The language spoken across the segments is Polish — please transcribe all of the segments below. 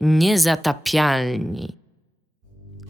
Niezatapialni.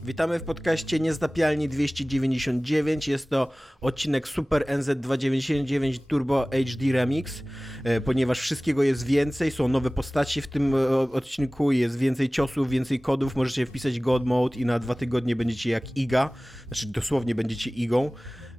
Witamy w podcaście Niezatapialni 299. Jest to odcinek Super NZ299 Turbo HD Remix, e, ponieważ wszystkiego jest więcej, są nowe postaci w tym e, odcinku, jest więcej ciosów, więcej kodów, możecie wpisać God Mode i na dwa tygodnie będziecie jak Iga, znaczy dosłownie będziecie Igą.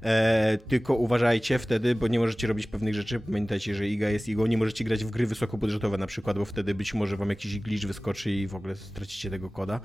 E, tylko uważajcie wtedy, bo nie możecie robić pewnych rzeczy. Pamiętajcie, że IGA jest IGO. Nie możecie grać w gry wysokobudżetowe na przykład, bo wtedy być może wam jakiś glitch wyskoczy i w ogóle stracicie tego koda.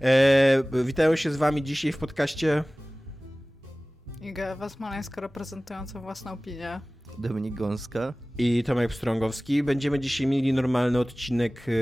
E, witają się z wami dzisiaj w podcaście Iga Wasmalańska reprezentująca własną opinię. Dominik Gąska. I Tomek Pstrągowski. Będziemy dzisiaj mieli normalny odcinek e,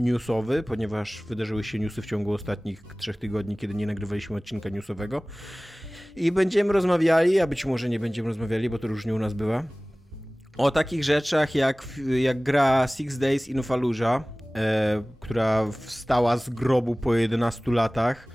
newsowy, ponieważ wydarzyły się newsy w ciągu ostatnich trzech tygodni, kiedy nie nagrywaliśmy odcinka newsowego. I będziemy rozmawiali, a być może nie będziemy rozmawiali, bo to różnie u nas bywa, o takich rzeczach jak, jak gra Six Days in Fallujah, e, która wstała z grobu po 11 latach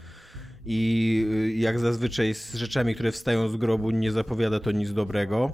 i e, jak zazwyczaj z rzeczami, które wstają z grobu nie zapowiada to nic dobrego.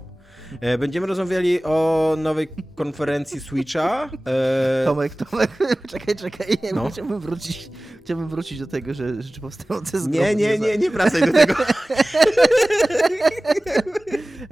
E, będziemy rozmawiali o nowej konferencji Switcha. E... Tomek, Tomek, czekaj, czekaj. Nie, no. chciałbym, wrócić, chciałbym wrócić do tego, że rzeczy powstające z Nie, nie, nie, nie wracaj do tego.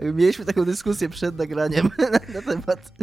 Mieliśmy taką dyskusję przed nagraniem na, temat.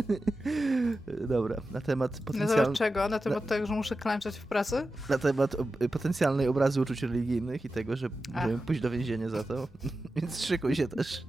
Dobra, na temat potencjalnego. Na temat czego? Na temat na... tego, że muszę klęczeć w pracy? Na temat potencjalnej obrazy uczuć religijnych i tego, że możemy pójść do więzienia za to. Więc szykuj się też.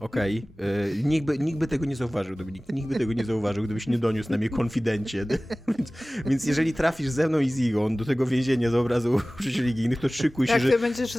Okej. Okay. Nikt, by, nikt by tego nie zauważył, Dominik. Nikt by tego nie zauważył, gdybyś nie doniósł na mnie konfidencie. więc, więc jeżeli trafisz ze mną i z Igą do tego więzienia z obrazu uczuć religijnych, to szykuj się, Jak że... ty będziesz.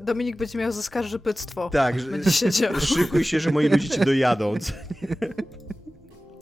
Dominik będzie miał za skarżypyctwo. Tak, że... będzie siedział. szykuj się, że moi ludzie cię dojadą.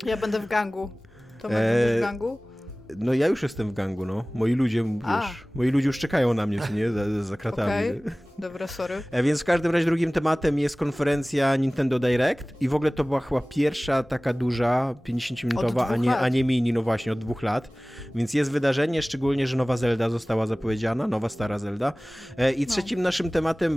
ja będę w gangu. To będę w gangu? No ja już jestem w gangu, no. Moi ludzie, wiesz, moi ludzie już czekają na mnie, co nie, za, za kratami. Okay. Dobra, sorry. E, więc w każdym razie drugim tematem jest konferencja Nintendo Direct i w ogóle to była chyba pierwsza taka duża, 50-minutowa, a nie, a nie mini, no właśnie, od dwóch lat. Więc jest wydarzenie, szczególnie, że nowa Zelda została zapowiedziana, nowa stara Zelda. E, I no. trzecim no. naszym tematem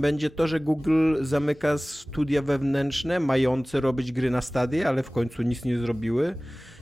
będzie to, że Google zamyka studia wewnętrzne, mające robić gry na stadie, ale w końcu nic nie zrobiły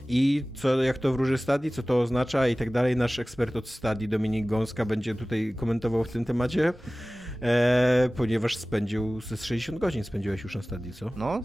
i co, jak to wróży Stadi, co to oznacza i tak dalej. Nasz ekspert od Stadi, Dominik Gąska, będzie tutaj komentował w tym temacie, e, ponieważ spędził ze 60 godzin spędziłeś już na Stadi, co? No,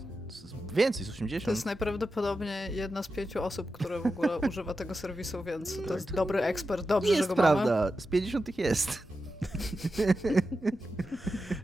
więcej, z 80. To jest najprawdopodobniej jedna z pięciu osób, które w ogóle używa tego serwisu, więc to jest dobry ekspert, dobrze, jest że go prawda. mamy. z 50 jest.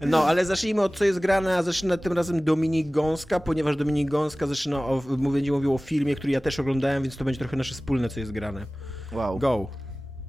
No, ale zacznijmy od co jest grane, a zaczyna tym razem Dominik Gąska, ponieważ Dominik Gąska zaczyna o, będzie mówił o filmie, który ja też oglądałem, więc to będzie trochę nasze wspólne, co jest grane. Wow. Go.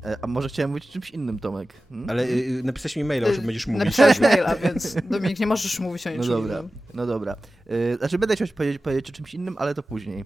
E, a może chciałem mówić o czymś innym, Tomek? Hmm? Ale y, napisałeś mi maila, o czym będziesz mówić. Napisałeś maila, więc Dominik, nie możesz mówić o no niczym No dobra, innym. no dobra. Y, znaczy będę chciał powiedzieć, powiedzieć o czymś innym, ale to później.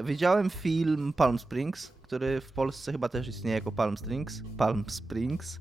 Y, widziałem film Palm Springs, który w Polsce chyba też istnieje jako Palm Springs. Palm Springs.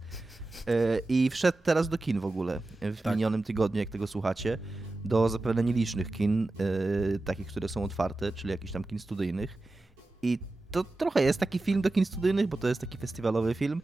E, I wszedł teraz do kin w ogóle w tak. minionym tygodniu, jak tego słuchacie, do zapewne nielicznych kin, e, takich, które są otwarte, czyli jakichś tam kin studyjnych. I to trochę jest taki film do kin studyjnych, bo to jest taki festiwalowy film,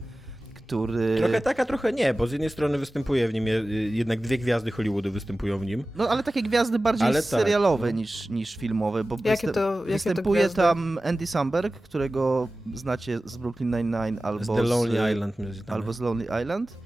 który... Trochę tak, a trochę nie, bo z jednej strony występuje w nim, jednak dwie gwiazdy Hollywoodu występują w nim. No ale takie gwiazdy bardziej ale tak, serialowe tak, no. niż, niż filmowe, bo jakie to, jakie występuje to tam Andy Samberg, którego znacie z Brooklyn Nine-Nine albo z The Lonely z, Island. Albo z Lonely Island.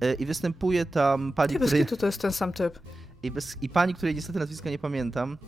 E, I występuje tam pani, której... To jest ten sam typ. I, bez... I pani, której niestety nazwiska nie pamiętam,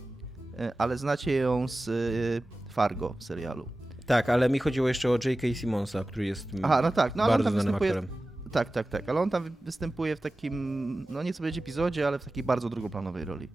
e, ale znacie ją z e, Fargo serialu. Tak, ale mi chodziło jeszcze o J.K. Simonsa, który jest Aha, no tak, no, bardzo tam znanym aktorem. Tak, tak, tak, ale on tam występuje w takim, no nie chcę powiedzieć epizodzie, ale w takiej bardzo drugoplanowej roli.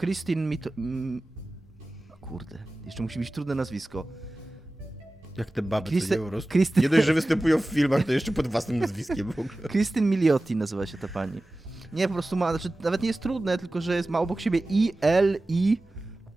Christine Mit... Kurde, jeszcze musi być trudne nazwisko. Jak te baby, Christy... co nie po prostu. Christy... Nie dość, że występują w filmach, to jeszcze pod własnym nazwiskiem w ogóle. Krystyn Miliotti nazywa się ta pani. Nie, po prostu ma, znaczy nawet nie jest trudne, tylko że jest, ma obok siebie I, L, I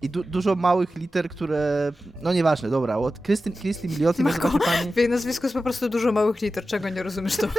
i du dużo małych liter, które... No nieważne, dobra. Krystyn, Krystyn Miliotti nazywa się pani... W jej nazwisku jest po prostu dużo małych liter, czego nie rozumiesz to?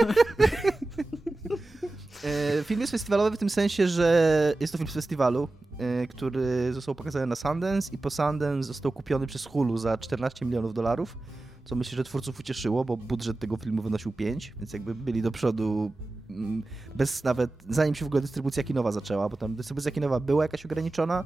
E, film jest festiwalowy w tym sensie, że jest to film z festiwalu, e, który został pokazany na Sundance i po Sundance został kupiony przez Hulu za 14 milionów dolarów, co myślę, że twórców ucieszyło, bo budżet tego filmu wynosił 5, więc jakby byli do przodu mm, bez nawet, zanim się w ogóle dystrybucja kinowa zaczęła, bo tam dystrybucja kinowa była jakaś ograniczona,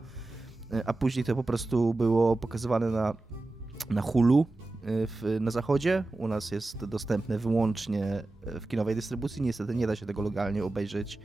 a później to po prostu było pokazywane na, na Hulu w, na zachodzie. U nas jest dostępne wyłącznie w kinowej dystrybucji. Niestety nie da się tego legalnie obejrzeć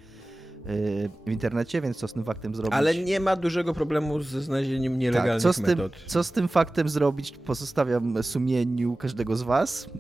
w internecie, więc co z tym faktem zrobić? Ale nie ma dużego problemu ze znalezieniem nielegalnych tak, co z metod. Tym, co z tym faktem zrobić, pozostawiam sumieniu każdego z was.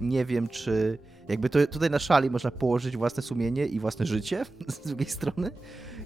Nie wiem, czy jakby to, tutaj na szali można położyć własne sumienie i własne życie z drugiej strony,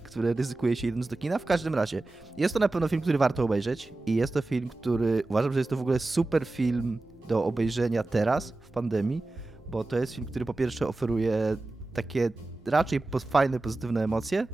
które ryzykuje się idąc do kina. W każdym razie, jest to na pewno film, który warto obejrzeć i jest to film, który uważam, że jest to w ogóle super film do obejrzenia teraz, w pandemii, bo to jest film, który po pierwsze oferuje takie raczej fajne, pozytywne emocje.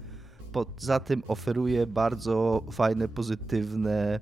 Poza tym oferuje bardzo fajne, pozytywne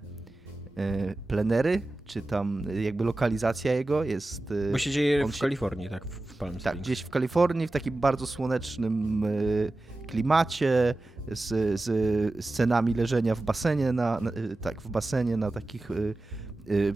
e, plenery, czy tam jakby lokalizacja jego jest... E, Bo się dzieje w Kalifornii, tak? W Palm tak, Springs. Tak, gdzieś w Kalifornii, w takim bardzo słonecznym e, klimacie, z, z scenami leżenia w basenie, na, na, tak, w basenie na takich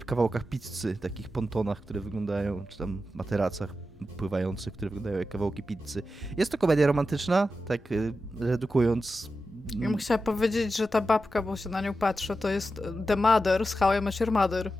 kawałkach pizzy, takich pontonach, które wyglądają, czy tam materacach pływających, które wyglądają jak kawałki pizzy. Jest to komedia romantyczna, tak y, redukując ja bym chciała powiedzieć, że ta babka, bo się na nią patrzę, to jest The Mother z How I Met Your Mother.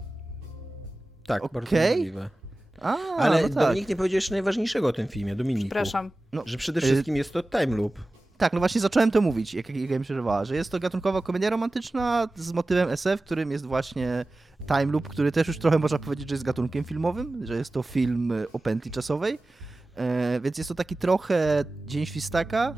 Tak, okay. bardzo możliwe. A, Ale no tak. Dominik nie powiedział jeszcze najważniejszego o tym filmie, Dominiku. Przepraszam. No, że przede wszystkim y jest to time loop. Tak, no właśnie zacząłem to mówić, jak Iga mi przerwała, że jest to gatunkowa komedia romantyczna z motywem SF, którym jest właśnie time loop, który też już trochę można powiedzieć, że jest gatunkiem filmowym, że jest to film o pętli czasowej. E, więc jest to taki trochę Dzień Świstaka.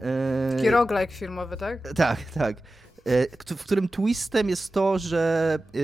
E, taki roguelike filmowy, tak? Tak, tak. E, w którym twistem jest to, że e,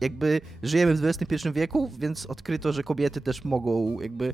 jakby żyjemy w XXI wieku, więc odkryto, że kobiety też mogą jakby...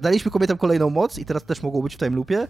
Daliśmy kobietom kolejną moc i teraz też mogą być w time loopie. E,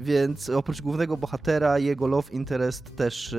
więc oprócz głównego bohatera, jego love interest też,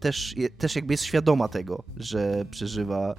też, też jakby jest świadoma tego, że przeżywa,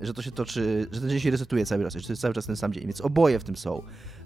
że to się toczy, że ten dzień się resetuje cały czas, że to jest cały czas ten sam dzień, więc oboje w tym są.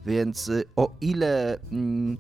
Więc o ile mm,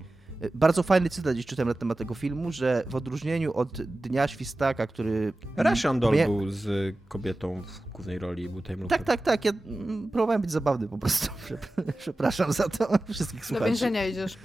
bardzo fajny cytat dziś czytałem na temat tego filmu, że w odróżnieniu od Dnia Świstaka, który... Russian Doll był z kobietą w głównej roli, był time Tak, tak, tak. Ja mm, próbowałem być zabawny po prostu. Przepraszam za to wszystkich słuchaczy. Do więzienia idziesz.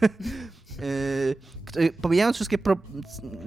Yy, pomijając wszystkie, pro,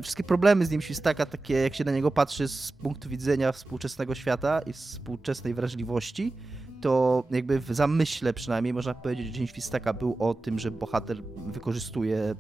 wszystkie problemy z nim Świstaka, takie jak się na niego patrzy z punktu widzenia współczesnego świata i współczesnej wrażliwości, to jakby w zamyśle przynajmniej można powiedzieć, że Dzień Świstaka był o tym, że bohater wykorzystuje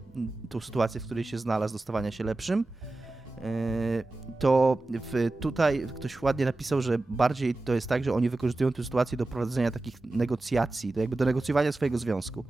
tą sytuację, w której się znalazł, do stawania się lepszym. E, to tutaj ktoś ładnie napisał, że bardziej to jest tak, że oni wykorzystują tę sytuację do prowadzenia takich negocjacji, to jakby do negocjowania swojego związku.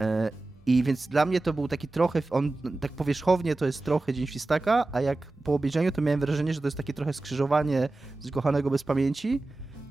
E, I więc dla mnie to był taki trochę, on tak powierzchownie to jest trochę Dzień Świstaka, a jak po obejrzeniu to miałem wrażenie, że to jest takie trochę skrzyżowanie z kochanego bez pamięci,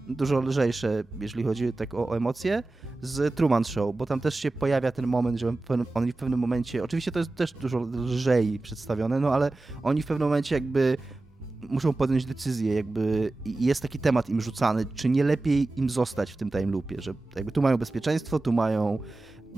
dużo lżejsze, jeżeli chodzi tak o, o, emocje, z Truman Show, bo tam też się pojawia ten moment, że oni w pewnym momencie, oczywiście to jest też dużo lżej przedstawione, no ale oni w pewnym momencie jakby muszą podjąć decyzję, jakby jest taki temat im rzucany, czy nie lepiej im zostać w tym time loopie, że jakby tu mają bezpieczeństwo, tu mają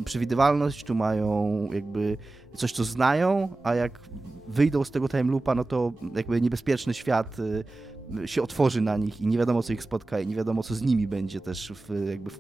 przewidywalność, tu mają jakby coś, co znają, a jak wyjdą z tego time loopa, no to jakby niebezpieczny świat y, się otworzy na nich i nie wiadomo, co ich spotka i nie wiadomo, co z nimi będzie też w, jakby w,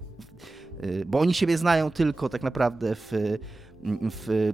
bo oni siebie znają tylko tak naprawdę w, w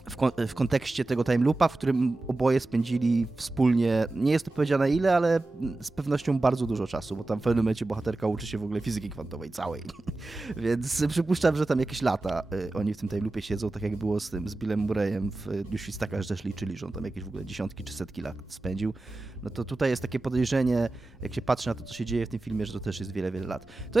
w, w, kontekście tego time loopa, w którym oboje spędzili wspólnie, nie jest to powiedziane ile, ale z pewnością bardzo dużo czasu, bo tam w pewnym momencie bohaterka uczy się w ogóle fizyki kwantowej całej. Więc przypuszczam, że tam jakieś lata y, oni w tym time loopie siedzą, tak jak było z tym, z Billem Murrayem w Dniu Świstaka, że też liczyli, że on tam jakieś w ogóle dziesiątki czy setki lat spędził. No to tutaj jest takie podejrzenie, jak się patrzy na to, co się dzieje w tym filmie, że to też jest wiele, wiele lat. To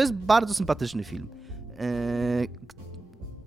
jest bardzo sympatyczny film.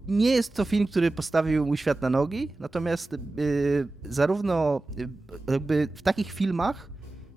Nie jest to film, który postawił mój świat na nogi, natomiast yy, zarówno yy, jakby w takich filmach,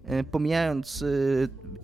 yy, pomijając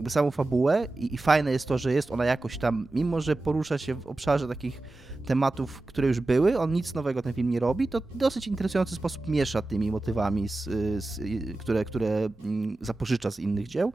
samą fabułę i, i, fajne jest to, że jest ona jakoś tam, mimo że porusza się w obszarze takich tematów, które już były, on nic nowego ten film nie robi, to dosyć interesujący sposób miesza tymi motywami, z, z, które, które mm, zapożycza z innych dzieł.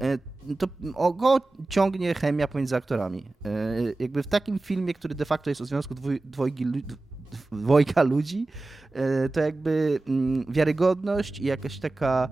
E, to go ciągnie chemia pomiędzy aktorami. E, jakby w takim filmie, który de facto jest o związku dwój, dwojgi, dwojga ludzi, e, to jakby mm, wiarygodność i jakaś taka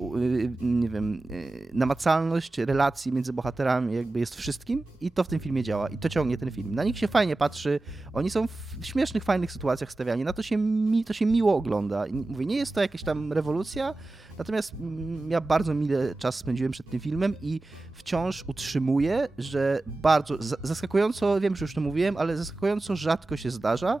y, nie wiem, y, namacalność relacji między bohaterami jakby jest wszystkim i to w tym filmie działa i to ciągnie ten film. Na nich się fajnie patrzy, oni są w śmiesznych, fajnych sytuacjach stawiani, na to się, mi, to się miło ogląda. Mówię, nie jest to jakaś tam rewolucja, natomiast mm, ja bardzo mile czas spędziłem przed tym filmem i wciąż utrzymuję, że bardzo, zaskakująco, wiem, że już to mówiłem, ale zaskakująco rzadko się zdarza,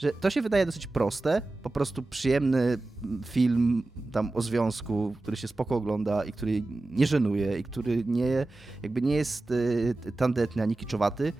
że to się wydaje dosyć proste, po prostu przyjemny film tam o związku, który się spoko ogląda i który nie żenuje i który nie, jakby nie jest y, tandetny ani kiczowaty, y,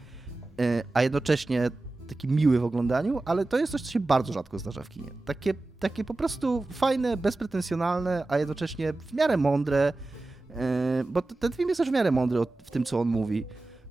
a jednocześnie taki miły w oglądaniu, ale to jest coś, co się bardzo rzadko zdarza w kinie. Takie, takie po prostu fajne, bezpretensjonalne, a jednocześnie w miarę mądre, y, bo ten film jest też w miarę mądry w tym, co on mówi.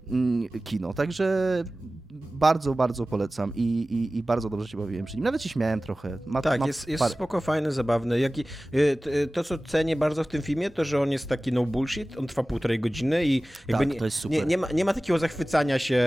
Mm, kino. Także bardzo, bardzo polecam i, i, i, bardzo dobrze się bawiłem przy nim. Nawet się śmiałem trochę. Ma, tak, ma jest, jest spoko, fajny, zabawny. Y, y, to, co cenię bardzo w tym filmie, to, że on jest taki no bullshit, on trwa półtorej godziny i jakby tak, nie, nie, nie, ma, nie ma takiego zachwycania się,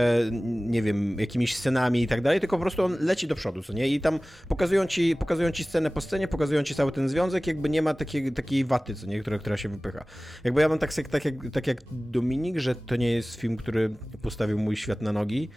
nie wiem, jakimiś scenami i tak dalej, tylko po prostu on leci do przodu, co nie? I tam pokazują ci, pokazują ci scenę po scenie, pokazują ci cały ten związek, jakby nie ma takiej, takiej waty, co nie? Która, która się wypycha. Jakby ja mam tak, tak, jak, tak jak Dominik, że to nie jest film, który postawił mój świat na nogi.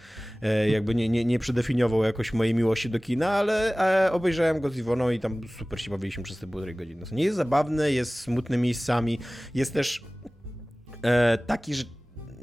E, jakby nie, nie, nie przedefiniował jakoś mojej miłości do kina, ale e, obejrzałem go z Iwoną i tam super się bawiliśmy przez te półtorej godziny. Nie jest zabawny, jest smutny miejscami, jest też e, taki, że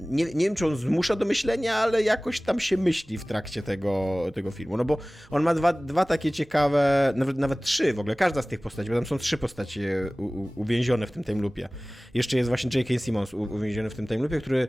nie, nie wiem, czy on zmusza do myślenia, ale jakoś tam się myśli w trakcie tego, tego filmu. No bo on ma dwa, dwa takie ciekawe, nawet, nawet trzy w ogóle, każda z tych postaci, bo tam są trzy postacie u, u, uwięzione w tym time loopie. Jeszcze jest właśnie J.K. Simmons u, uwięziony w tym time loopie, który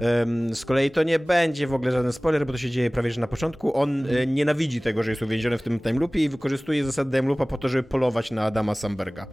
um, z kolei to nie będzie w ogóle żaden spoiler, bo to się dzieje prawie że na początku. On e, nienawidzi tego, że jest uwięziony w tym time loopie i wykorzystuje zasady time loopa po to, żeby polować na Adama Samberga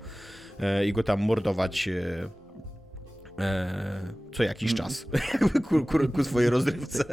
e, i go tam mordować. E, co jakiś mm. czas, ku, ku, ku, swojej rozrywce.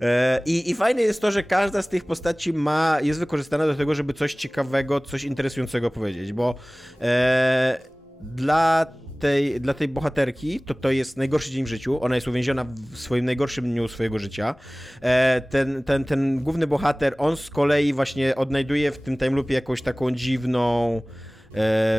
E, I, I fajne jest to, że każda z tych postaci ma, jest wykorzystana do tego, żeby coś ciekawego, coś interesującego powiedzieć, bo e, dla tej, dla tej bohaterki to to jest najgorszy dzień w życiu. Ona jest uwięziona w swoim najgorszym dniu swojego życia. E, ten, ten, ten główny bohater, on z kolei właśnie odnajduje w tym time loopie jakąś taką dziwną E,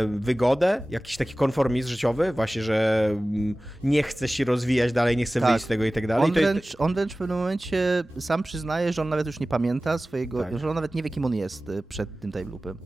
wygodę, jakiś taki konformizm życiowy, właśnie, że mm, nie chce się rozwijać dalej, nie chce tak. wyjść z tego i tak dalej. On wręcz, on wręcz w pewnym momencie sam przyznaje, że on nawet już nie pamięta swojego, tak. że on nawet nie wie, kim on jest e, przed tym time loopem.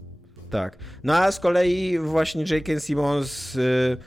Tak. No a z kolei właśnie J.K. Simmons y,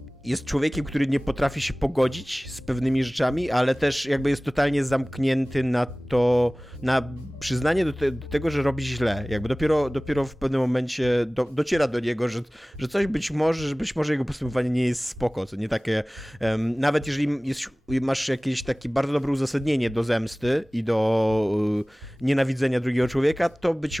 jest człowiekiem, który nie potrafi się pogodzić z pewnymi rzeczami, ale też jakby jest totalnie zamknięty na to, na przyznanie do, te, do tego, że robi źle. Jakby dopiero, dopiero w pewnym momencie do, dociera do niego, że, że coś być może, że być może jego postępowanie nie jest spoko, co nie takie, um, nawet jeżeli jest, masz jakieś takie bardzo dobre uzasadnienie do zemsty i do y, nienawidzenia drugiego człowieka, to być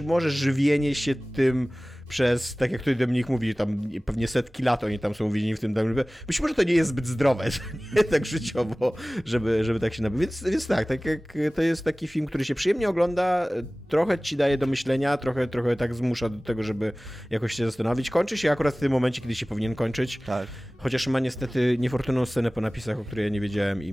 może żywienie się tym przez, tak jak tutaj Dominik mówi, tam pewnie setki lat oni tam są uwięzieni w tym domu. Być może to nie jest zbyt zdrowe, nie tak życiowo, żeby, żeby tak się nabyć. Więc, więc tak, tak jak to jest taki film, który się przyjemnie ogląda, trochę ci daje do myślenia, trochę, trochę tak zmusza do tego, żeby jakoś się zastanowić. Kończy się akurat w tym momencie, kiedy się powinien kończyć. Tak. Chociaż ma niestety niefortunną scenę po napisach, o której ja nie wiedziałem i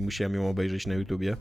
musiałem ją obejrzeć na YouTubie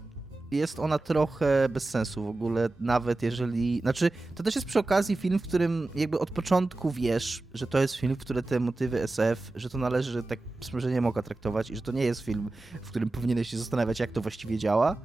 jest ona trochę bez sensu w ogóle, nawet jeżeli... Znaczy, to też jest przy okazji film, w którym jakby od początku wiesz, że to jest film, w którym te motywy SF, że to należy tak sprzężeniem oka traktować i że to nie jest film, w którym powinieneś się zastanawiać, jak to właściwie działa.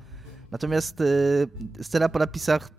Natomiast yy, scena po napisach,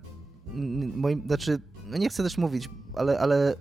moim, znaczy, no nie chcę też mówić, ale, ale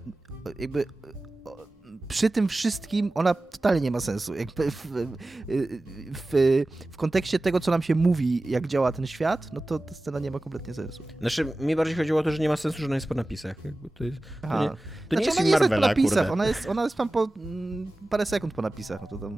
jakby przy tym wszystkim ona totalnie nie ma sensu. Jakby w, w, w, kontekście tego, co nam się mówi, jak działa ten świat, no to ta scena nie ma kompletnie sensu. Znaczy, mi bardziej chodziło o to, że nie ma sensu, że ona jest po napisach. Jakby to jest, to nie, to znaczy, nie jest ona nie jest po napisach, ona jest, ona jest tam po mm, parę sekund po napisach. No to tam...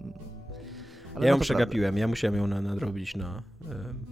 Ale ja ją przegapiłem, ja musiałem ją nadrobić na,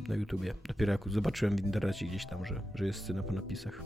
na YouTubie. Dopiero jak zobaczyłem w internecie gdzieś tam, że, że jest scena po napisach.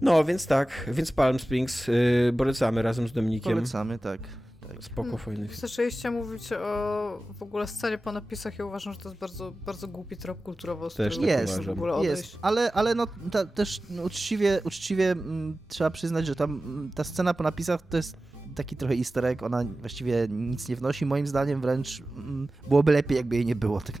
No, więc tak, więc Palm Springs yy, polecamy razem z Dominikiem. Polecamy, tak. tak. Spoko, fajny film. Zaczęliście mówić o w ogóle scenie po napisach ja uważam, że to jest bardzo, bardzo głupi trop kulturowo, z też tak jest, w ogóle odejść. Jest, ale, ale no ta, też no, uczciwie, uczciwie m, mm, trzeba przyznać, że tam m, mm, ta scena po napisach to jest taki trochę easter egg, ona właściwie nic nie wnosi, moim zdaniem wręcz m, mm, byłoby lepiej, jakby jej nie było tak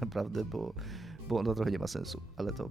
naprawdę, bo, bo ona trochę nie ma sensu, ale to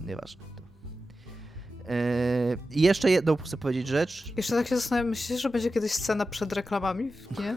nieważne. To I jeszcze jedną chcę powiedzieć rzecz. Jeszcze tak się zastanawiam, myślisz, że będzie kiedyś scena przed reklamami? Nie?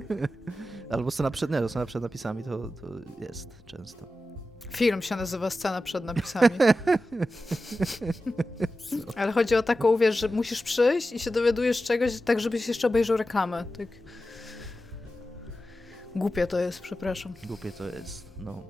Albo scena przed, nie, scena przed napisami to, to jest często. Film się nazywa Scena przed napisami. Ale chodzi o taką, wiesz, że musisz przyjść i się dowiadujesz czegoś, tak żebyś jeszcze obejrzał reklamę. Tak. Głupie to jest, przepraszam. Głupie to jest, no.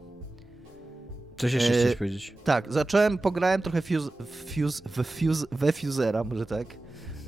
Coś jeszcze e, chciałeś powiedzieć? Tak, zacząłem, pograłem trochę fuse, fuse, we, fuse, we Fusera, może tak,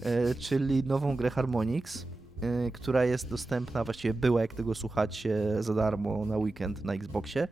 e, czyli nową grę Harmonix, e, która jest dostępna, właściwie była, jak tego słuchacie, za darmo na weekend na Xboxie.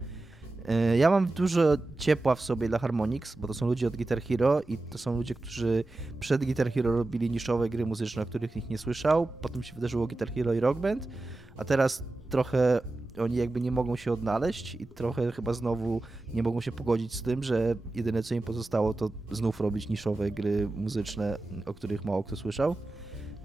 E, ja mam dużo ciepła w sobie dla Harmonix, bo to są ludzie od Guitar Hero i to są ludzie, którzy przed Guitar Hero robili niszowe gry muzyczne, o których nikt nie słyszał. Potem się wydarzyło Guitar Hero i Rock Band, a teraz trochę oni jakby nie mogą się odnaleźć i trochę chyba znowu nie mogą się pogodzić z tym, że jedyne co im pozostało to znów robić niszowe gry muzyczne, o których mało kto słyszał.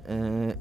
E,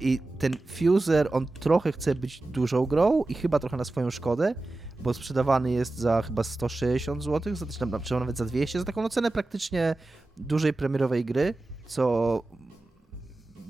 I ten Fuser, on trochę chce być dużą grą i chyba trochę na swoją szkodę, bo sprzedawany jest za chyba 160 zł, czy nawet za 200, za taką cenę praktycznie dużej premierowej gry, co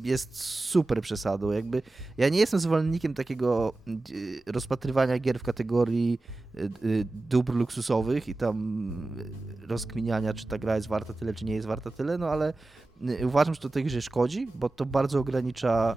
jest super przesadą. Jakby ja nie jestem zwolennikiem takiego y, rozpatrywania gier w kategorii y, y, dóbr luksusowych i tam rozkminiania, czy ta gra jest warta tyle, czy nie jest warta tyle, no ale uważam, że to tej grze szkodzi, bo to bardzo ogranicza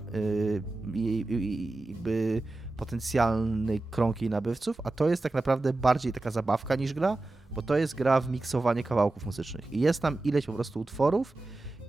jakby potencjalny krąg jej nabywców, a to jest tak naprawdę bardziej taka zabawka niż gra, bo to jest gra w miksowanie kawałków muzycznych. I jest tam ileś po prostu utworów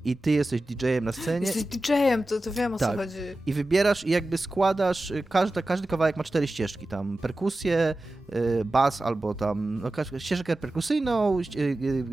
i ty jesteś DJ-em na scenie. Jesteś DJ-em, to, to wiem o tak. co chodzi. I wybierasz i jakby składasz, y, każdy, każdy kawałek ma cztery ścieżki, tam perkusję, y, bas albo tam no, ścieżkę perkusyjną. Y,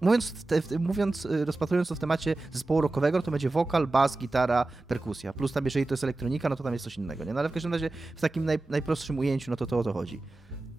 mówiąc, te, mówiąc, rozpatrując to w temacie zespołu rockowego, to będzie wokal, bas, gitara, perkusja. Plus tam jeżeli to jest elektronika, no to tam jest coś innego, nie? No ale w każdym razie w takim naj, najprostszym ujęciu, no to to o to chodzi.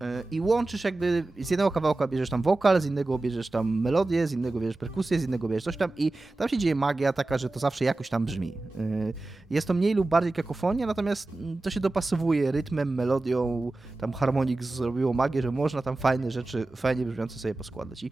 E, i łączysz jakby, z jednego kawałka bierzesz tam wokal, z innego bierzesz tam melodię, z innego bierzesz perkusję, z innego bierzesz coś tam i tam się dzieje magia taka, że to zawsze jakoś tam brzmi. E, jest to mniej lub bardziej kakofonia, natomiast to się dopasowuje rytmem, melodią, tam Harmonix zrobiło magię, że można tam fajne rzeczy, fajnie brzmiące sobie poskładać i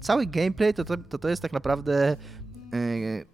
cały gameplay to, to, to jest tak naprawdę yy,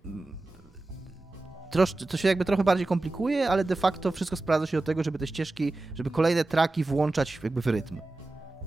trosz, to się jakby trochę bardziej komplikuje, ale de facto wszystko sprawdza się do tego, żeby te ścieżki, żeby kolejne traki włączać jakby w rytm.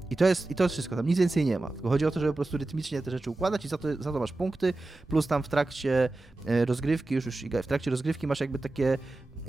I to, jest, I to jest wszystko, tam nic więcej nie ma. Tylko chodzi o to, żeby po prostu rytmicznie te rzeczy układać i za to, za to masz punkty, plus tam w trakcie e, rozgrywki, już, już w trakcie rozgrywki masz jakby takie e,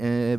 e,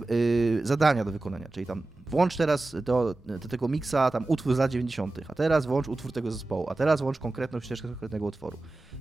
zadania do wykonania, czyli tam włącz teraz do, do tego miksa tam utwór za 90., a teraz włącz utwór tego zespołu, a teraz włącz konkretną ścieżkę konkretnego utworu.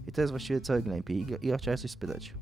I to jest właściwie cały gameplay. I ja chciałem coś spytać.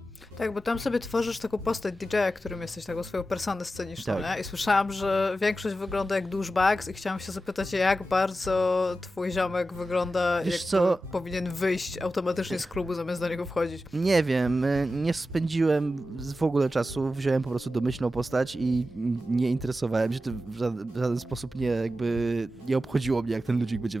Tak, bo tam sobie tworzysz taką postać DJ-a, którym jesteś, taką swoją personę sceniczną, tak. nie? I słyszałam, że większość wygląda jak douchebags i chciałam się zapytać, jak bardzo twój ziomek wygląda, Wiesz jak co? powinien wyjść automatycznie z klubu, zamiast do niego wchodzić. Nie wiem, y, nie spędziłem w ogóle czasu, wziąłem po prostu domyślną postać i nie interesowałem się tym w żaden, w żaden sposób nie jakby nie obchodziło mnie, jak ten ludzik będzie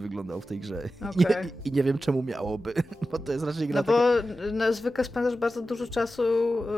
wyglądał w tej grze. Okay. I, I, nie wiem, czemu miałoby, bo to jest raczej gra No bo taka... zwykle spędzasz bardzo dużo czasu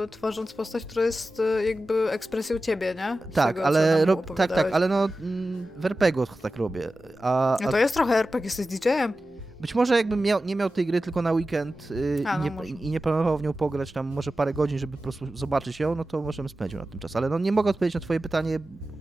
Y, tworząc postać, która jest y, jakby ekspresją ciebie, nie? Z tak, tego, ale tak, tak, ale no mm, w RPG tak robię. A, a... No to jest trochę RPG, jesteś DJ-em. Być może jakbym miał, nie miał tej gry tylko na weekend yy, a, i, no nie, i, nie, planował w nią pograć tam może parę godzin, żeby po prostu zobaczyć ją, no to możemy spędzić na tym czas. Ale no nie mogę odpowiedzieć na twoje pytanie,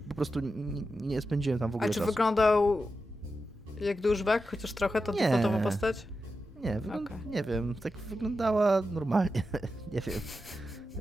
po prostu nie, nie spędziłem tam w ogóle A czy czasu. wyglądał jak douchebag, chociaż trochę, ta defaultowa postać? Nie, okay. nie wiem, tak wyglądała normalnie, nie wiem.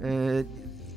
E,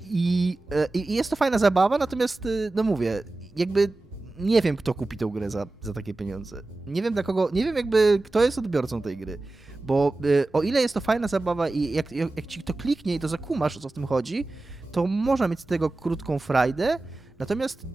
I, e, I jest to fajna zabawa, natomiast, e, no mówię, jakby nie wiem, kto kupi tę grę za, za takie pieniądze. Nie wiem dla kogo, nie wiem jakby, kto jest odbiorcą tej gry. Bo o ile jest to fajna zabawa i jak, jak, jak ci to kliknie i to zakumasz, o co w tym chodzi, to można mieć z tego krótką frajdę. Natomiast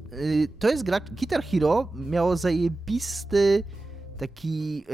to jest gra, Guitar Hero miało zajebisty taki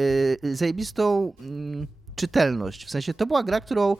yy, zajebistą yy, czytelność. W sensie to była gra, którą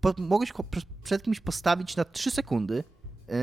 po, mogłeś przed kimś postawić na 3 sekundy yy,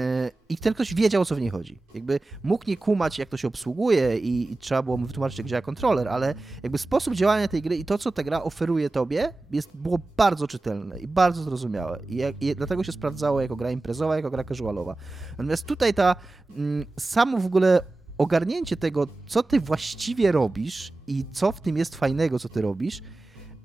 i ten ktoś wiedział, o co w niej chodzi. Jakby mógł nie kumać, jak to się obsługuje i, i, trzeba było mu wytłumaczyć, jak działa kontroler, ale jakby sposób działania tej gry i to, co ta gra oferuje tobie, jest, było bardzo czytelne i bardzo zrozumiałe. I, i dlatego się sprawdzało jako gra imprezowa, jako gra casualowa. Natomiast tutaj ta mm, samo w ogóle ogarnięcie tego, co ty właściwie robisz i co w tym jest fajnego, co ty robisz,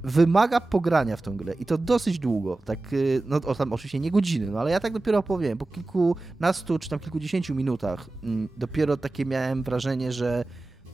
wymaga pogrania w tą grę. I to dosyć długo, tak, y, no tam oczywiście nie godziny, no ale ja tak dopiero opowiem, po kilkunastu czy tam kilkudziesięciu minutach mm, dopiero takie miałem wrażenie, że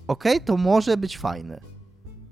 okej, okay, to może być fajne.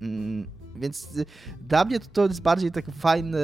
Mm, więc y, dla mnie to, to jest bardziej taki fajny,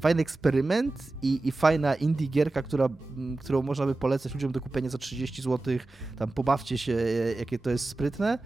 fajny eksperyment i, i fajna indie gierka, która, mm, którą można by polecać ludziom do kupienia za 30 zł. Tam pobawcie się, jakie to jest sprytne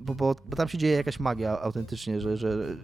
bo, bo, bo, tam się dzieje jakaś magia autentycznie, że, że,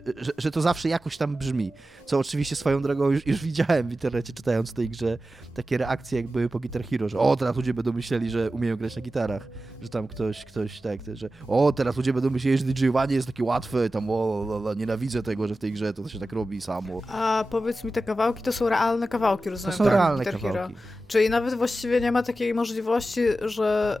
że, że, to zawsze jakoś tam brzmi. Co oczywiście swoją drogą już, już widziałem w internecie, czytając w tej grze takie reakcje, jak były po Guitar Hero, że o, teraz ludzie będą myśleli, że umieją grać na gitarach, że tam ktoś, ktoś tak, że o, teraz ludzie będą myśleli, że DJowanie jest takie łatwe, tam o, o, o, nienawidzę tego, że w tej grze to, się tak robi samo. A powiedz mi, te kawałki to są realne kawałki, rozumiem? To są tak, realne Guitar kawałki. Hero. Czyli nawet właściwie nie ma takiej możliwości, że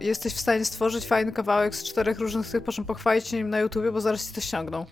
y, jesteś w stanie stworzyć fajny kawałek z czterech różnych tych, po czym pochwalić się nim na YouTubie, bo zaraz ci to ściągną.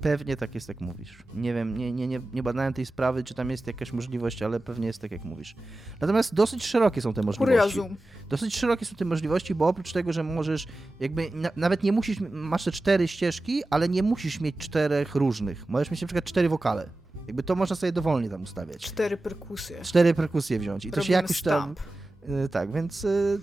Pewnie tak jest, jak mówisz. Nie wiem, nie, nie, nie, nie badałem tej sprawy, czy tam jest jakaś możliwość, ale pewnie jest tak, jak mówisz. Natomiast dosyć szerokie są te możliwości. Kuriozum. Dosyć szerokie są te możliwości, bo oprócz tego, że możesz, jakby na, nawet nie musisz, masz te cztery ścieżki, ale nie musisz mieć czterech różnych. Możesz mieć na przykład cztery wokale. Jakby to można sobie dowolnie tam ustawiać. Cztery perkusje. Cztery perkusje wziąć. I to się jakoś tam... Y, tak, więc y,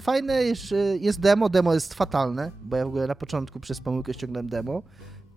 fajne jest, jest demo. Demo jest fatalne, bo ja w ogóle na początku przez pomyłkę ściągnąłem demo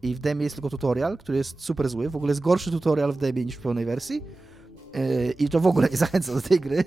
i w demie jest tylko tutorial, który jest super zły. W ogóle jest gorszy tutorial w demie niż w pełnej wersji. Y, I to w ogóle nie zachęca do tej gry.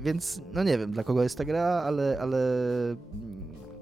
Więc no nie wiem, dla kogo jest ta gra, ale, ale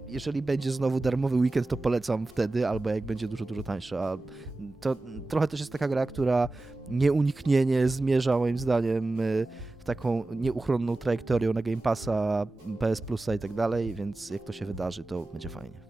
jeżeli będzie znowu darmowy weekend, to polecam wtedy, albo jak będzie dużo, dużo tańsza. To trochę też jest taka gra, która nieuniknienie zmierza moim zdaniem y, taką nieuchronną trajektorią na Game Passa, PS Plusa i tak dalej, więc jak to się wydarzy, to będzie fajnie.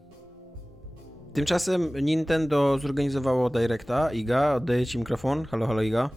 Tymczasem Nintendo zorganizowało Directa. Iga, oddaję Ci mikrofon. Halo, halo Iga.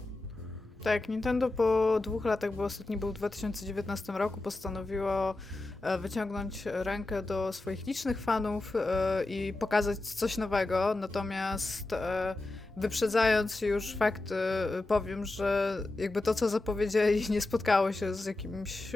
Tak, Nintendo po dwóch latach, bo ostatni był w 2019 roku, postanowiło e, wyciągnąć rękę do swoich licznych fanów e, i pokazać coś nowego. Natomiast e, wyprzedzając już fakty, powiem, że jakby to, co zapowiedzieli, nie spotkało się z jakimś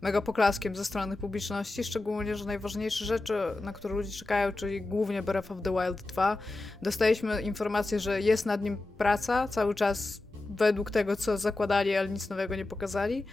mega poklaskiem ze strony publiczności, szczególnie, że najważniejsze rzeczy, na które ludzie czekają, czyli głównie Breath of the Wild 2, dostaliśmy informację, że jest nad nim praca, cały czas według tego, co zakładali, ale nic nowego nie pokazali.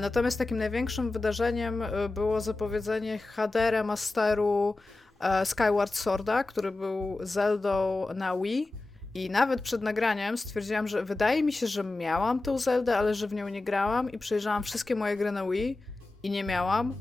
Natomiast takim największym wydarzeniem e, było zapowiedzenie HD remasteru e, Skyward Sworda, który był Zeldą na Wii. I nawet przed nagraniem stwierdziłam, że wydaje mi się, że miałam tą Zeldę, ale że w nią nie grałam i przejrzałam wszystkie moje gry na Wii i nie miałam.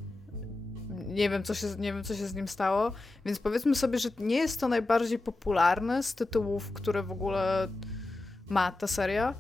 Nie wiem, co się, nie wiem, co się z nim stało. Więc powiedzmy sobie, że nie jest to najbardziej popularny z tytułów, które w ogóle ma ta seria.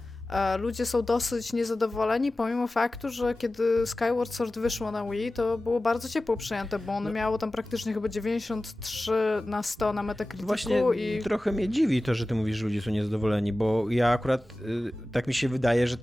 Ludzie są dosyć niezadowoleni, pomimo faktu, że kiedy Skyward Sword wyszło na Wii, to było bardzo ciepło przyjęte, bo ono no. miało tam praktycznie chyba 93 na 100 na Metacriticu. Właśnie i... trochę mnie dziwi to, że ty mówisz, że ludzie są niezadowoleni, bo ja akurat, y, tak mi się wydaje, że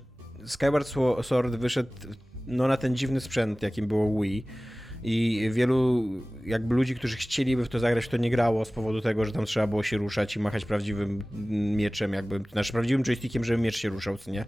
Skyward Sword wyszedł no, na ten dziwny sprzęt, jakim było Wii i wielu jakby ludzi, którzy chcieliby w to zagrać, to nie grało z powodu tego, że tam trzeba było się ruszać i machać prawdziwym mieczem, jakby, znaczy prawdziwym joystickiem, żeby miecz się ruszał, co nie?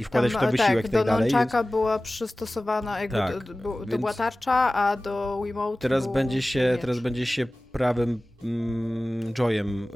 I wkładać tam, w to wysiłek tak, i tak dalej. do więc... była przystosowana, jakby tak, do, do, do była tarcza, a do Wiimote teraz będzie się Teraz będzie się prawym joyem y,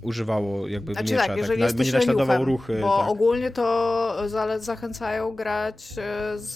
używało jakby znaczy miecza. Tak, jeżeli tak, będzie naśladował ruchy. Bo tak. ogólnie to zachęcają grać y, z,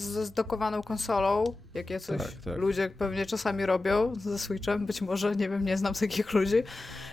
z zdokowaną konsolą, jakie coś tak, tak. ludzie pewnie czasami robią ze Switchem, być może, nie wiem, nie znam takich ludzi.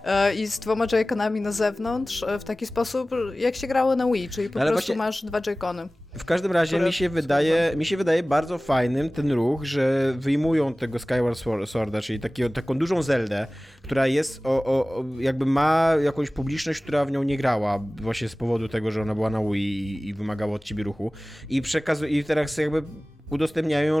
E, I z dwoma joyconami na zewnątrz e, w taki sposób, jak się grało na Wii, czyli po Ale prostu właśnie... masz dwa joycony. W każdym razie mi się, wydaje, mi się wydaje bardzo fajnym ten ruch, że wyjmują tego Skyward Sworda, czyli taki, taką dużą Zeldę, która jest, o, o, jakby ma jakąś publiczność, która w nią nie grała, właśnie z powodu tego, że ona była na Wii i, i wymagała od ciebie ruchu. I, przekazu- i teraz jakby udostępniają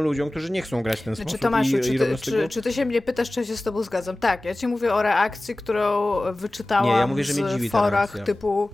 ludziom, którzy nie chcą grać w ten znaczy, sposób. Tomaszu, i, czy, ty, czy, czy, ty się mnie pytasz, czy się z tobą zgadzam? Tak, ja ci mówię o reakcji, którą wyczytałam nie, ja mówię, że mnie dziwi forach typu...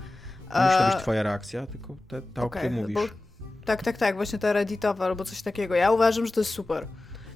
Musi to być e, twoja reakcja, tylko te, ta, okay, o której mówisz. Bo, tak, tak, tak, właśnie ta redditowa albo coś takiego. Ja uważam, że to jest super.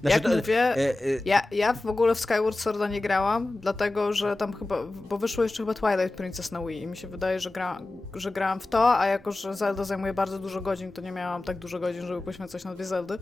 Znaczy, Jak to, mówię, e, e, ja, ja w ogóle w Skyward Sworda nie grałam, dlatego że tam chyba, bo wyszło jeszcze chyba Twilight Princess na Wii i mi się wydaje, że, gra, że grałam w to, a jako, że Zelda zajmuje bardzo dużo godzin, to nie miałam tak dużo godzin, żeby poświęcać na dwie Zeldy.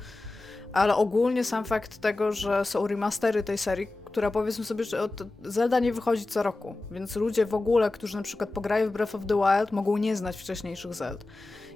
ale ogólnie sam fakt tego, że są remastery tej serii, która powiedzmy sobie, że od Zelda nie wychodzi co roku, więc ludzie w ogóle, którzy na przykład pograją w Breath of the Wild, mogą nie znać wcześniejszych Zeld.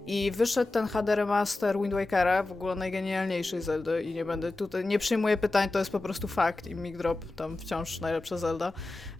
I wyszedł ten HD remaster Wind Wakera, w ogóle najgenialniejszej Zeldy i nie będę tutaj, nie przyjmuję pytań, to jest po prostu fakt i Mic Drop tam wciąż najlepsza Zelda.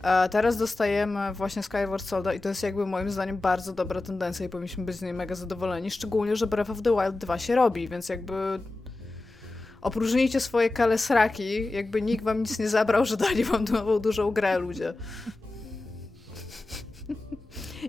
A teraz dostajemy właśnie Skyward Solda i to jest jakby moim zdaniem bardzo dobra tendencja i powinniśmy być z niej mega zadowoleni, szczególnie, że Breath of the Wild 2 się robi, więc jakby opróżnijcie swoje kalesraki, jakby nikt wam nic nie zabrał, że dali wam nową dużą grę, ludzie.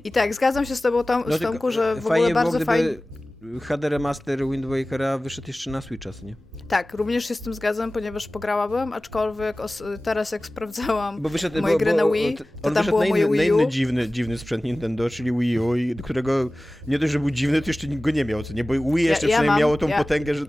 I tak, zgadzam się z tobą, Tom, no, Tomku, że w ogóle bardzo fajnie... HD Remaster Wind Wakera wyszedł jeszcze na Switcha, nie? Tak, również się z tym zgadzam, ponieważ pograłabym, aczkolwiek teraz jak sprawdzałam bo wyszedł, moje bo, gry bo, na Wii, to tam było moje Wii U. Na inny dziwny, dziwny sprzęt Nintendo, czyli Wii U, którego nie dość, że był dziwny, to jeszcze nikt go nie miał, co nie? Bo Wii jeszcze ja, ja przynajmniej mam, miało tą ja... potęgę, że...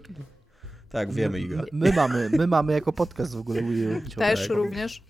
Tak, wiemy, Iga. My, my, mamy, my mamy jako podcast w ogóle Wii U. Też również.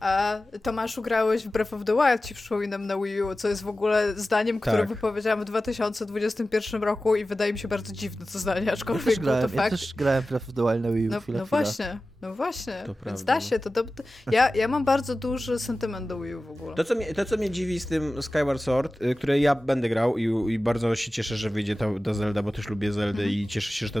A Tomaszu, grałeś w Breath of the Wild, ci przypominam na Wii U, co jest w ogóle zdaniem, które tak. wypowiedziałam w 2021 roku i wydaje mi się bardzo dziwne to zdanie, aczkolwiek ja grałem, to fakt. Ja też grałem w Breath of the Wild na Wii U. No, no właśnie, no właśnie, to więc prawda. da się. To, to, ja, ja mam bardzo duży sentyment do Wii U w ogóle. To co, mnie, to, co mnie dziwi z tym Skyward Sword, y, które ja będę grał i, i bardzo się cieszę, że wyjdzie ta, ta Zelda, bo też lubię Zeldę mhm. i cieszę się, że ta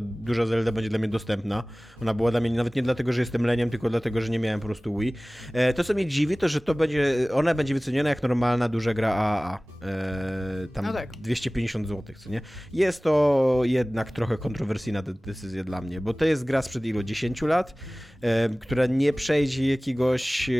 duża Zelda będzie dla mnie dostępna. Ona była dla mnie nawet nie dlatego, że jestem leniem, tylko dlatego, że nie miałem po prostu Wii. E, to, co mnie dziwi, to, że to będzie, ona będzie wyceniona jak normalna duża gra AAA. E, tam no tak. 250 zł, co nie? Jest to jednak trochę kontrowersyjna decyzja dla mnie, bo to jest gra sprzed ilu? 10 lat? E, która nie przejdzie jakiegoś. E,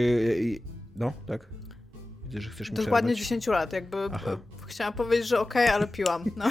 no, tak? Widzę, że chcesz mi Dokładnie przerwać. 10 lat, jakby Aha. chciałam powiedzieć, że okej, okay, ale piłam. No.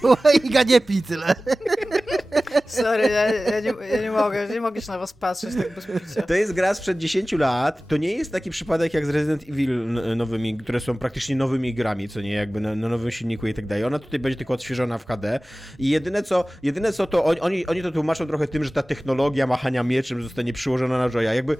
Iga, nie pij tyle. Sorry, ja, ja, nie, ja, nie, mogę, nie mogę się na was patrzeć tak bez picia. To jest gra sprzed 10 lat, to nie jest taki przypadek jak z Resident Evil nowymi, które są praktycznie nowymi grami, co nie, jakby na, na nowym silniku i tak dalej. Ona tutaj będzie tylko odświeżona w HD i jedyne co, jedyne co to oni, oni to tłumaczą trochę tym, że ta technologia machania mieczem zostanie przyłożona na Joya. Jakby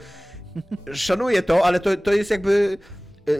szanuję to, ale to, to jest jakby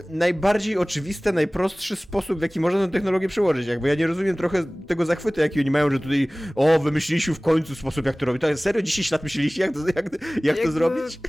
najbardziej oczywisty, najprostszy sposób, w jaki można tę technologię przełożyć. Jakby ja nie rozumiem trochę tego zachwytu, jaki oni mają, że tutaj o, wymyśliliśmy w końcu sposób, jak to robić. To serio 10 lat myśleliście, jak to, jak, jak jakby, to zrobić?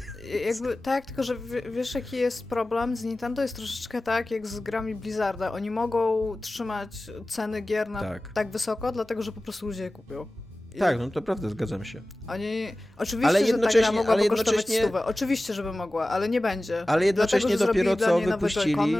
Jakby, tak, tylko że wiesz, jaki jest problem z Nintendo? Jest troszeczkę tak, jak z grami Blizzarda. Oni mogą trzymać ceny gier na tak, tak wysoko, dlatego, że po prostu ludzie je kupią. Tak, no to prawda, zgadzam się. Oni, oczywiście, ale że ta gra mogłaby jednocześnie... stówę. Oczywiście, żeby mogła, ale nie będzie. Ale jednocześnie Dlatego, dopiero co wypuścili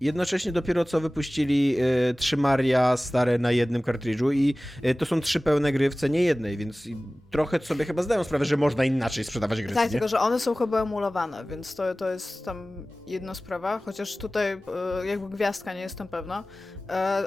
jednocześnie dopiero co wypuścili y, trzy Maria stare na jednym kartridżu i y, to są trzy pełne gry w cenie jednej, więc trochę sobie chyba zdają sprawę, że można inaczej sprzedawać gry. Tak, nie? tylko że one są chyba emulowane, więc to, to jest tam jedna sprawa, chociaż tutaj y, jakby gwiazdka nie jestem pewna.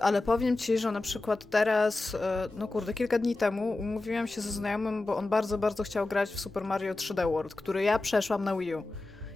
Ale powiem ci, że na przykład teraz, no kurde, kilka dni temu umówiłam się ze znajomym, bo on bardzo, bardzo chciał grać w Super Mario 3D World, który ja przeszłam na Wii U.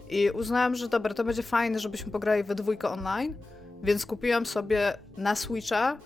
I uznałam, że dobra, to będzie fajne, żebyśmy pograli we dwójkę online, więc kupiłam sobie na Switcha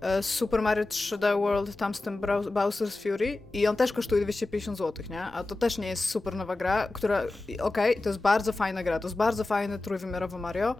e, Super Mario 3D World tam z tym Bowser's Fury i on też kosztuje 250 zł, nie? A to też nie jest super nowa gra, która, okej, okay, to jest bardzo fajna gra, to jest bardzo fajne trójwymiarowe Mario,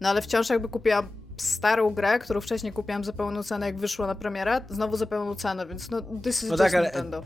no ale wciąż jakby kupiłam starą grę, którą wcześniej kupiłam za pełną cenę, jak wyszła na premierę, znowu za pełną cenę, więc no this is no tak, ale, Nintendo.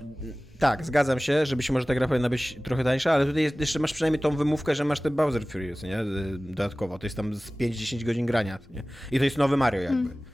Tak, zgadzam się, że być może ta gra powinna być trochę tańsza, ale tutaj jeszcze masz przynajmniej tą wymówkę, że masz ten Bowser Furious, nie? Dodatkowo, to jest tam z 5-10 godzin grania, nie? I to jest nowy Mario jakby. Hmm.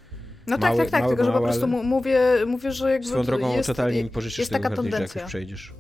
No mały, tak, tak, tak, tylko że po prostu mówię, mówię, że jakby Swoją drogą jest, totalnie mi pożyczysz jest taka tendencja. jak przejdziesz.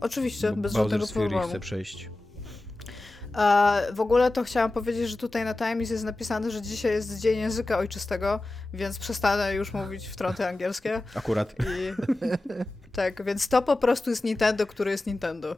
Oczywiście, bez żadnego problemu. chcę przejść. W ogóle to chciałam powiedzieć, że tutaj na Times jest napisane, że dzisiaj jest Dzień Języka Ojczystego, więc przestanę już mówić w trąty angielskie. Akurat. I, tak, więc to po prostu jest Nintendo, który jest Nintendo.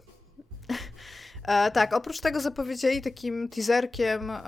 E, tak, oprócz tego zapowiedzieli takim teaserkiem e,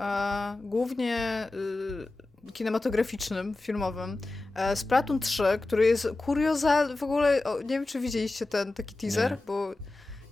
głównie e, kinematograficznym, filmowym e, Splatoon 3, który jest kuriozalny, w ogóle, o, nie wiem czy widzieliście ten taki teaser, nie. bo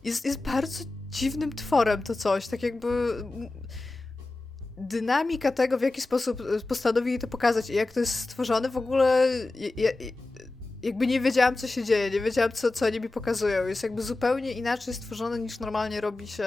jest, jest bardzo dziwnym tworem to coś, tak jakby dynamika tego, w jaki sposób e, postanowili to pokazać i jak to jest stworzone, w ogóle ja, jakby nie wiedziałam, co się dzieje, nie wiedziałam, co, co oni mi pokazują. Jest jakby zupełnie inaczej stworzone, niż normalnie robi się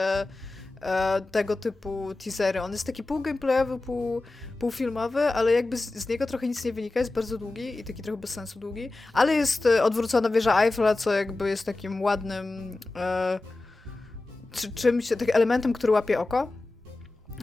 e, tego typu teasery. On jest taki pół gameplayowy, pół, pół filmowy, ale jakby z, z, niego trochę nic nie wynika, jest bardzo długi i taki trochę bez sensu długi, ale jest e, odwrócona wieża Eiffla, co jakby jest takim ładnym e, czy, czymś, takim elementem, który łapie oko.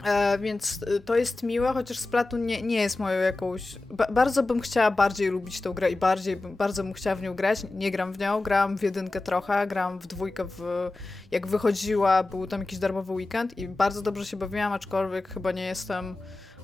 E, więc e, to jest miłe, chociaż Splatoon nie, nie jest moją jakąś... Ba bardzo bym chciała bardziej lubić tę grę i bardziej, bardzo bym chciała w nią grać. Nie gram w nią, grałam w jedynkę trochę, grałam w dwójkę w... Jak wychodziła, był tam jakiś darmowy weekend i bardzo dobrze się bawiłam, aczkolwiek chyba nie jestem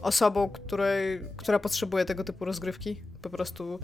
osobą, której, która potrzebuje tego typu rozgrywki, po prostu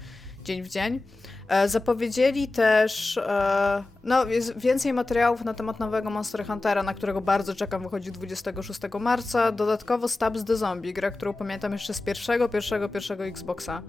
dzień w dzień. E, zapowiedzieli też, e, no więcej materiałów na temat nowego Monster Huntera, na którego bardzo czekam, wychodzi 26 marca. Dodatkowo Stabs the Zombie, gra, którą pamiętam jeszcze z pierwszego, pierwszego, pierwszego Xboxa.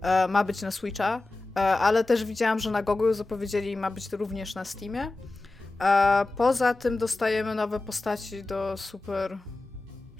E, ma być na Switcha, ale też widziałam, że na Google zapowiedzieli ma być również na Steamie. Poza tym dostajemy nowe postaci do Super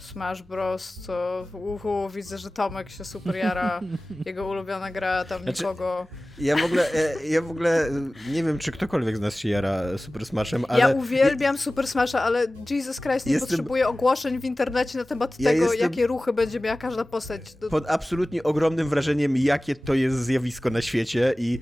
Smash Bros, co uhu, widzę, że Tomek się super jara, jego ulubiona gra, tam znaczy, nikogo ja w ogóle, e, ja w ogóle nie wiem, czy ktokolwiek z nas się jara Super Smashem, ale... Ja uwielbiam Super Smasha, ale Jesus Christ nie jestem... potrzebuję ogłoszeń w internecie na temat ja tego, jakie ruchy będzie miała każda postać. Pod absolutnie ogromnym wrażeniem, jakie to jest zjawisko na świecie i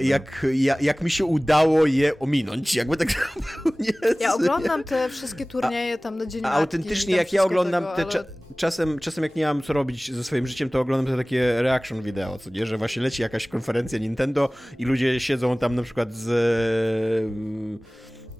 jak, jak, jak, mi się udało je ominąć, jakby tak nie Ja oglądam te wszystkie turnieje tam na dzień A autentycznie jak ja oglądam tego, te... Ale... Czasem, czasem jak nie mam co robić ze swoim życiem, to oglądam te takie reaction wideo, co nie? Że właśnie leci jakaś konferencja Nintendo i ludzie siedzą tam na przykład z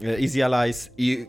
e, Easy Allies i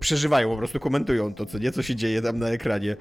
przeżywają, po prostu komentują to, co nie, co się dzieje tam na ekranie.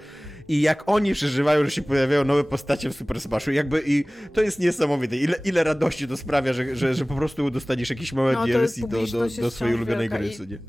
I jak oni przeżywają, że się pojawiają nowe postacie w Super Smashu, jakby i to jest niesamowite. Ile, ile radości to sprawia, że, że, że po prostu dostaniesz jakieś małe no, DLC do, do, do swojej ulubionej gry, co nie?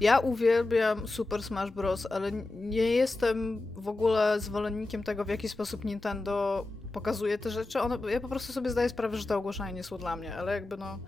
Ja uwielbiam Super Smash Bros., ale nie jestem w ogóle zwolennikiem tego, w jaki sposób Nintendo pokazuje te rzeczy. One, ja po prostu sobie zdaję sprawę, że te ogłoszenia nie są dla mnie, ale jakby no...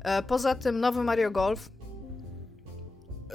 E, poza tym nowy Mario Golf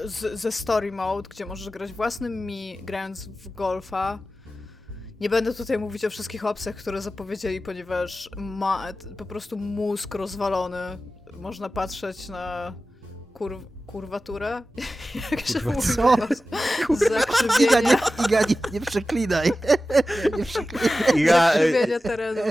z, ze Story Mode, gdzie możesz grać własnym mi, grając w golfa. Nie będę tutaj mówić o wszystkich opcjach, które zapowiedzieli, ponieważ ma po prostu mózg rozwalony. Można patrzeć na kur kurwaturę? Jak się Kurwa, mówi? Co? Iga, nie, Iga, nie, nie przeklinaj. Nie przeklinaj. Iga, Zakrzywienia terenu.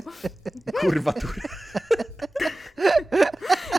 Kurwaturę.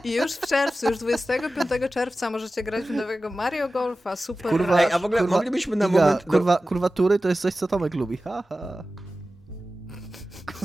I już w czerwcu, już 25 czerwca możecie grać w nowego Mario Golfa, super. Kurwa, Ej, a w ogóle kurwa, moglibyśmy na Iga, moment... Kurwa, kurwatury to jest coś, co Tomek lubi. Haha.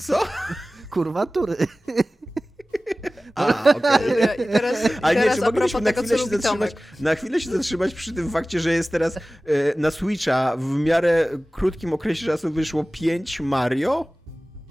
Co? Kurwatury. A, okay. I teraz, Ale nie, czy moglibyśmy na chwilę, się zatrzymać, na chwilę się zatrzymać przy tym fakcie, że jest teraz e, na Switcha w miarę krótkim okresie czasu wyszło 5 Mario?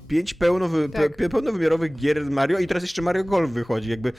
Pięć pełnowy, tak. pe, pełnowymiarowych gier Mario i teraz jeszcze Mario Golf wychodzi, jakby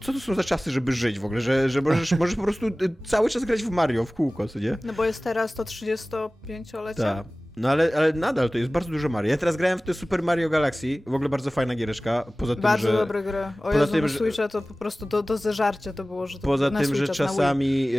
co to są za czasy, żeby żyć w ogóle, że, że możesz, możesz po prostu e, cały czas grać w Mario, w kółko, co nie? No bo jest teraz to 35-lecie. Tak. No ale, ale nadal to jest bardzo dużo Mario. Ja teraz grałem w te Super Mario Galaxy, w ogóle bardzo fajna giereszka. Poza tym, bardzo że, dobre gry. O poza Jezu, tym, że, Switcha to po prostu do, do zeżarcia to było, że to Poza tym, że czasami,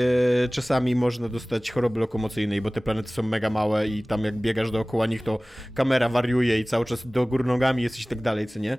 e, czasami można dostać choroby lokomocyjnej, bo te planety są mega małe i tam jak biegasz dookoła nich, to kamera wariuje i cały czas do gór nogami jesteś i tak dalej, co nie?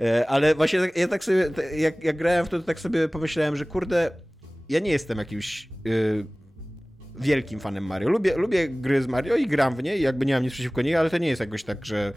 E, ale właśnie ja tak sobie, jak, jak grałem w to, to tak sobie pomyślałem, że kurde, ja nie jestem jakimś... E, wielkim fanem Mario. Lubię, lubię gry z Mario i gram w nie jakby nie mam nic przeciwko niej, ale to nie jest jakoś tak, że,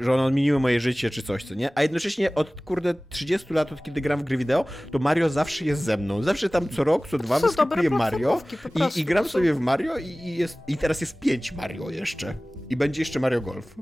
że one odmieniły moje życie czy coś, co nie? A jednocześnie od kurde 30 lat, od kiedy gram w gry wideo, to Mario zawsze jest ze mną. Zawsze tam co rok, co dwa wyskakuję Mario i, i gram sobie w Mario i, i, jest, i teraz jest 5 Mario jeszcze. I będzie jeszcze Mario Golf.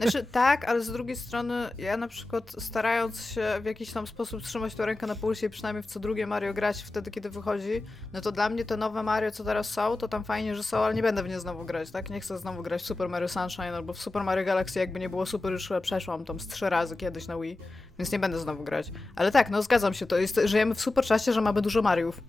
Znaczy tak, ale z drugiej strony ja na przykład starając się w jakiś tam sposób trzymać tę rękę na pulsie i przynajmniej w co drugie Mario grać wtedy, kiedy wychodzi, no to dla mnie te nowe Mario, co teraz są, to tam fajnie, że są, ale nie będę w nie znowu grać, tak? Nie chcę znowu grać w Super Mario Sunshine albo w Super Mario Galaxy, jakby nie było super, już przeszłam tam z trzy razy kiedyś na Wii, więc nie będę znowu grać. Ale tak, no zgadzam się, to jest, żyjemy w super czasie, że mamy dużo Mariów.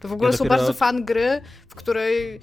To w ogóle ja są dopiero... bardzo fan gry, w której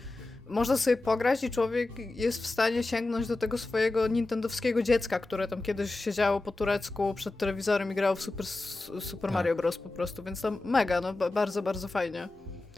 można sobie pograć i człowiek jest w stanie sięgnąć do tego swojego nintendowskiego dziecka, które tam kiedyś siedziało po turecku przed telewizorem i grało w Super, Super tak. Mario Bros. po prostu, więc to mega, no bardzo, bardzo fajnie.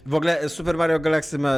W ogóle Super Mario Galaxy ma,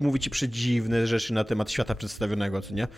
mówi ci przedziwne rzeczy na temat świata przedstawionego, co nie?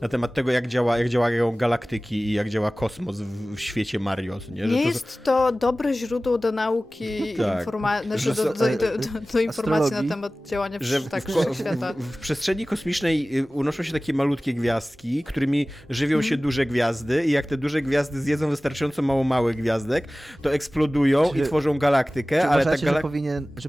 Na temat tego, jak, działa, jak działają galaktyki i jak działa kosmos w, w świecie Mario, co nie? Że nie to... jest to dobre źródło do nauki, tak. informa- znaczy do, do, do, do, informacji na temat działania że w, tak, w, świata. W, w, przestrzeni kosmicznej y, unoszą się takie malutkie gwiazdki, którymi żywią się hmm. duże gwiazdy i jak te duże gwiazdy zjedzą wystarczająco mało małych gwiazdek, to eksplodują czy, i tworzą galaktykę, czy ale ta galak... że powinien, że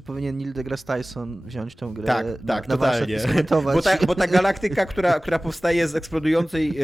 powinien Neil deGrasse Tyson wziąć tą grę tak, tak, na totalnie. Bo ta, bo ta galaktyka, która, która powstaje z eksplodującej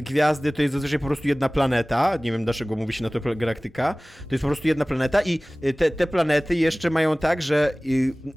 gwiazdy, to jest zazwyczaj po prostu jedna planeta. Nie wiem, dlaczego mówi się na to galaktyka. To jest po prostu jedna planeta i te, te planety jeszcze mają tak, że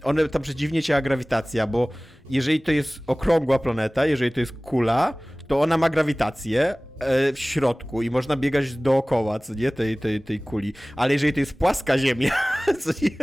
one tam przeciwnie działa grawitacja, bo jeżeli to jest okrągła planeta, jeżeli to jest kula, to ona ma grawitację, E, w środku i można biegać dookoła, co nie, tej, tej, tej kuli. Ale jeżeli to jest płaska ziemia, co nie,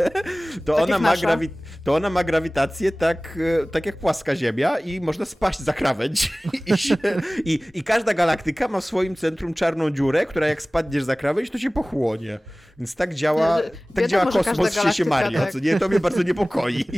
to, tak ona ma, grawi- to ona ma grawitację tak, e, tak jak płaska ziemia i można spaść za krawędź. I, się, i, I każda galaktyka ma w swoim centrum czarną dziurę, która jak spadniesz za krawędź, to się pochłonie. Więc tak działa, tak Wiadomo, działa kosmos w świecie Mario, tak. co nie? To mnie bardzo niepokoi.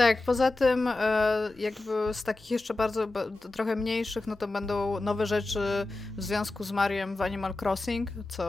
Tak, poza tym e, jakby z takich jeszcze bardzo trochę mniejszych, no to będą nowe rzeczy w związku z Mariem w Animal Crossing, co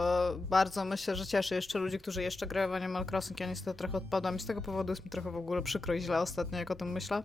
bardzo myślę, że cieszy jeszcze ludzi, którzy jeszcze grają w Animal Crossing. Ja niestety trochę odpadam i z tego powodu jest mi trochę w ogóle przykro i źle ostatnio, jak o tym myślę.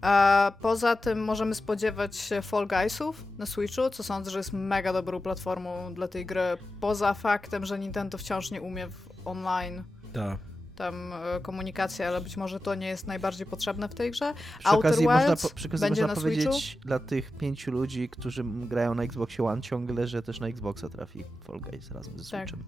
A poza tym możemy spodziewać się Fall Guysów na Switchu, co sądzę, że jest mega dobrą platformą dla tej gry, poza faktem, że Nintendo wciąż nie umie w online. Tak tam e, komunikację, ale być może to nie jest najbardziej potrzebne w tej grze. Przy Outer okazji Wilds można, po, przy okazji będzie można powiedzieć Switchu? dla tych pięciu ludzi, którzy grają na Xboxie One ciągle, że też na Xboxa trafi Fall Guys razem ze tak. Switchem.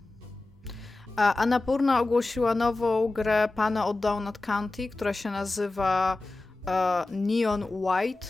A Annapurna ogłosiła nową grę Pana od Downut County, która się nazywa uh, Neon White.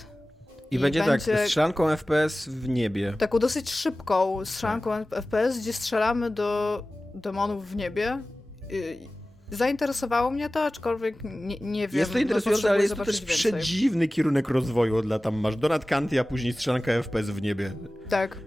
I, I będzie, będzie tak, strzelanką FPS w niebie. Taką dosyć szybką strzelanką tak. FPS, gdzie strzelamy do demonów w niebie. I, Zainteresowało mnie to, aczkolwiek nie, nie wiem. Jest to interesujące, ale jest to też więcej. przedziwny kierunek rozwoju dla tam masz Donat Kanty, a później strzelanka FPS w niebie. Tak.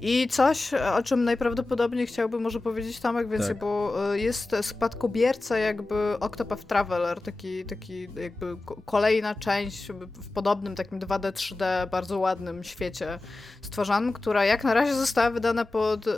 I coś, o czym najprawdopodobniej chciałbym może powiedzieć Tomek więcej, tak. bo e, jest spadkobierca jakby Octopath Traveler, taki, taki jakby kolejna część w podobnym takim 2D, 3D, bardzo ładnym świecie stworzonym, która jak na razie została wydana pod... Yy,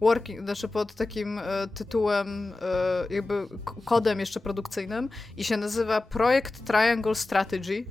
working, znaczy pod takim e, tytułem, e, jakby kodem jeszcze produkcyjnym i się nazywa Projekt Triangle Strategy.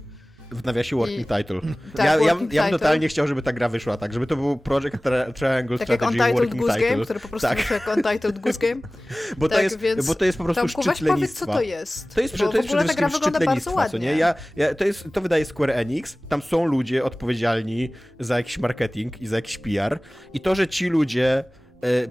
W nawiasie working I, title. Tak, ja, working ja, ja bym totalnie chciał, żeby ta gra wyszła tak, żeby to był Project tri Triangle tak Strategy jak Working Goose Title. Game, który po prostu tak. wyszło jako Untitled Goose Game. bo, tak, to jest, więc bo to jest po prostu Tomku, szczyt powiedz, co to jest. To jest, bo to jest przede wszystkim szczyt lenistwa, co nie? Ja, ja, to, jest, to wydaje Square Enix, tam są ludzie odpowiedzialni za jakiś marketing i za jakiś PR i to, że ci ludzie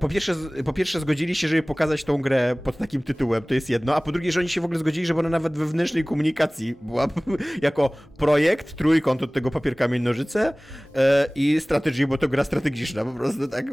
po pierwsze, po pierwsze zgodzili się, żeby pokazać tą grę pod takim tytułem, to jest jedno, a po drugie, że oni się w ogóle zgodzili, żeby ona nawet we wewnętrznej komunikacji była jako projekt, trójkąt od tego papier, kamień, nożyce e, i strategy, bo to gra strategiczna, po prostu tak.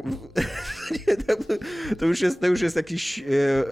to, już jest, to już jest jakiś,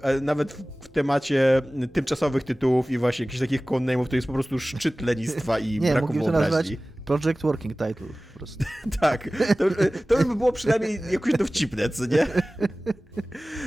e, nawet w temacie tymczasowych tytułów i właśnie jakichś takich codename'ów, to jest po prostu szczyt lenistwa i Nie, braku wyobraźni. Project Working Title po prostu. tak, to, to by było przynajmniej jakoś dowcipne, co nie?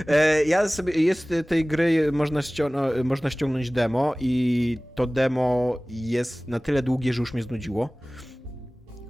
E, ja sobie, jest tej gry, można, ściągnąć, można ściągnąć demo i to demo jest na tyle długie, że już mnie znudziło.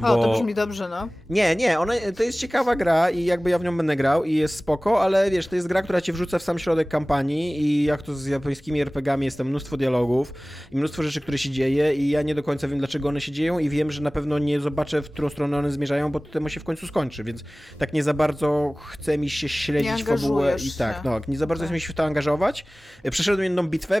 Bo... O, to brzmi dobrze, no. Nie, nie, ona, to jest ciekawa gra i jakby ja w nią będę grał i jest spoko, ale wiesz, to jest gra, która cię wrzuca w sam środek kampanii i jak to z japońskimi RPGami jest tam mnóstwo dialogów i mnóstwo rzeczy, które się dzieje i ja nie do końca wiem, dlaczego one się dzieją i wiem, że na pewno nie zobaczę, w którą stronę one zmierzają, bo to temu się w końcu skończy, więc tak nie za bardzo chce mi się śledzić fabułę i tak, no, nie za bardzo tak. chce mi się w to angażować. Przeszedłem jedną bitwę,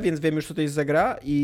więc wiem już, co to jest za gra i,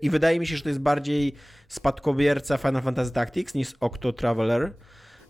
i, i wydaje mi się, że to jest bardziej spadkobierca Final Fantasy Tactics niż Octo Traveler,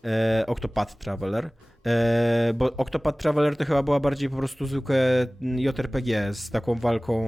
e, Octopath Traveler. E, bo Octopath Traveler to chyba była bardziej po prostu zwykłe JRPG z taką walką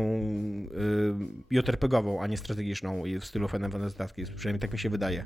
e, JRPG-ową, a nie strategiczną w stylu Final Fantasy Tactics. Przynajmniej tak mi się wydaje.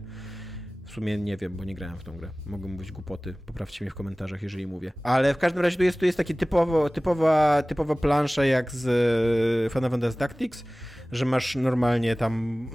W sumie nie wiem, bo nie grałem w tą grę. Mogą być głupoty. Poprawcie mnie w komentarzach, jeżeli mówię. Ale w każdym razie tu jest, tu jest taki typowo, typowa, typowa plansza jak z Final Fantasy Tactics, że masz normalnie tam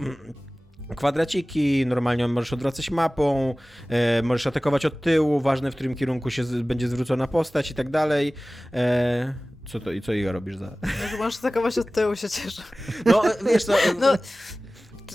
kwadraciki, normalnie możesz odwracać mapą, e, możesz atakować od tyłu, ważne w którym kierunku się z, będzie zwrócona postać i tak dalej. E, Co to i co Iga robisz za... No, że możesz atakować od tyłu, się cieszę. No, wiesz, no, No,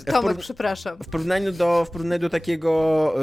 Tomek, przepraszam. w porównaniu do, w porównaniu do takiego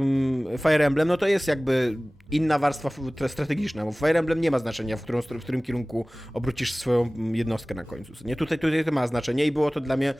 ym, Fire Emblem, no to jest jakby inna warstwa strategiczna, bo w Fire Emblem nie ma znaczenia, w, którą, w którym kierunku obrócisz swoją jednostkę na końcu. Nie, tutaj, tutaj to ma znaczenie i było to dla mnie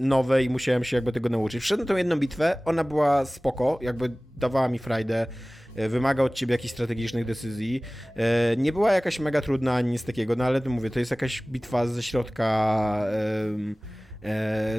nowe i musiałem się jakby tego nauczyć. Wszedłem tą jedną bitwę, ona była spoko, jakby dawała mi frajdę, e, wymaga od ciebie jakichś strategicznych decyzji. E, Nie była jakaś mega trudna ani nic takiego, no ale to mówię, to jest jakaś bitwa ze środka... e,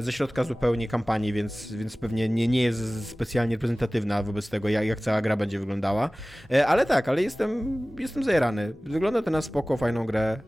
ze środka zupełnie kampanii, więc, więc pewnie nie, nie jest specjalnie reprezentatywna wobec tego, jak, jak cała gra będzie wyglądała. E, Ale tak, ale jestem, jestem zajarany. Wygląda to na spoko, fajną grę.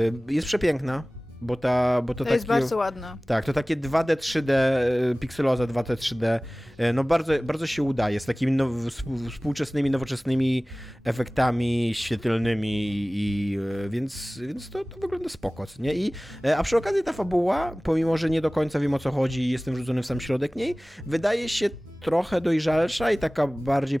E, Jest przepiękna, bo, ta, bo to, To takie... jest bardzo ładne. Tak, to takie 2D, 3D, e, pikseloza 2D, 3D, e, no bardzo, bardzo się udaje, z takimi now, współ- współczesnymi, nowoczesnymi efektami świetlnymi i e, więc, więc to, to wygląda spoko, nie? I, a przy okazji ta fabuła, pomimo, że nie do końca wiem o co chodzi i jestem rzucony w sam środek niej, wydaje się trochę dojrzalsza i taka bardziej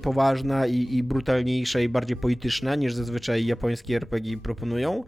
poważna i, i brutalniejsza i bardziej polityczna niż zazwyczaj japońskie RPG proponują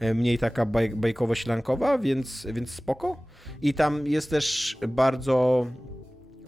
mniej taka baj, bajkowo-ślankowa, więc, więc spoko. I tam jest też bardzo,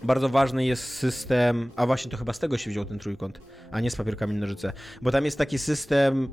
bardzo ważny jest system, a właśnie to chyba z tego się wziął ten trójkąt, a nie z papierkami nożyce, bo tam jest taki system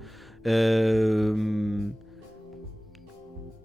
ym,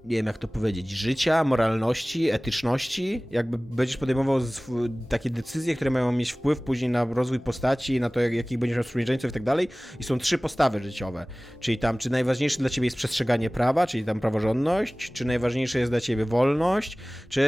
nie wiem jak to powiedzieć, życia, moralności, etyczności, jakby będziesz podejmował sw- takie decyzje, które mają mieć wpływ później na rozwój postaci, na to, jak, jakich będziesz miał wspólniczeństwo i tak dalej. I są trzy postawy życiowe. Czyli tam, czy najważniejsze dla ciebie jest przestrzeganie prawa, czyli tam praworządność, czy najważniejsze jest dla ciebie wolność, czy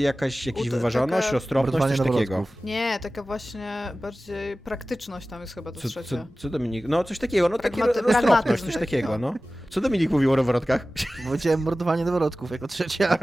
jakaś, jakaś U, to wyważoność, taka- roztropność, coś takiego. Nie, taka właśnie bardziej praktyczność tam jest chyba to Co, trzecie. co, co Dominik? No coś takiego, no takie Pragmaty- roztropność, coś taki, takiego, no. no. Co Dominik mówił o rowerowrotkach? Powiedziałem mordowanie noworodków jako trzecia.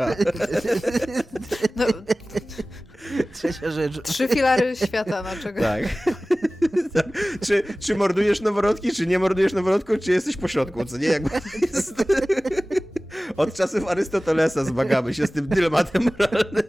No, trzecia rzecz. trzy filary świata, na czego... Tak. Tak. czy, czy mordujesz noworodki, czy nie mordujesz noworodków, czy jesteś pośrodku, co nie? Jakby jest... Od czasów Arystotelesa zmagamy się z tym dylematem moralnym.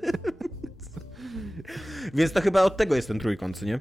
Więc to chyba od tego jest ten trójkąt, co nie?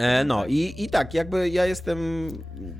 E, no i, i tak, jakby ja jestem,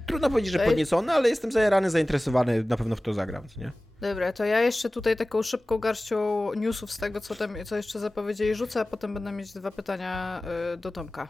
trudno powiedzieć, że podniecony, ale jestem zajarany, zainteresowany, na pewno w to zagram, nie? Dobra, to ja jeszcze tutaj taką szybką garścią newsów z tego, co, tam, co jeszcze zapowiedzieli rzucę, a potem będę mieć dwa pytania y, do Tomka.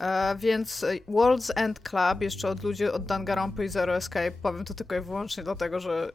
E, więc World's End Club, jeszcze od ludzi od Danganronpa i Zero Escape, powiem to tylko i wyłącznie dlatego, że,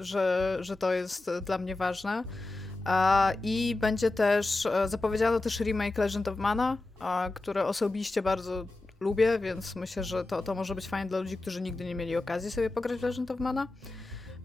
że, że to jest dla mnie ważne. I będzie też, e, zapowiedziano też remake Legend of Mana, które osobiście bardzo lubię, więc myślę, że to, to może być fajne dla ludzi, którzy nigdy nie mieli okazji sobie pograć w Legend of Mana.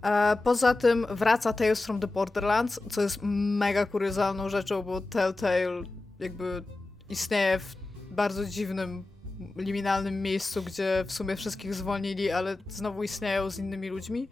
E, Poza tym wraca Tales from the Borderlands, co jest mega kuriozalną rzeczą, bo Telltale jakby istnieje w bardzo dziwnym, liminalnym miejscu, gdzie w sumie wszystkich zwolnili, ale znowu istnieją z innymi ludźmi.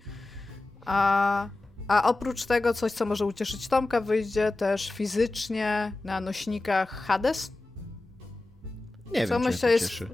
A, a oprócz tego coś, co może ucieszyć Tomka, wyjdzie też fizycznie na nośnikach Hades. Nie Co wiem, czy myślę mnie to jest- cieszy.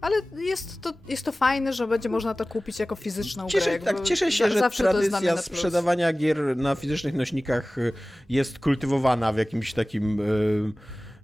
Ale jest to, jest to fajne, że będzie można to kupić jako fizyczną grę. Cieszę, jakby tak, cieszę się, że tradycja sprzedawania gier na fizycznych nośnikach y, jest kultywowana w jakimś takim y,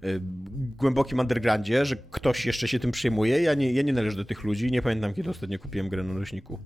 y, głębokim undergroundzie, że ktoś jeszcze się tym przejmuje. Ja nie, ja nie należę do tych ludzi. Nie pamiętam, kiedy ostatnio kupiłem grę na nośniku.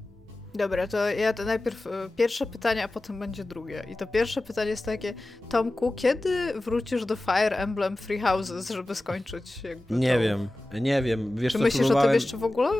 Dobra, to ja to najpierw y, pierwsze pytanie, a potem będzie drugie. I to pierwsze pytanie jest takie, Tomku, kiedy wrócisz do Fire Emblem Free Houses, żeby skończyć jakby Nie wiem, nie wiem. Wiesz, Czy co, myślisz o próbowałem... tym jeszcze w ogóle?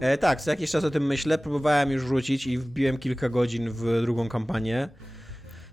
E, tak, co jakiś czas o tym myślę. Próbowałem już wrócić i wbiłem kilka godzin w drugą kampanię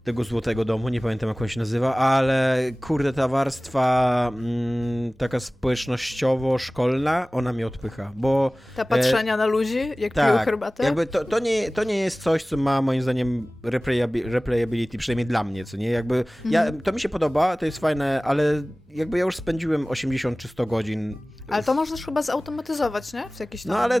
tego Złotego Domu, nie pamiętam jak on się nazywa, ale kurde, ta warstwa mm, taka społecznościowo-szkolna, ona mnie odpycha, bo Ta patrzenia na ludzi, jak piją tak, herbatę? jakby to, to, nie, to nie jest coś, co ma moim zdaniem replayabi- replayability, przynajmniej dla mnie, co nie, jakby ja, to mi się podoba, to jest fajne, ale jakby ja już spędziłem 80 czy 100 godzin Ale to możesz chyba zautomatyzować, nie? W jakiś tam... no ale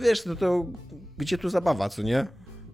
wiesz, to, to gdzie tu zabawa, co nie?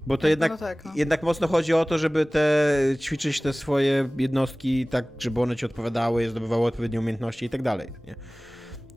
Bo to No, jednak, no tak, no. jednak mocno chodzi o to, żeby te ćwiczyć te swoje jednostki tak, żeby one ci odpowiadały, zdobywały odpowiednie umiejętności i tak dalej. Nie?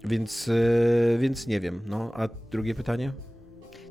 Więc, yy, więc nie wiem. No, a drugie pytanie?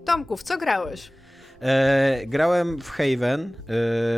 Tomku, w co grałeś? E, grałem w Haven,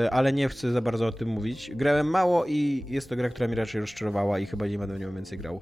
e, ale nie chcę za bardzo o tym mówić. Grałem mało i jest to gra, która mi raczej rozczarowała i chyba nie będę w nią więcej grał.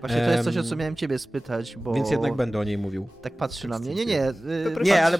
Właśnie to jest coś, o co miałem ciebie spytać, bo Więc jednak będę o niej mówił. tak patrzy na mnie. Nie, nie. y. Nie, ale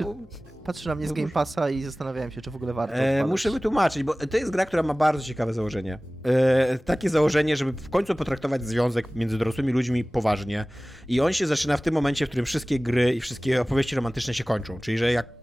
patrzy na mnie z Game Passa i zastanawiałem się, czy w ogóle warto. E, muszę wytłumaczyć, bo to jest gra, która ma bardzo ciekawe założenie. E, takie założenie, żeby w końcu potraktować związek między dorosłymi ludźmi poważnie. I on się zaczyna w tym momencie, w którym wszystkie gry i wszystkie opowieści romantyczne się kończą. Czyli, że jak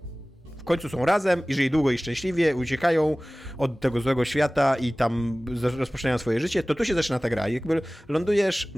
w końcu są razem i żyją długo i szczęśliwie, uciekają od tego złego świata i tam rozpoczynają swoje życie, to tu się zaczyna ta gra. I jakby lądujesz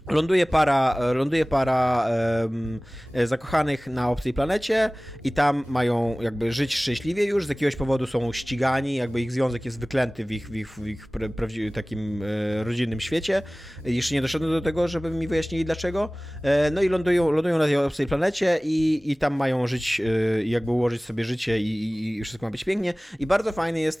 Ląduje para, ląduje para um, zakochanych na obcej planecie i tam mają jakby żyć szczęśliwie już, z jakiegoś powodu są ścigani, jakby ich związek jest wyklęty w ich, w ich, w ich prawdziwym takim e, rodzinnym świecie. Jeszcze nie doszedłem do tego, żeby mi wyjaśnili dlaczego. E, no i lądują, lądują na tej obcej planecie i, i tam mają żyć e, i jakby ułożyć sobie życie i, i, wszystko ma być pięknie. I bardzo fajny jest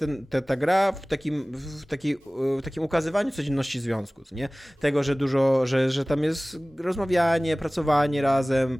ten, ta, ta gra w takim, w, taki, w takim ukazywaniu codzienności związku, nie? Tego, że dużo, że że tam jest rozmawianie, pracowanie razem,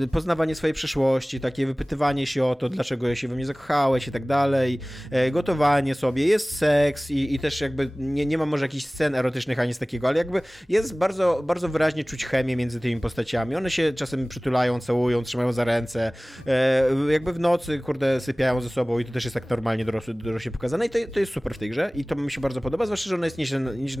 poznawanie swojej przeszłości, takie wypytywanie się o to, dlaczego się we mnie zakochałeś i tak dalej, e, gotowanie sobie, jest seks i, i też jakby nie, nie ma może jakichś scen erotycznych ani z takiego, ale jakby jest bardzo, bardzo wyraźnie czuć chemię między tymi postaciami. One się czasem przytulają, całują, trzymają za ręce, e, jakby w nocy, kurde, sypiają ze sobą i to też jest tak normalnie dorosły, dorośnie pokazane i to, to jest super w tej grze i to mi się bardzo podoba, zwłaszcza, że ona jest nieźle, nieźle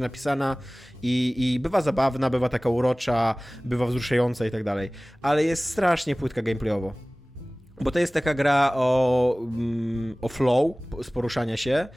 napisana i, i bywa zabawna, zabawna, bywa taka urocza, bywa wzruszająca i tak dalej. Ale jest strasznie płytka gameplayowo. Bo to jest taka gra o, mm, o flow z poruszania się,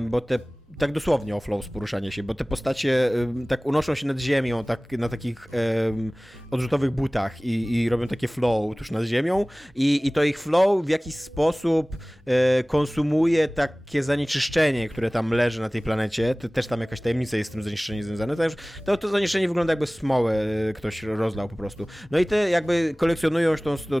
bo te tak dosłownie o flow z poruszania się, bo te postacie tak unoszą się nad ziemią, tak na takich um, odrzutowych butach i, i, robią takie flow tuż nad ziemią i, i to ich flow w jakiś sposób e, konsumuje takie zanieczyszczenie, które tam leży na tej planecie. To też tam jakaś tajemnica jest z tym zanieczyszczeniem związana. To, to, to zanieczyszczenie wygląda jakby smołę e, ktoś rozlał po prostu. No i te jakby kolekcjonują tą,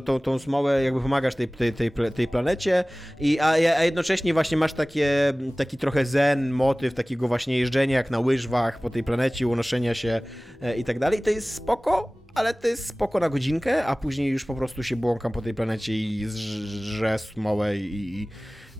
tą, tą smołę, jakby pomagasz tej, tej, tej, tej planecie, i, a, a jednocześnie właśnie masz takie, taki trochę zen, motyw takiego właśnie jeżdżenia jak na łyżwach po tej planecie, unoszenia się e, i tak dalej. To jest spoko, ale to jest spoko na godzinkę, a później już po prostu się błąkam po tej planecie i żre smołę i, i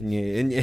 nie, nie.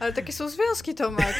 Ale takie są związki, Tomek.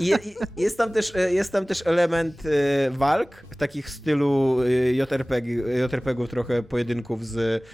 Je, jest, tam też, e, jest tam też element e, walk, takich stylu JRPG, JRPG-ów, trochę pojedynków z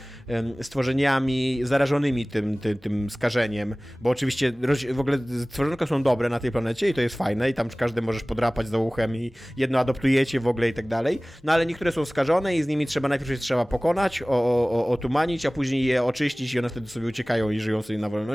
stworzeniami zarażonymi tym, tym, tym skażeniem, bo oczywiście w ogóle stworzonka są dobre na tej planecie i to jest fajne i tam każdy możesz podrapać za uchem i jedno adoptujecie w ogóle i tak dalej, no ale niektóre są skażone i z nimi trzeba najpierw je trzeba pokonać, o, o, otumanić, a później je oczyścić i one wtedy sobie uciekają i żyją sobie na wolności,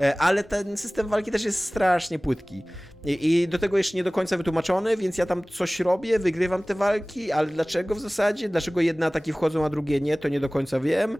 e, ale ten system walki też jest strasznie płytki. I, do tego jeszcze nie do końca wytłumaczony, więc ja tam coś robię, wygrywam te walki, ale dlaczego w zasadzie? Dlaczego jedne ataki wchodzą, a drugie nie, to nie do końca wiem.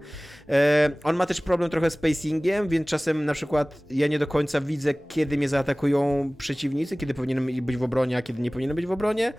E, on ma też problem trochę z pacingiem, więc czasem na przykład ja nie do końca widzę, kiedy mnie zaatakują przeciwnicy, kiedy powinienem być w obronie, a kiedy nie powinienem być w obronie.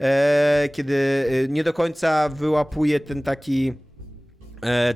E, kiedy nie do końca wyłapuję ten taki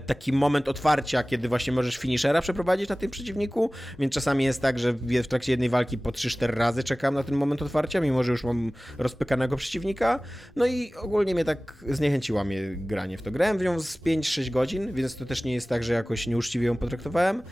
taki moment otwarcia, kiedy właśnie możesz finishera przeprowadzić na tym przeciwniku, więc czasami jest tak, że w trakcie jednej walki po 3-4 razy czekam na ten moment otwarcia, mimo że już mam rozpykanego przeciwnika. No i ogólnie mnie tak zniechęciła mnie granie w to. Grałem w nią z 5-6 godzin, więc to też nie jest tak, że jakoś nieuczciwie ją potraktowałem,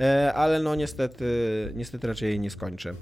e, ale no niestety, niestety raczej jej nie skończę.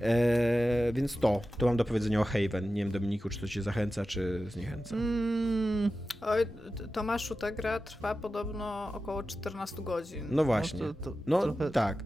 Eee, więc to, to mam do powiedzenia o Haven. Nie wiem, Dominiku, czy to cię zachęca, czy zniechęca. Mm, oj, Tomaszu, ta gra trwa podobno około 14 godzin. No właśnie. No, to, to no trochę... tak.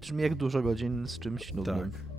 Brzmi jak dużo godzin z czymś nudnym. Tak.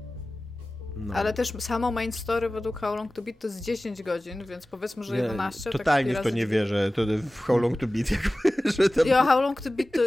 No. Ale też samo main story według How Long To Beat to jest 10 godzin, więc powiedzmy, że 11. Tak totalnie tak w to nie wierzę, to w How Long To Beat jakby, że tam... Ja How Long To Beat, to,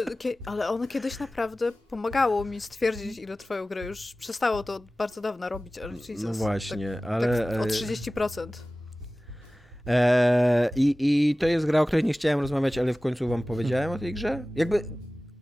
ale ono kiedyś naprawdę pomagało mi stwierdzić, ile trwają gry. Już przestało to bardzo dawno robić, ale Jesus, No właśnie, tak, ale... Tak o 30%. Eee, i, I to jest gra, o której nie chciałem rozmawiać, ale w końcu wam powiedziałem o tej grze. Jakby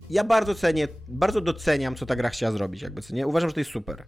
ja bardzo cenię, bardzo doceniam, co ta gra chciała zrobić, jakby, co nie? Uważam, że to jest super.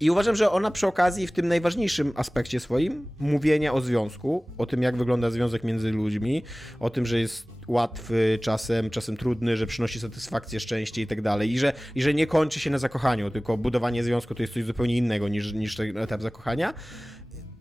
I uważam, że ona przy okazji w tym najważniejszym aspekcie swoim, mówienia o związku, o tym, jak wygląda związek między ludźmi, o tym, że jest łatwy, czasem, czasem trudny, że przynosi satysfakcję, szczęście i tak dalej. I że, I że nie kończy się na zakochaniu, tylko budowanie związku to jest coś zupełnie innego niż, niż ten etap zakochania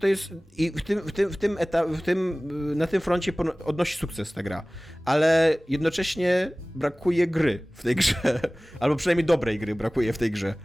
to jest i w tym, w tym, w tym, etap, w tym na tym froncie odnosi sukces ta gra, ale jednocześnie brakuje gry w tej grze, albo przynajmniej dobrej gry brakuje w tej grze.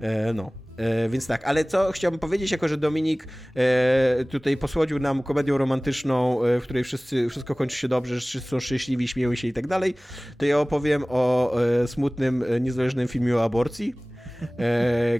E, no. E, więc tak, ale co chciałbym powiedzieć, jako że Dominik e, tutaj posłodził nam komedią romantyczną, w której wszyscy, wszystko kończy się dobrze, że wszyscy są szczęśliwi, śmieją się i tak dalej, to ja opowiem o smutnym, niezależnym filmie o aborcji,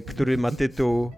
który ma tytuł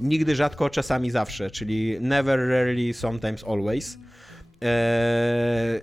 Nigdy, rzadko, czasami zawsze, czyli Never, Rarely, Sometimes, Always.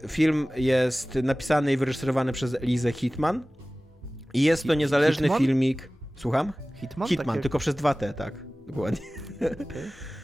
Film jest napisany i wyreżyserowany przez Lizę Hitman. I jest to niezależny Hitman? filmik. Słucham? Hitman? Hitman, tylko przez dwa T, tak. Dokładnie. Okay.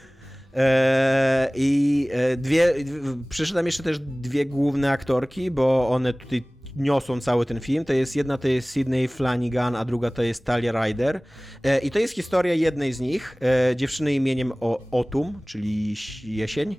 E, I e, dwie, przyszedłem jeszcze też dwie główne aktorki, bo one tutaj niosą cały ten film. To jest jedna to jest Sydney Flanagan, a druga to jest Talia Ryder. E, I to jest historia jednej z nich, dziewczyny imieniem Otum, czyli jesień,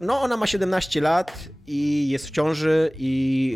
no, ona ma 17 lat i jest w ciąży i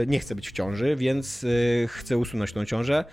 yy, nie chce być w ciąży, więc chce usunąć tą ciążę.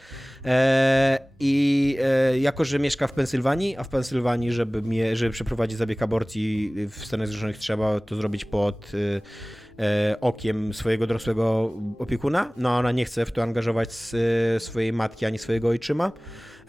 E, I e, jako, że mieszka w Pensylwanii, a w Pensylwanii, żeby, żeby przeprowadzić zabieg aborcji w Stanach Zjednoczonych trzeba to zrobić pod okiem swojego dorosłego opiekuna, no ona nie chce w to angażować swojej matki ani swojego ojczyma.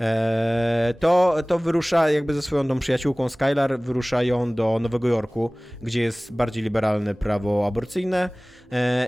E, to, to wyrusza jakby ze swoją tą przyjaciółką Skylar, wyruszają do Nowego Jorku, gdzie jest bardziej liberalne prawo aborcyjne e,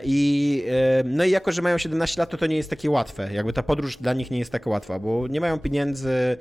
i e, no i jako, że mają 17 lat, to to nie jest takie łatwe. Jakby ta podróż dla nich nie jest taka łatwa, bo nie mają pieniędzy.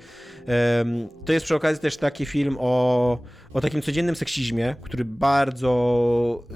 To jest przy okazji też taki film o, o takim codziennym seksizmie, który bardzo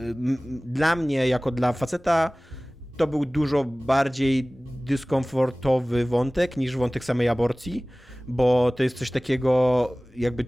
dla mnie, jako dla faceta, to był dużo bardziej dyskomfortowy wątek niż wątek samej aborcji, bo to jest coś takiego jakby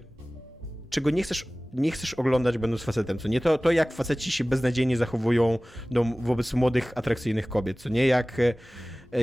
czego nie chcesz, nie chcesz oglądać będąc facetem, co nie? To, to jak faceci się beznadziejnie zachowują do, wobec młodych, atrakcyjnych kobiet, co nie? Jak,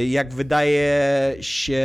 jak wydaje się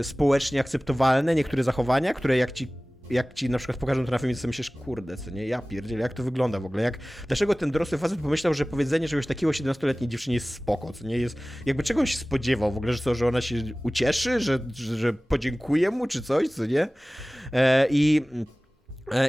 y, społecznie akceptowalne niektóre zachowania, które jak ci jak ci na przykład pokażą to na filmie, to myślisz, kurde, co nie, ja pierdzielę, jak to wygląda w ogóle, jak, dlaczego ten dorosły facet pomyślał, że powiedzenie czegoś takiego 17-letniej dziewczynie jest spoko, co nie, jest, jakby czegoś spodziewał w ogóle, że co, że ona się ucieszy, że, że, że podziękuje mu, czy coś, co nie, e, i, e,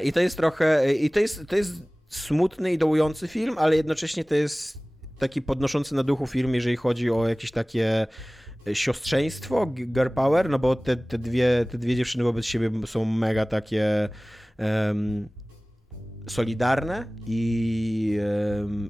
i to jest trochę, i to jest, to jest smutny i dołujący film, ale jednocześnie to jest taki podnoszący na duchu film, jeżeli chodzi o jakieś takie siostrzeństwo, girl power, no bo te, te, dwie, te dwie dziewczyny wobec siebie są mega takie um, solidarne i,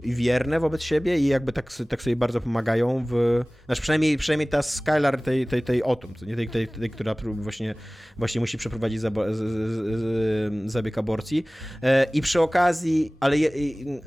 i wierne wobec siebie i jakby tak, tak sobie bardzo pomagają w... Znaczy przynajmniej, przynajmniej ta Skylar tej, tej, tej Otum, nie tej, tej, tej, która właśnie, właśnie musi przeprowadzić zab- z, z, z, zabieg aborcji. E, I przy okazji, ale je,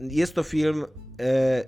jest to film e,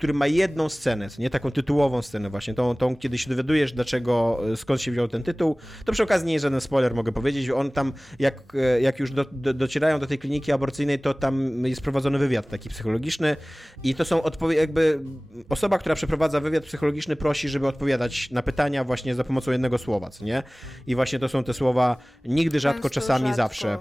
który ma jedną scenę, nie taką tytułową scenę właśnie, tą, tą kiedy się dowiadujesz dlaczego, e, skąd się wziął ten tytuł, to przy okazji nie jest żaden spoiler, mogę powiedzieć, on tam, jak, e, jak już do, do, docierają do tej kliniki aborcyjnej, to tam jest prowadzony wywiad taki psychologiczny i to są odpowiedzi, jakby osoba, która przeprowadza wywiad psychologiczny prosi, żeby odpowiadać na pytania właśnie za pomocą jednego słowa, co nie? I właśnie to są te słowa nigdy, rzadko, Często czasami, rzadko. zawsze.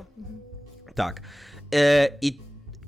Tak. E, I,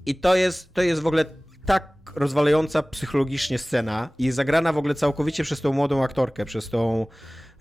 i to, jest, to jest w ogóle tak rozwalająca psychologicznie scena i zagrana w ogóle całkowicie przez tą młodą aktorkę, przez tą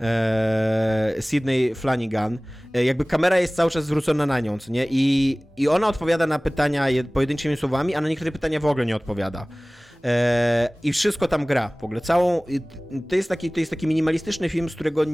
e, Sydney Flanagan. E, jakby kamera jest cały czas zwrócona na nią, nie? I, I ona odpowiada na pytania pojedynczymi słowami, a na niektóre pytania w ogóle nie odpowiada. E, I wszystko tam gra w ogóle. Całą, to, jest taki, to jest taki minimalistyczny film, z którego,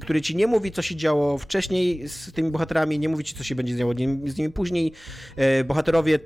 który ci nie mówi, co się działo wcześniej z tymi bohaterami, nie mówi ci, co się będzie działo z nimi później. E, bohaterowie,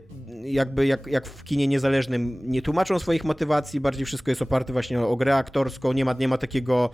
jakby jak, jak w kinie niezależnym, nie tłumaczą swoich motywacji, bardziej wszystko jest oparte właśnie o grę aktorską, nie ma, nie ma takiego,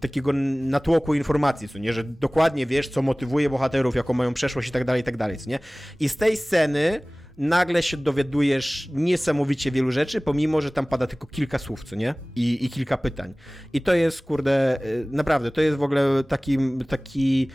takiego natłoku informacji, co nie, że dokładnie wiesz, co motywuje bohaterów, jaką mają przeszłość i tak dalej, i tak dalej, nie. I z tej sceny nagle się dowiadujesz niesamowicie wielu rzeczy, pomimo, że tam pada tylko kilka słów, co nie? I, i kilka pytań. I to jest, kurde, y, naprawdę, to jest w ogóle taki, taki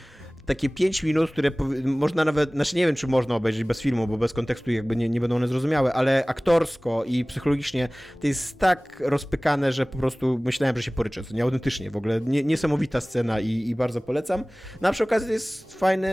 takie 5 minut, które można nawet, znaczy nie wiem, czy można obejrzeć bez filmu, bo bez kontekstu jakby nie, nie będą one zrozumiałe, ale aktorsko i psychologicznie to jest tak rozpykane, że po prostu myślałem, że się poryczę, to nie autentycznie, w ogóle nie, niesamowita scena i, i bardzo polecam. No a przy okazji to jest fajny,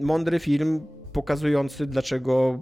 mądry film, pokazujący dlaczego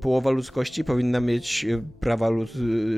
połowa ludzkości powinna mieć e, prawa lud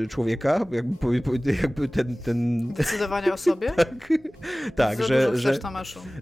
człowieka, jakby, jakby ten, ten... Decydowanie o sobie? tak, tak że, że,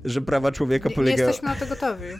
że prawa człowieka polegają... Nie jesteśmy na to gotowi.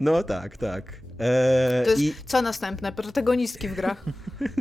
No, no tak, tak. Eee, to jest i... co następne? Protagonistki w grach.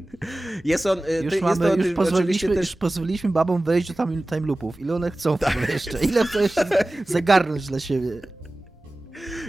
jest on. E, już, mamy, jest on, już, pozwoliliśmy, też... już pozwoliliśmy babom wejść do time, time loopów. Ile one chcą tak. jeszcze? Ile to jeszcze zagarnąć dla siebie?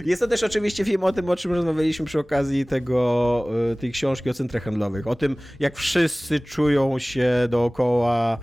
Jest to też oczywiście film o tym, o czym rozmawialiśmy przy okazji tego, e, tej książki o centrach handlowych. O tym, jak wszyscy czują się dookoła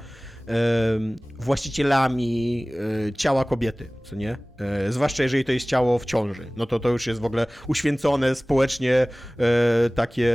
właścicielami e, ciała kobiety, co nie? E, zwłaszcza jeżeli to jest ciało w ciąży. No to to już jest w ogóle uświęcone, społecznie e, takie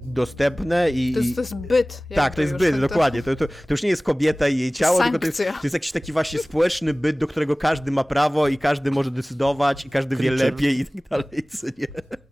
dostępne i... To jest, to jest byt. Tak, to jest byt, tak dokładnie. To, to, to, już nie jest kobieta i jej ciało, Sankcja. tylko to jest, to jest jakiś taki właśnie społeczny byt, do którego każdy ma prawo i każdy może decydować i każdy wie lepiej i tak dalej, co nie?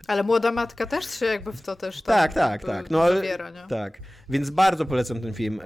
Ale młoda matka też się jakby w to też tak, tak, tak, tak. No, zabiera, nie? Tak, więc bardzo polecam ten film.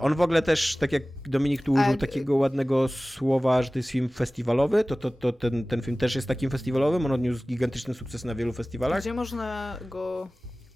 On w ogóle też, tak jak Dominik tu użył takiego ładnego słowa, że to jest film festiwalowy, to, to, to ten, ten film też jest takim festiwalowym. On odniósł gigantyczny sukces na wielu festiwalach. Gdzie można go.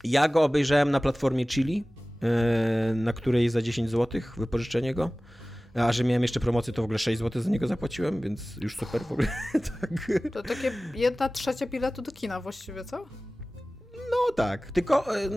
Ja go obejrzałem na platformie Chili, e, na której za 10 zł wypożyczenie go. A że miałem jeszcze promocję, to w ogóle 6 zł za niego zapłaciłem, więc już super w ogóle. tak. To takie jedna trzecia biletu do kina właściwie, co? No tak, tylko, e,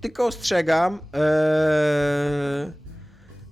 tylko ostrzegam, ee,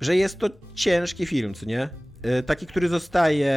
że jest to ciężki film, co nie? E, taki, który zostaje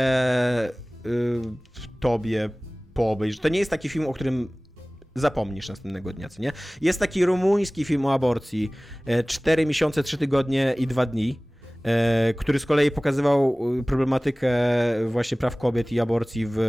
w tobie po obejrzeniu. To nie jest taki film, o którym zapomnisz następnego dnia, co nie? Jest taki rumuński film o aborcji, 4 miesiące, 3 tygodnie i 2 dni, e, który z kolei pokazywał problematykę właśnie praw kobiet i aborcji w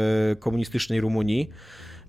komunistycznej Rumunii.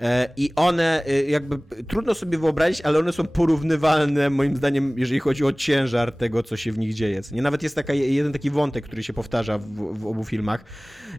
E, I one, e, jakby trudno sobie wyobrazić, ale one są porównywalne, moim zdaniem, jeżeli chodzi o ciężar tego, co się w nich dzieje. Nie nawet jest taka, jeden taki wątek, który się powtarza w, w obu filmach.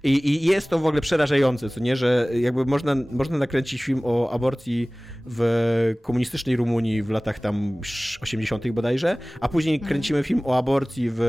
I, I, jest to w ogóle przerażające, co nie, że jakby można, można nakręcić film o aborcji w komunistycznej Rumunii w latach tam 80. bodajże, a później mhm. kręcimy film o aborcji w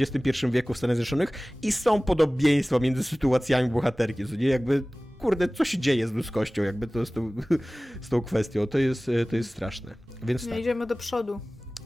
XXI wieku w Stanach Zjednoczonych i są podobieństwa między sytuacjami bohaterki, co nie, jakby kurde, co się dzieje z ludzkością, jakby to z tą, z tą kwestią. To jest, to jest straszne. Więc nie tak. idziemy do przodu.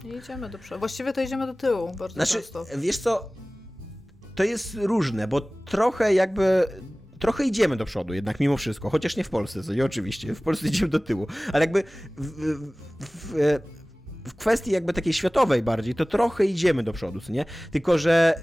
Nie idziemy do przodu. Właściwie to idziemy do tyłu bardzo znaczy, często. Wiesz co, to jest różne, bo trochę jakby trochę idziemy do przodu jednak mimo wszystko, chociaż nie w Polsce, co nie oczywiście, w Polsce idziemy do tyłu, ale jakby w, w, w, w kwestii jakby takiej światowej bardziej, to trochę idziemy do przodu, co nie? Tylko, że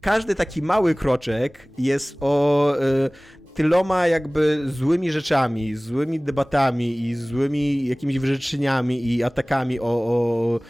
każdy taki mały kroczek jest o y, tyloma jakby złymi rzeczami, złymi debatami i złymi jakimiś wyrzeczeniami i atakami o, o,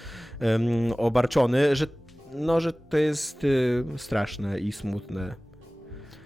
um, obarczony, że, no, że to jest y, straszne i smutne.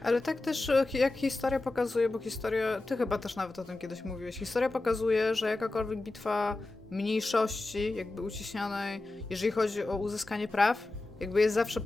Ale tak też jak historia pokazuje, bo historia, ty chyba też nawet o tym kiedyś mówiłeś, historia pokazuje, że jakakolwiek bitwa mniejszości, jakby uciśnionej, jeżeli chodzi o uzyskanie praw, jakby jest zawsze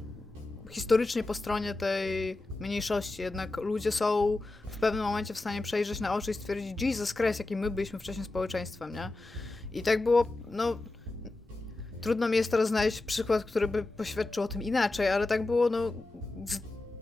historycznie po stronie tej mniejszości, jednak ludzie są w pewnym momencie w stanie przejrzeć na oczy i stwierdzić Jesus Christ, jakim my byliśmy wcześniej społeczeństwem, nie? I tak było, no... Trudno mi jest teraz znaleźć przykład, który by poświadczył o tym inaczej, ale tak było, no...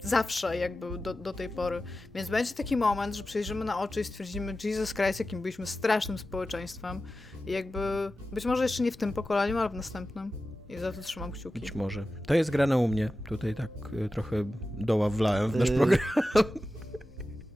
Zawsze jakby do, do tej pory. Więc będzie taki moment, że przejrzymy na oczy i stwierdzimy Jesus Christ, jakim byliśmy strasznym społeczeństwem. I jakby, być może jeszcze nie w tym pokoleniu, ale w następnym. I za to trzymam kciuki. Być może. To jest grane u mnie. Tutaj tak y, trochę doła wlałem w nasz y, program.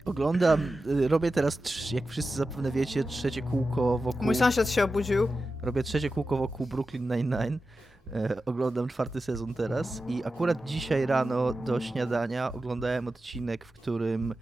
Oglądam, y, robię teraz, jak wszyscy zapewne wiecie, trzecie kółko wokół... Mój sąsiad się obudził. Robię trzecie kółko wokół Brooklyn Nine-Nine. E, oglądam czwarty sezon teraz i akurat dzisiaj rano do śniadania oglądałem odcinek, w którym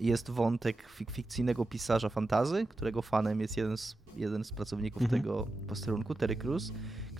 jest wątek fik fikcyjnego pisarza fantazy, którego fanem jest jeden z, jeden z pracowników mhm. tego posterunku, Terry Crews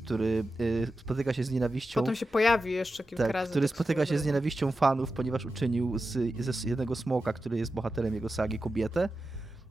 który y, spotyka się z nienawiścią. Potem się pojawi jeszcze kilka tak, razy. Który tak spotyka się z nienawiścią fanów, ponieważ uczynił z, z jednego smoka, który jest bohaterem jego sagi, kobietę.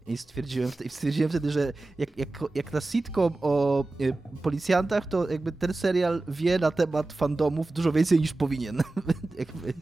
I stwierdziłem, stwierdziłem wtedy, że jak, jak, jak na sitcom o y, policjantach, to jakby ten serial wie na temat fandomów dużo więcej niż powinien. jakby.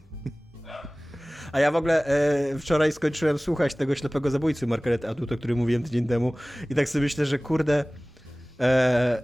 A ja w ogóle e, wczoraj skończyłem słuchać tego ślepego zabójcy Margaret Atwood, o którym mówiłem tydzień temu i tak sobie myślę, że kurde, e,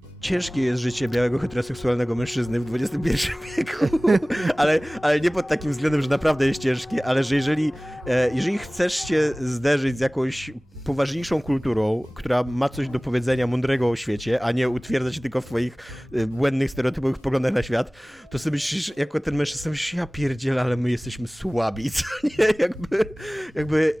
ciężkie jest życie białego heteroseksualnego mężczyzny w XXI wieku, ale, ale nie pod takim względem, że naprawdę jest ciężkie, ale że jeżeli, e, jeżeli chcesz się zderzyć z jakąś poważniejszą kulturą, która ma coś do powiedzenia mądrego o świecie, a nie utwierdza się tylko w twoich e, błędnych, stereotypowych poglądach na świat, to sobie myślisz, jako ten mężczyzna, myślisz, ja pierdzielę, ale my jesteśmy słabi, co nie? Jakby, jakby,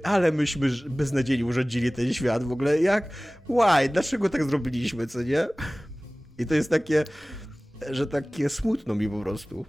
ale myśmy beznadziejnie urządzili ten świat w ogóle, jak, why, dlaczego tak zrobiliśmy, co nie? I to jest takie, że takie smutno mi po prostu.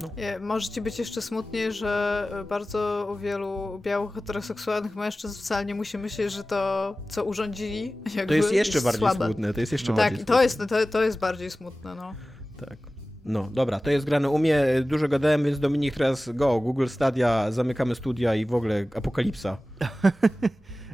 No. Może ci być jeszcze smutniej, że bardzo u wielu białych heteroseksualnych mężczyzn wcale nie musi myśleć, że to, co urządzili, to jest jeszcze jest bardziej słabe. smutne. To jest jeszcze no. bardziej tak, to jest, to, to jest bardziej smutne, no. Tak. No, dobra, to jest grane u mnie. Dużo gadałem, więc Dominik teraz go, Google Stadia, zamykamy studia i w ogóle apokalipsa.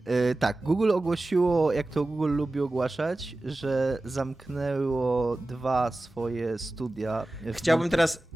E, tak, Google ogłosiło, jak to Google lubi ogłaszać, że zamknęło dwa swoje studia. Chciałbym teraz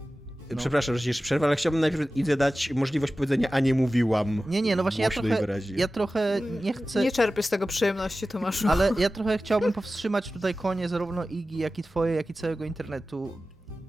no. Przepraszam, że jeszcze przerwę, ale chciałbym najpierw Idze dać możliwość powiedzenia, a nie mówiłam. Nie, nie, no właśnie ja trochę, ja trochę nie chcę... Nie czerpię z tego przyjemności, Tomaszu. Ale ja trochę chciałbym powstrzymać tutaj konie zarówno Igi, jak i twoje, jak i całego internetu,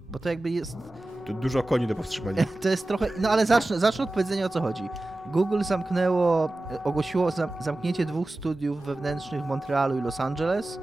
bo to jakby jest tu dużo koni do powstrzymania. To jest trochę. No ale zacznę, zacznę od powiedzenia o co chodzi. Google zamknęło, ogłosiło zamknięcie dwóch studiów wewnętrznych w Montrealu i Los Angeles,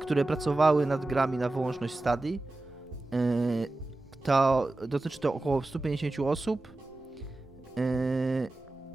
które pracowały nad grami na wyłączność Study. E, to dotyczy to około 150 osób.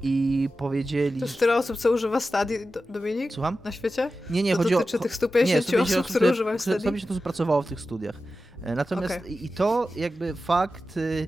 I powiedzieli. To jest tyle osób, co używa Stadi, Dominik? Słucham? Na świecie? Nie, nie, to chodzi dotyczy o. tych 150, nie, 150 osób, które używają Stadi. 150 osób pracowało w tych studiach. E, natomiast okay. i to jakby fakt, y,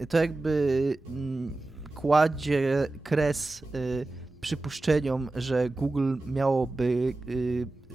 y, to jakby mm, kładzie kres y, przypuszczeniom, że Google miałoby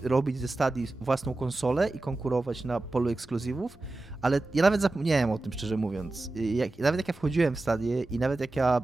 robić ze Stadia własną konsolę i konkurować na polu ekskluzywów, ale ja nawet zapomniałem o tym, szczerze mówiąc. Jak, nawet jak ja wchodziłem w Stadię i nawet jak ja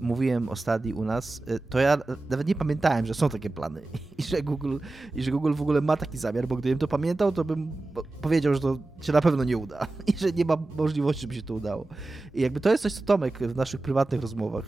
mówiłem o Stadii u nas, y, to ja nawet nie pamiętałem, że są takie plany i że, Google, i że Google w ogóle ma taki zamiar, bo gdybym to pamiętał, to bym powiedział, że to się na pewno nie uda i że nie ma możliwości, żeby się to udało. I jakby to jest coś, co Tomek w naszych prywatnych rozmowach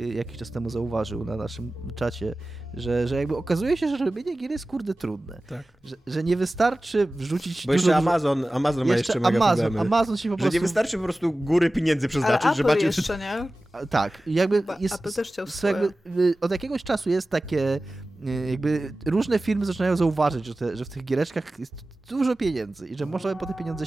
y, jakiś czas temu zauważył na naszym czacie, że, że jakby okazuje się, że robienie gier jest kurde trudne. Tak. Że, że nie wystarczy wrzucić Bo jeszcze Amazon, Amazon ma jeszcze jeszcze Amazon, Amazon się po prostu... Że nie wystarczy po prostu góry pieniędzy przeznaczyć, Ale że Apple jeszcze, nie? Tak, jakby jest... Też chciał jakby, y, Od jakiegoś czasu jest takie y, jakby różne firmy zaczynają zauważyć, że, te, że w tych giereczkach jest dużo pieniędzy i że można po te pieniądze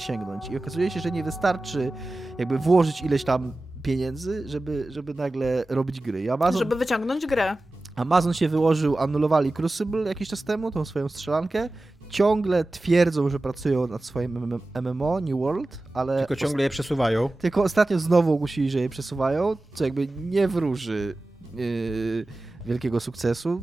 sięgnąć. I okazuje się, że nie wystarczy jakby włożyć ileś tam pieniędzy, żeby, żeby nagle robić gry. Amazon... Żeby wyciągnąć grę. Amazon się wyłożył, anulowali Crucible jakiś czas temu, tą swoją strzelankę. Ciągle twierdzą, że pracują nad swoim MMO, New World, ale... Tylko ciągle je przesuwają. Tylko ostatnio znowu ogłosili, że je przesuwają, co jakby nie wróży yy, wielkiego sukcesu.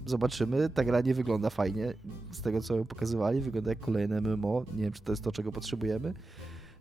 Zobaczymy. Ta gra nie wygląda fajnie. Z tego, co pokazywali, wygląda jak kolejne MMO. Nie wiem, czy to jest to, czego potrzebujemy.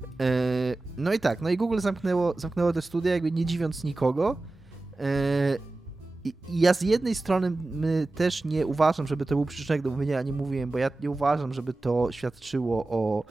Yy, no i tak, no i Google zamknęło, zamknęło te studia, jakby nie dziwiąc nikogo. Yy, i, ja z jednej strony też nie uważam, żeby to był przyczynek do mówienia, nie mówiłem, bo ja nie uważam, żeby to świadczyło o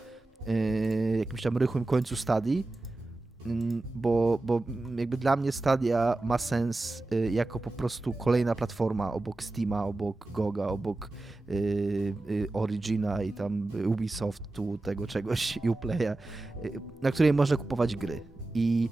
y, jakimś tam rychłym końcu stadii, mm, bo, bo jakby dla mnie Stadia ma sens y, jako po prostu kolejna platforma obok Steama, obok Goga, obok y, Origina i tam Ubisoftu, tego czegoś, Uplaya, na której można kupować gry. I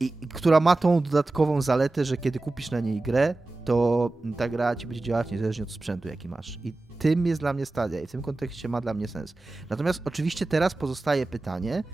i, i, która ma tą dodatkową zaletę, że kiedy kupisz na niej grę, to ta gra ci będzie działać niezależnie od sprzętu, jaki masz. I tym jest dla mnie Stadia i w tym kontekście ma dla mnie sens. Natomiast oczywiście teraz pozostaje pytanie,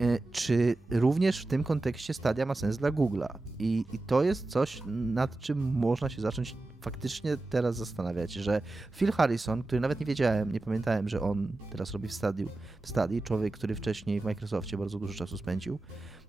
e, czy również w tym kontekście Stadia ma sens dla Google'a. I, I, to jest coś, nad czym można się zacząć faktycznie teraz zastanawiać, że Phil Harrison, który nawet nie wiedziałem, nie pamiętałem, że on teraz robi w Stadiu, w Stadii, człowiek, który wcześniej w Microsoftie bardzo dużo czasu spędził,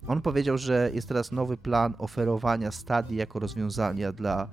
on powiedział, że jest teraz nowy plan oferowania Stadii jako rozwiązania dla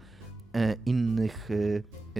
e, innych e,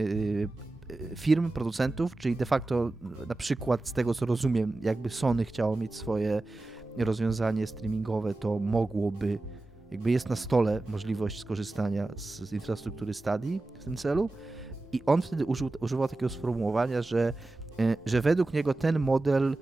e, firm, producentów, czyli de facto na przykład z tego co rozumiem, jakby Sony chciało mieć swoje rozwiązanie streamingowe, to mogłoby, jakby jest na stole możliwość skorzystania z, z infrastruktury Stadii w tym celu. I on wtedy użył, używał takiego sformułowania, że, że według niego ten model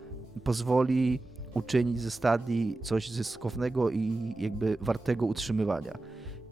pozwoli uczynić ze stadii coś zyskownego i jakby wartego utrzymywania.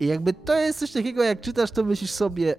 I jakby to jest coś takiego, jak czytasz, to myślisz sobie,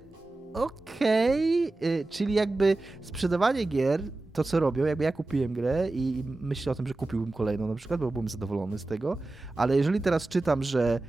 okej, okay, czyli jakby sprzedawanie gier to, co robią, jakby ja kupiłem grę i myślę o tym, że kupiłbym kolejną na przykład, bo byłem zadowolony z tego, ale jeżeli teraz czytam, że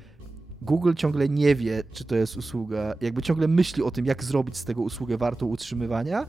Google ciągle nie wie, czy to jest usługa, jakby ciągle myśli o tym, jak zrobić z tego usługę wartą utrzymywania,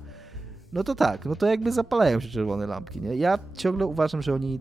no to tak, no to jakby zapalają się czerwone lampki, nie? Ja ciągle uważam, że oni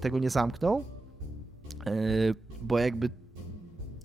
tego nie zamkną, yy, bo jakby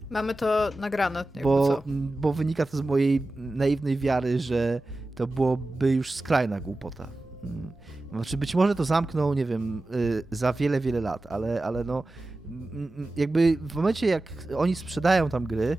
Mamy to nagrane. Bo, bo wynika to z mojej naiwnej wiary, że to byłoby już skrajna głupota. Mm. Znaczy być może to zamkną, nie wiem, y, za wiele, wiele lat, ale, ale no mm, mm, jakby w momencie jak oni sprzedają tam gry,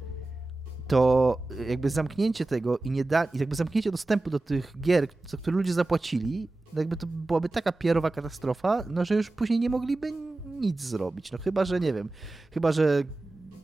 to jakby zamknięcie tego i nie da, i jakby zamknięcie dostępu do tych gier, za które ludzie zapłacili, jakby to byłaby taka pierowa katastrofa, no że już później nie mogliby nic zrobić. No chyba, że nie wiem, chyba, że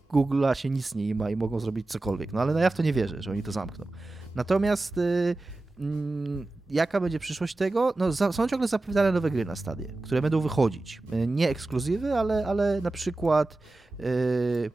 Google'a się nic nie ma i mogą zrobić cokolwiek. No ale no ja w to nie wierzę, że oni to zamkną. Natomiast y, mm, jaka będzie przyszłość tego? No, za, są ciągle zapowiadane nowe gry na stadie, które będą wychodzić. Y, nie ekskluzywy, ale, ale na przykład y,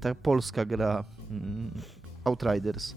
ta polska gra mm, Outriders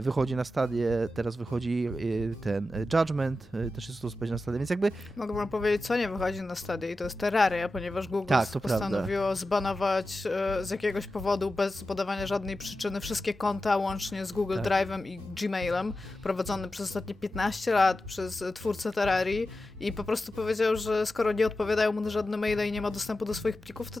wychodzi na stadię, teraz wychodzi e, ten e, Judgment, też jest to na stadię, więc jakby... Mogę wam powiedzieć, co nie wychodzi na stadię i to jest Terraria, ponieważ Google tak, postanowiło prawda. zbanować z jakiegoś powodu, bez podawania żadnej przyczyny, wszystkie konta łącznie z Google tak. Drive'em i Gmailem, prowadzone przez ostatnie 15 lat przez twórcę Terrarii i po prostu powiedział, że skoro nie odpowiadają mu na żadne maile i nie ma dostępu do swoich plików, to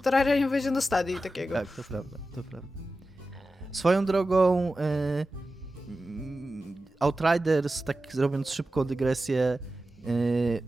Terraria nie wyjdzie na stadii takiego. Tak, to prawda, to prawda. Swoją drogą... Yy Outriders, tak robiąc szybką dygresję, yy,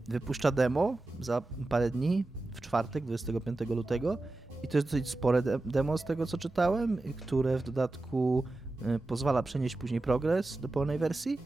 wypuszcza demo za parę dni, w czwartek, 25 lutego. I to jest dosyć spore demo z tego, co czytałem, które w dodatku yy, pozwala przenieść później progres do pełnej wersji.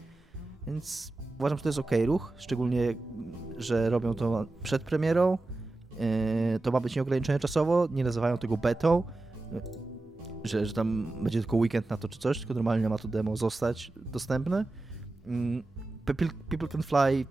Więc uważam, że to jest ok ruch, szczególnie, że robią to przed premierą. To ma być nieograniczone czasowo, nie nazywają tego betą że, że tam będzie tylko weekend na to czy coś, tylko normalnie ma to demo zostać dostępne. Mm, People, People Can Fly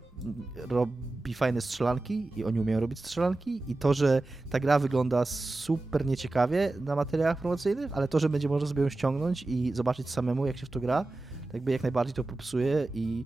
robi fajne strzelanki i oni umieją robić strzelanki i to, że ta gra wygląda super nieciekawie na materiałach promocyjnych, ale to, że będzie można sobie ją ściągnąć i zobaczyć samemu, jak się w to gra, tak jakby jak najbardziej to popsuje i,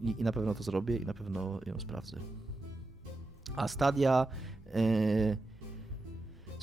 i, i na pewno to zrobię i na pewno ją sprawdzę. A Stadia... Yy,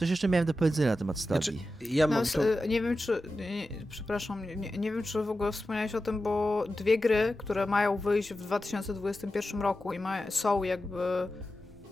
Coś jeszcze miałem do powiedzenia na temat Stadii. Znaczy, ja mam no, to... Nie wiem, czy... Nie, przepraszam, nie, nie, wiem, czy w ogóle wspomniałeś o tym, bo dwie gry, które mają wyjść w 2021 roku i ma, są jakby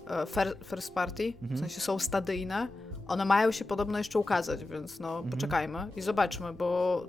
e, first party, mhm. w sensie są stadyjne, one mają się podobno jeszcze ukazać, więc no mhm. poczekajmy i zobaczmy, bo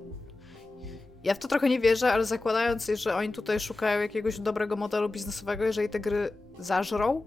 ja w to trochę nie wierzę, ale zakładając, że oni tutaj szukają jakiegoś dobrego modelu biznesowego, jeżeli te gry zażrą,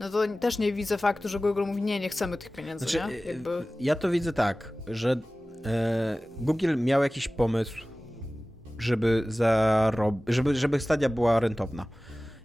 no to też nie widzę faktu, że Google mówi, nie, nie chcemy tych pieniędzy, znaczy, nie? Jakby... Ja to widzę tak, że e, Google miał jakiś pomysł, żeby, zarob... żeby, żeby Stadia była rentowna.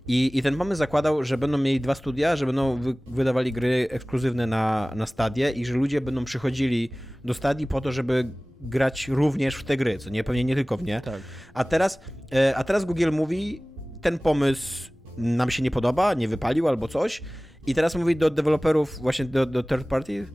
I, I ten pomysł zakładał, że będą mieli dwa studia, że będą wy, wydawali gry ekskluzywne na, na Stadię i że ludzie będą przychodzili do Stadii po to, żeby grać również w te gry, co nie, pewnie nie tylko w nie. Tak. A, teraz, e, a teraz Google mówi, ten pomysł nam się nie podoba, nie wypalił albo coś. I teraz mówi do deweloperów, właśnie do, do third party,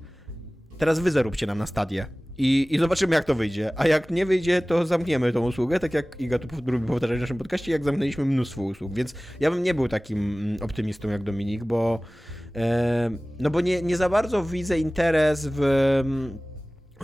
teraz wy zaróbcie nam na stadię. I, I zobaczymy, jak to wyjdzie. A jak nie wyjdzie, to zamkniemy tą usługę, tak jak Iga tu lubi powtarzać w naszym podcaście, jak zamknęliśmy mnóstwo usług. Więc ja bym nie był takim mm, optymistą jak Dominik, bo e, no bo nie, nie za bardzo widzę interes w mm,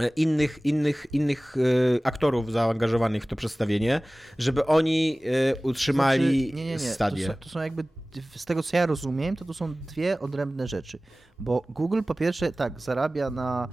innych, innych, innych e, aktorów zaangażowanych w to przedstawienie, żeby oni e, utrzymali znaczy, nie, nie, nie. stadię. To są, to są jakby z tego co ja rozumiem, to to są dwie odrębne rzeczy. Bo Google po pierwsze tak zarabia na,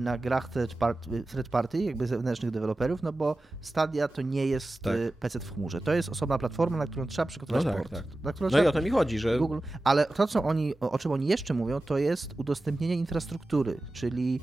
na grach third party, third party, jakby zewnętrznych deweloperów, no bo Stadia to nie jest tak. PC w chmurze. To jest osobna platforma, na którą trzeba przygotować no tak, port. Tak. no trzeba... i o to mi chodzi, że Google, ale to co oni, o czym oni jeszcze mówią, to jest udostępnienie infrastruktury, czyli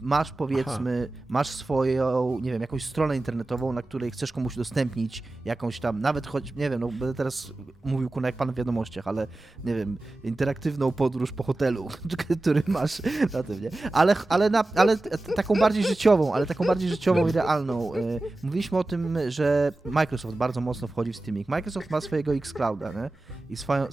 masz powiedzmy, Aha. masz swoją, nie wiem, jakąś stronę internetową, na której chcesz komuś udostępnić jakąś tam, nawet choć, nie wiem, no będę teraz mówił kuna jak pan w wiadomościach, ale nie wiem, interaktywną podróż po hotelu, który masz na tym, nie? Ale, ale, na, ale taką bardziej życiową, ale taką bardziej życiową i realną. Y, mówiliśmy o tym, że Microsoft bardzo mocno wchodzi w Steaming. Microsoft ma swojego Xclouda, nie? I swoją,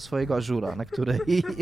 swojego Azura, na której,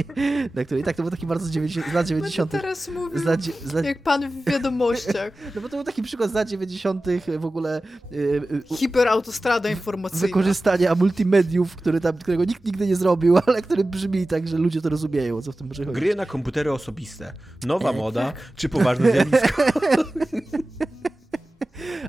na której, tak, to był taki bardzo z, 90, z lat 90. Teraz mówię. Z lat. Jak pan w wiadomościach. No bo to był taki przykład z lat 90. w ogóle. Yy, Hiperautostrada informacyjna. Wykorzystania multimediów, który tam, którego nikt nigdy nie zrobił, ale który brzmi tak, że ludzie to rozumieją, co w tym może chodzić. Gry na komputery osobiste. Nowa e, moda, tak. czy poważne zjawisko?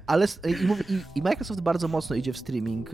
ale i, i, i, Microsoft bardzo mocno idzie w streaming.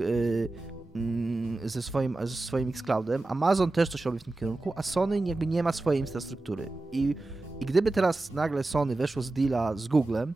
Yy, ze swoim, ze swoim Xcloudem. Amazon też coś robi w tym kierunku, a Sony jakby nie ma swojej infrastruktury. I, i gdyby teraz nagle Sony weszło z deala z Googlem,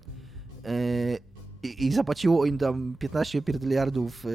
yy, i, i zapłaciło im tam 15 pierdyliardów e,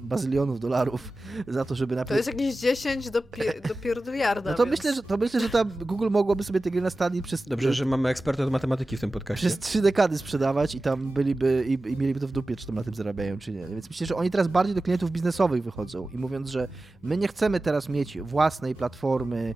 bazylionów dolarów za to, żeby naprawdę... To jest jakieś 10 do, pi do pierdyliarda, No to więc... myślę, że, to myślę, że tam Google mogłoby sobie te gry na stadii przez... Dobrze, że mamy eksperta od matematyki w tym podcaście. Przez trzy dekady sprzedawać i tam byliby, i, i mieliby to w dupie, czy tam na tym zarabiają, czy nie. Więc myślę, że oni teraz bardziej do klientów biznesowych wychodzą i mówiąc, że my nie chcemy teraz mieć własnej platformy,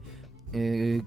yy,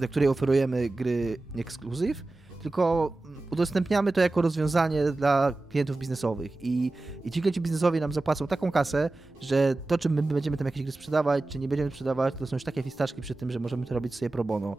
na której oferujemy gry ekskluzyw, tylko udostępniamy to jako rozwiązanie dla klientów biznesowych i, i ci klienci biznesowi nam zapłacą taką kasę, że to, czy my będziemy tam jakieś gry sprzedawać, czy nie będziemy sprzedawać, to są już takie fistaszki przy tym, że możemy to robić sobie pro bono.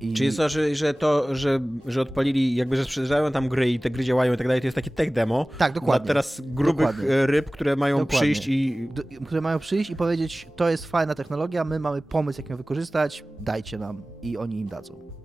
I... Czyli to, że, że to, że, że odpalili, jakby, że sprzedają tam gry i te gry działają i tak dalej, to jest takie tech demo. Tak, dokładnie. Dla teraz grubych dokładnie. ryb, które mają dokładnie. przyjść i... Do, które mają przyjść i powiedzieć, to jest fajna technologia, my mamy pomysł, jak ją wykorzystać, dajcie nam i oni im dadzą.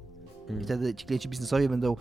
I mm. wtedy ci klienci biznesowi będą.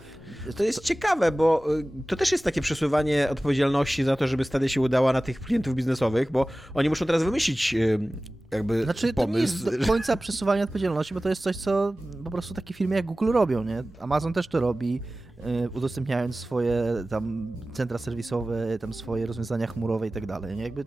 To jest ciekawe, bo y, to też jest takie przesuwanie odpowiedzialności za to, żeby stady się udała na tych klientów biznesowych, bo oni muszą teraz wymyślić y, jakby znaczy, pomysł. to nie jest do końca przesuwanie odpowiedzialności, bo to jest coś, co po prostu takie firmy jak Google robią, nie? Amazon też to robi, y, udostępniając swoje tam centra serwisowe, tam swoje rozwiązania chmurowe i tak dalej, nie? Jakby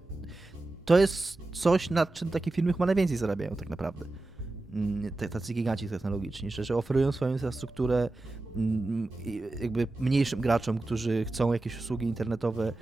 to jest coś, nad czym takie firmy chyba najwięcej zarabiają tak naprawdę. Mm, tacy giganci technologiczni, że, że oferują swoją infrastrukturę mm, jakby mniejszym graczom, którzy chcą jakieś usługi internetowe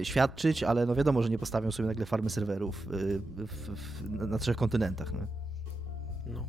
e, świadczyć, ale no wiadomo, że nie postawią sobie nagle farmy serwerów e, w, w, na trzech kontynentach. No. no.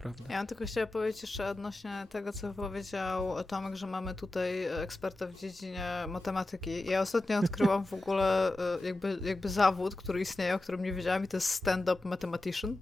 Prawda. Ja bym tylko chciała powiedzieć jeszcze odnośnie tego, co powiedział Tomek, że mamy tutaj eksperta w dziedzinie matematyki. Ja ostatnio odkryłam w ogóle e, jakby, jakby zawód, który istnieje, o którym nie wiedziałam i to jest stand-up mathematician.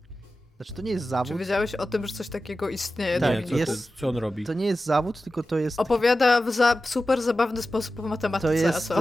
Znaczy to nie jest zawód. Czy wiedziałeś o tym, że coś takiego istnieje? Tak, co, jest, co on robi? To nie jest zawód, tylko to jest... Opowiada w za super zabawny sposób o matematyce. To jest y,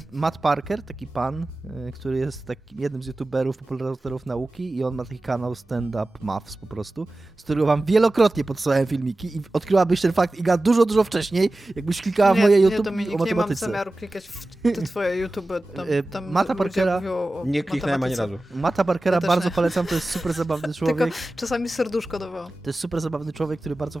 Matt Parker, taki pan, y, który jest takim jednym z youtuberów, popularyzatorów nauki i on ma taki kanał Stand Up Maths po prostu, z którego wam wielokrotnie podsyłałem filmiki i odkryłabyś ten fakt Iga dużo, dużo wcześniej, jakbyś klikała nie, w moje nie, YouTube Dominik, o matematyce. nie mam zamiaru klikać w te twoje YouTube. Tam, y, tam Mata Parkera... Nie kliknąłem ani razu. Mata Parkera bardzo polecam, to jest super zabawny człowiek. Tylko czasami serduszko dawało. To jest super zabawny człowiek, który bardzo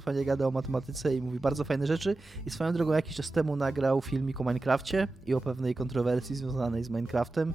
fajnie gada o matematyce i mówi bardzo fajne rzeczy. I swoją drogą jakiś czas temu nagrał filmik o Minecrafcie i o pewnej kontrowersji związanej z Minecraftem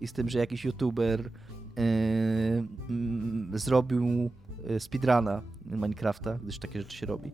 i z tym, że jakiś youtuber yy, zrobił e, speedruna Minecrafta, gdyż takie rzeczy się robi.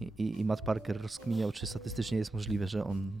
I, i, i Matt Parker rozkminiał, czy statystycznie jest możliwe, że on,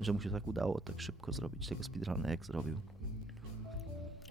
że mu się tak udało tak szybko zrobić tego speedruna, jak zrobił.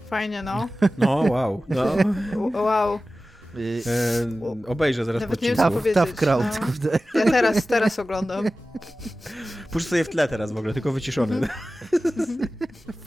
Fajnie, no. No, wow. No. Wow. E, obejrzę zaraz Nawet tough, tough crowd, no. kurde. Ja teraz, teraz oglądam. Puszczę sobie w tle teraz w ogóle, tylko wyciszony.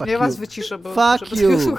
Mm -hmm. ja was wyciszę, bo... Fuck you!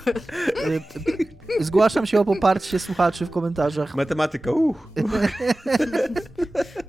Zgłaszam się o poparcie słuchaczy w komentarzach. Matematyka, uh.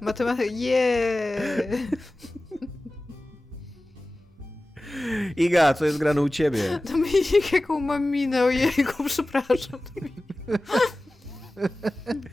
Matematyka, yeah! Iga, co jest grane u ciebie? Dominik, jaką mam minę, ojejku, przepraszam.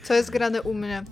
Co jest grane u mnie?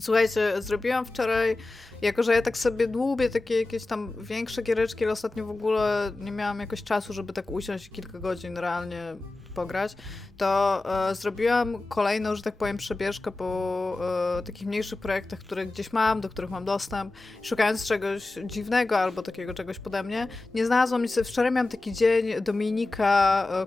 Słuchajcie, zrobiłam wczoraj, jako że ja tak sobie dłubię takie jakieś tam większe giereczki, ale ostatnio w ogóle nie miałam jakoś czasu, żeby tak usiąść kilka godzin realnie pograć, to e, zrobiłam kolejną, że tak powiem, przebieżkę po e, takich mniejszych projektach, które gdzieś mam, do których mam dostęp, szukając czegoś dziwnego albo takiego czegoś pode mnie. Nie znalazłam nic. Wczoraj miałam taki dzień Dominika, e,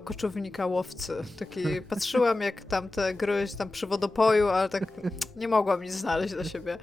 koczownika łowcy. Taki, patrzyłam jak tam te gry tam przy wodopoju, ale tak nie mogłam nic znaleźć dla siebie.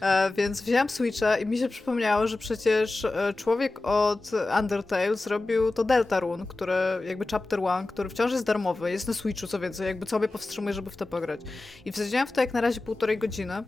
E, więc wzięłam Switcha i mi się przypomniało, że przecież e, człowiek od Undertale zrobił to Deltarune, które jakby Chapter One, który wciąż jest darmowy, jest na Switchu, co więcej, jakby co mnie powstrzymuje, żeby w to pograć. I wsadziłam w to jak na razie półtorej godziny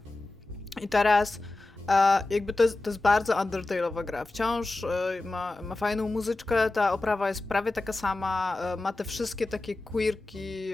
i teraz e, jakby to jest, to jest bardzo Undertale'owa gra. Wciąż ma, ma fajną muzyczkę, ta oprawa jest prawie taka sama, ma te wszystkie takie quirki,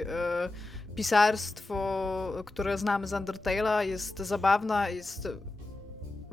pisarstwo, które znamy z Undertale'a, jest zabawna, jest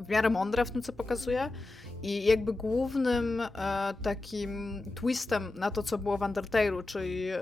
miarę mądra w tym, co pokazuje. I jakby głównym e, takim twistem na to, co było w Undertale'u, czyli e,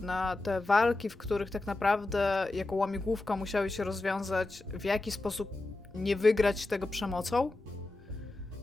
na te walki, w których tak naprawdę jako łamigłówka musiały się rozwiązać, w jaki sposób nie wygrać tego przemocą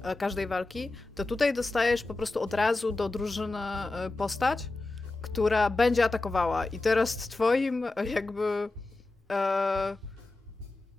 e, każdej walki, to tutaj dostajesz po prostu od razu do drużyny postać, która będzie atakowała. I teraz twoim jakby e,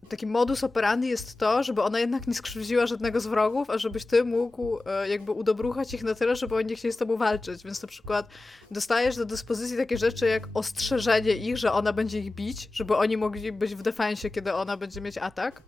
taki modus operandi jest to, żeby ona jednak nie skrzywdziła żadnego z wrogów, a żebyś ty mógł e, jakby udobruchać ich na tyle, żeby oni nie chcieli z tobą walczyć. Więc na przykład dostajesz do dyspozycji takie rzeczy jak ostrzeżenie ich, że ona będzie ich bić, żeby oni mogli być w defensie, kiedy ona będzie mieć atak.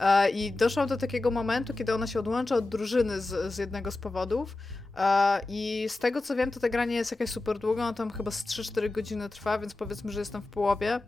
E, I doszłam do takiego momentu, kiedy ona się odłącza od drużyny z, z jednego z powodów. E, I z tego co wiem, to ta gra nie jest jakaś super długa, ona tam chyba z 3-4 godziny trwa, więc powiedzmy, że jestem w połowie.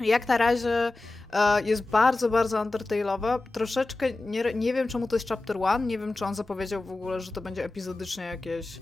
Jak na razie e, jest bardzo, bardzo Undertale'owa. Troszeczkę nie, nie wiem, czemu to jest Chapter One. Nie wiem, czy on zapowiedział w ogóle, że to będzie epizodycznie jakieś,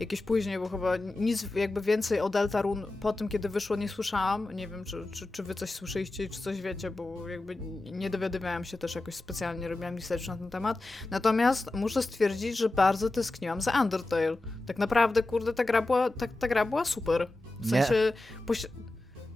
jakieś później, bo chyba nic jakby więcej o Deltarune po tym, kiedy wyszło, nie słyszałam. Nie wiem, czy, czy, czy wy coś słyszeliście, czy coś wiecie, bo jakby nie dowiadywałam się też jakoś specjalnie, robiłam research na ten temat. Natomiast muszę stwierdzić, że bardzo tęskniłam za Undertale. Tak naprawdę, kurde, ta gra była, ta, ta gra była super. W sensie...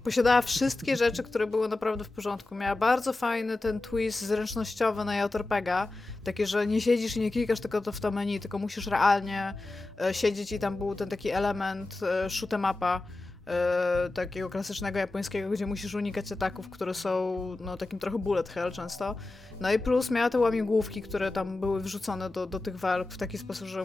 Posiadała wszystkie rzeczy, które były naprawdę w porządku. Miała bardzo fajny ten twist zręcznościowy na JRPGa. Takie, że nie siedzisz i nie klikasz tylko to w to menu, tylko musisz realnie e, siedzieć i tam był ten taki element e, shoot mapa e, takiego klasycznego japońskiego, gdzie musisz unikać ataków, które są no, takim trochę bullet hell często. No i plus miała te łamigłówki, które tam były wrzucone do, do tych walk w taki sposób, żeby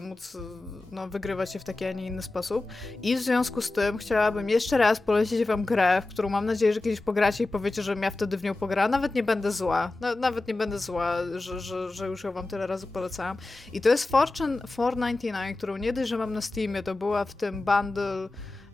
móc no, wygrywać je w taki, a nie inny sposób. I w związku z tym chciałabym jeszcze raz polecić wam grę, w którą mam nadzieję, że kiedyś pogracie i powiecie, że ja wtedy w nią pogra. Nawet nie będę zła. No, nawet nie będę zła, że, że, że już ją wam tyle razy polecałam. I to jest Fortune 499, którą nie dość, że mam na Steamie, to była w tym bundle,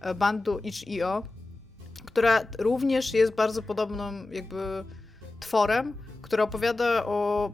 e, bundle itch.io, która również jest bardzo podobną jakby tworem, która opowiada o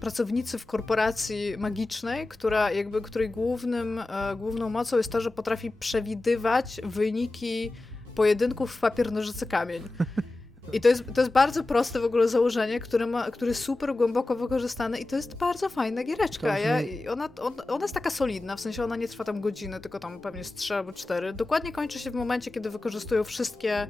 pracownicy w korporacji magicznej, która jakby, której głównym, e, główną mocą jest to, że potrafi przewidywać wyniki pojedynków w papier, nożyce, kamień. I to jest, to jest bardzo proste w ogóle założenie, które, ma, które jest super głęboko wykorzystane i to jest bardzo fajna giereczka. Ja, ona, on, ona jest taka solidna, w sensie ona nie trwa tam godziny, tylko tam pewnie z 3 albo 4. Dokładnie kończy się w momencie, kiedy wykorzystują wszystkie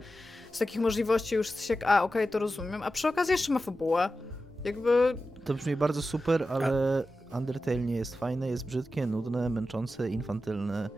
z takich możliwości już jesteś jak, a okej, okay, to rozumiem, a przy okazji jeszcze ma fabułę. Jakby... To brzmi bardzo super, ale a... Undertale nie jest fajne, jest brzydkie, nudne, męczące, infantylne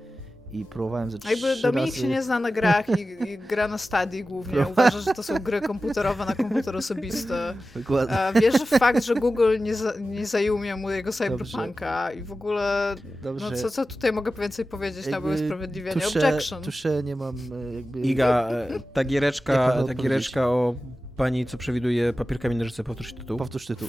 i próbowałem ze Jakby Dominik razy... się nie zna na grach i, i gra na stadii głównie. Uważa, że to są gry komputerowe na komputer osobisty. Dokładnie. Wierzy w fakt, że Google nie, za, nie zajumie mu jego cyberpunka Dobrze. i w ogóle Dobrze. no co, co tutaj mogę więcej powiedzieć jakby na byłe sprawiedliwienie? Tusze, Objection. Tusze nie mam e, jakby... Iga, e, ta giereczka, ta giereczka o pani, co przewiduje papierkami nożyce, powtórz tytuł. Powtórz tytuł.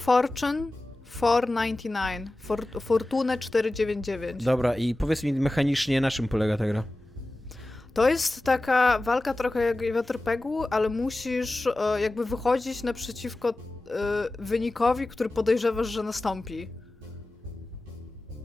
Fortune 499. For, Fortune 499. Dobra, i powiedz mi mechanicznie, na czym polega ta gra? To jest taka walka trochę jak w RPG-u, ale musisz e, jakby wychodzić naprzeciwko e, wynikowi, który podejrzewasz, że nastąpi.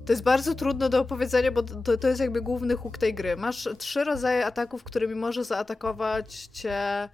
To jest bardzo trudne do opowiedzenia, bo to, to jest jakby główny huk tej gry. Masz trzy rodzaje ataków, którymi może zaatakować cię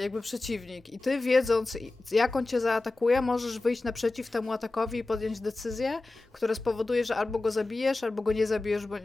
jakby przeciwnik. I ty wiedząc, jak on cię zaatakuje, możesz wyjść naprzeciw temu atakowi i podjąć decyzję, która spowoduje, że albo go zabijesz, albo go nie zabijesz, bo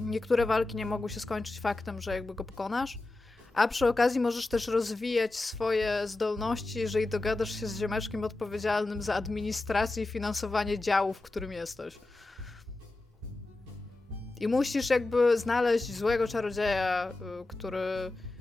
niektóre walki nie mogą się skończyć faktem, że jakby go pokonasz. A przy okazji możesz też rozwijać swoje zdolności, jeżeli dogadasz się z ziomeczkiem odpowiedzialnym za administrację i finansowanie działu, w którym jesteś. I musisz jakby znaleźć złego czarodzieja, y, który E,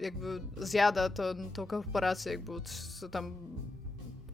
jakby zjada to, tą korporację, jakby od, tam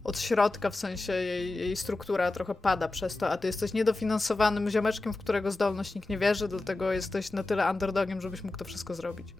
od środka, w sensie jej, jej struktura trochę pada przez to, a ty jesteś niedofinansowanym ziomeczkiem, w którego zdolność nikt nie wierzy, dlatego jesteś na tyle underdogiem, żebyś mógł to wszystko zrobić.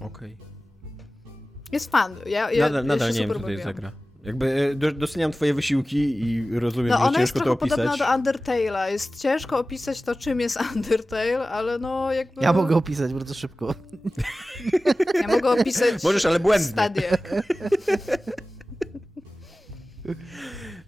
Okej. Okay. Jest fan. Ja, ja, nadal nadal nie wiem, co to jest za gra. Jakby e, doceniam twoje wysiłki i rozumiem, no, że ciężko to opisać. Ona jest podobna do Undertale'a. Jest ciężko opisać to, czym jest Undertale, ale no jakby... Ja mogę opisać bardzo szybko. Ja mogę opisać Możesz, ale błędnie. stadię.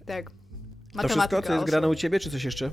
tak. Matematyka to wszystko, co jest grane u ciebie, czy coś jeszcze?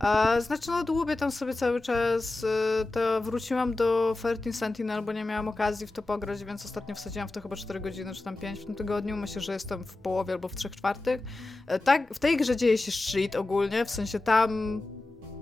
A, znaczy, no dłubię tam sobie cały czas. Y, to wróciłam do 13 Sentinel, bo nie miałam okazji w to pograć, więc ostatnio wsadziłam w to chyba 4 godziny, czy tam 5 w tym tygodniu. Myślę, że jestem w połowie albo w 3 czwartych. E, tak, w tej grze dzieje się shit ogólnie, w sensie tam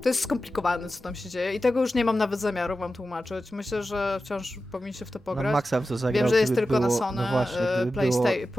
to jest skomplikowane, co tam się dzieje i tego już nie mam nawet zamiaru wam tłumaczyć. Myślę, że wciąż powinniście w to pograć. Na Maxa w to zagrał, Wiem, że jest tylko było, na Sony no właśnie, e,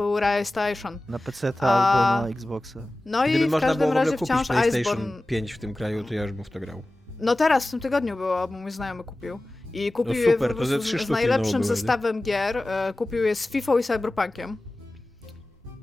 PlayStation. Na PC albo na Xboxa. No Gdyby i w każdym razie wciąż Iceborne 5 w tym kraju, to ja już bym w to grał. No teraz, w tym tygodniu było, bo mój znajomy kupił. I kupił no super, je z, z, z najlepszym zestawem gier. E, kupił je z FIFA i Cyberpunkiem.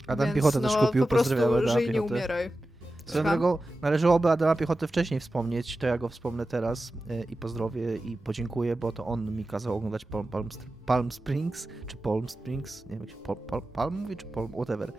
Adam Więc, Piechota no, też kupił, po prostu żyj nie umieraj. Swoją drogą należałoby Adama Piechoty wcześniej wspomnieć, to ja go wspomnę teraz e, i pozdrowię i podziękuję, bo to on mi kazał oglądać Palm, Palm, Palm Springs, czy Palm Springs, nie wiem jak się Palm, Palm, Palm mówi, czy Palm, whatever.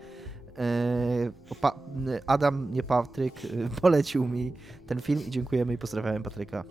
E, Adam, nie Patryk, e, polecił mi ten film i dziękujemy i pozdrawiam Patryka.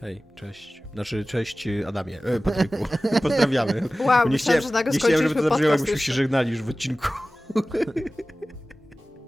Hej, cześć. Znaczy, cześć Adamie, e, Patryku. Pozdrawiamy. Wow, nie myślałem, że nagle Nie chciałem, żeby to zabrzmiało, jakbyśmy się żegnali już w odcinku.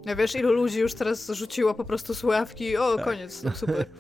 Ja wiesz, ilu ludzi już teraz rzuciło po prostu słuchawki, o, tak. koniec, no super.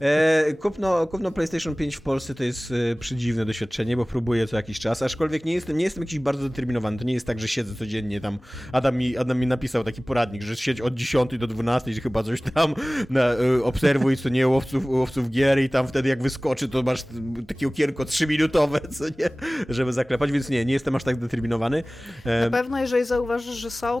E, kupno, kupno PlayStation 5 w Polsce to jest e, przydziwne doświadczenie, bo próbuję co jakiś czas, aczkolwiek nie jestem, nie jestem jakiś bardzo determinowany, to nie jest tak, że siedzę codziennie tam, Adam mi, Adam mi napisał taki poradnik, że siedź od 10 do 12, chyba coś tam, na, e, obserwuj co nie łowców, łowców gier i tam wtedy jak wyskoczy, to masz takie okienko 3-minutowe, co nie, żeby zaklepać, więc nie, nie jestem aż tak zdeterminowany. E, na pewno, jeżeli zauważysz, że są,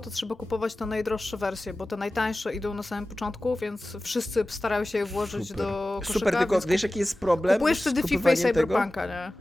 to trzeba kupować to najdroższe wersje wersje, bo te najtańsze idą na samym początku, więc wszyscy starają się je włożyć Super. do koszyka. Super, tylko wiesz jaki jest problem? Kupujesz wtedy FIFA i Cyberpunka, nie?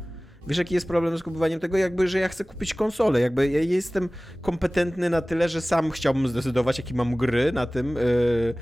Wiesz, jaki jest problem z kupowaniem tego? Jakby, że ja chcę kupić konsolę. Jakby ja jestem kompetentny na tyle, że sam chciałbym zdecydować, jakie mam gry na tym. Yy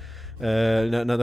na, na,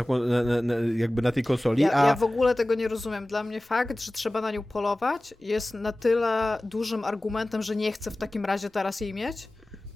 na, jakby na tej konsoli. Ja, a... ja w ogóle tego nie rozumiem. Dla mnie fakt, że trzeba na nią polować jest na tyle dużym argumentem, że nie chcę w takim razie teraz jej mieć,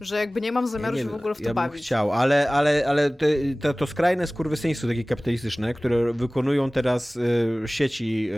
że jakby nie mam zamiaru nie, się w ogóle w to ja bawić. Bym chciał, ale, ale, ale te, to, to skrajne skurwysyństwo takie kapitalistyczne, które wykonują teraz y, sieci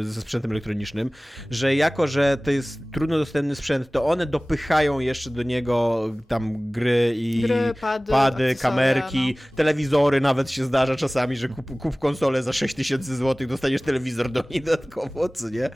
y, ze sprzętem elektronicznym, że jako, że to jest trudno dostępny sprzęt, to one dopychają jeszcze do niego tam gry i gry, pady, pady kamerki, no. telewizory nawet się zdarza czasami, że kup, kup konsolę za 6000 zł, dostaniesz telewizor do niej dodatkowo, co nie?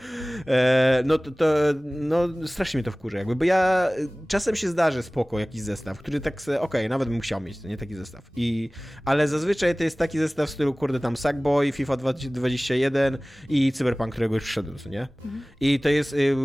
E, no to, to, no strasznie mnie to wkurza jakby, bo ja czasem się zdarzy spoko spoko jakiś zestaw, który tak okej, okay, nawet bym chciał mieć, to nie taki zestaw. I, ale zazwyczaj to jest taki zestaw w stylu, kurde, tam Sackboy, FIFA 2021 i Cyberpunk, którego już wszedłem, co nie? Mhm. I to jest, y,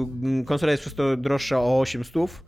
konsola jest przez to droższa o 800,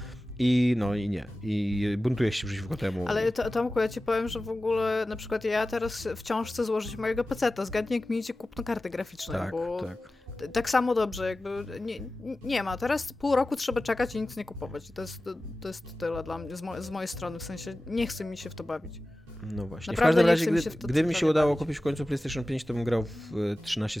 i no i nie. I buntuje się przeciwko temu. Ale to, Tomku, ja ci powiem, że w ogóle na przykład ja teraz wciąż chcę złożyć mojego peceta. Zgadnij, jak mi idzie kupno karty graficznej, tak, bo tak tak samo dobrze, jakby nie, nie ma. Teraz pół roku trzeba czekać i nic nie kupować. To jest, to jest tyle dla mnie, z, mo z mojej strony, w sensie nie chcę mi się w to bawić. No właśnie. Naprawdę w każdym razie, gdy, to, gdyby mi się udało bawić. kupić w końcu PlayStation 5, to bym grał w 13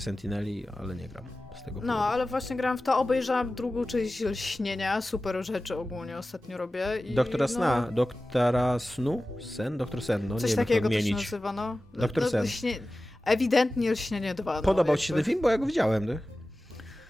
Sentineli, ale nie gram z tego No, ale właśnie grałem w to, obejrzałam drugą część Lśnienia, super rzeczy ogólnie ostatnio robię. I, Doktora no, Sna, Doktora Snu? Sen? Doktor Sen, no Coś nie takiego to się nazywa, no. Doktor no, Sen. Śnie... Ewidentnie Lśnienie 2. No, Podobał jakby. ci się ten film? Bo ja go widziałem, nie?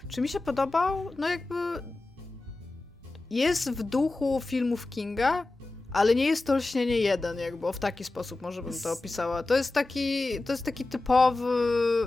Czy mi się podobał? No jakby jest w duchu filmów Kinga, ale nie jest to lśnienie jeden, jakby w taki sposób może bym to opisała. To jest taki, to jest taki typowy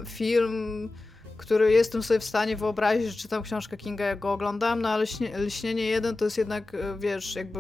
film, który jestem sobie w stanie wyobrazić, że czytam książkę Kinga, jak go oglądam, no ale lśnie, lśnienie jeden to jest jednak, wiesz, jakby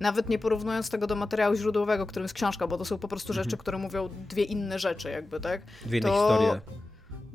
nawet nie porównując tego do materiału źródłowego, którym jest książka, bo to są po prostu rzeczy, mhm. które mówią dwie inne rzeczy, jakby, tak? Dwie to... inne historie.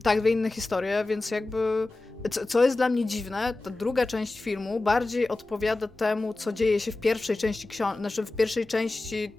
Tak, dwie inne historie, więc jakby co, co, jest dla mnie dziwne, ta druga część filmu bardziej odpowiada temu, co dzieje się w pierwszej części książki, znaczy w pierwszej części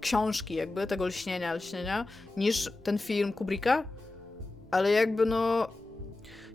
książki jakby, tego lśnienia, lśnienia, niż ten film Kubricka, ale jakby no...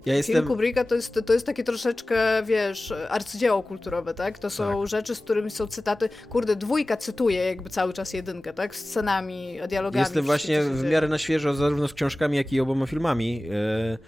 Ja jestem... Film Kubricka to jest, to jest takie troszeczkę, wiesz, arcydzieło kulturowe, tak? To są tak. rzeczy, z którymi są cytaty. Kurde, dwójka cytuje jakby cały czas jedynkę, tak? Scenami, dialogami. Jestem właśnie w miarę na świeżo zarówno z książkami, jak i oboma filmami. Yy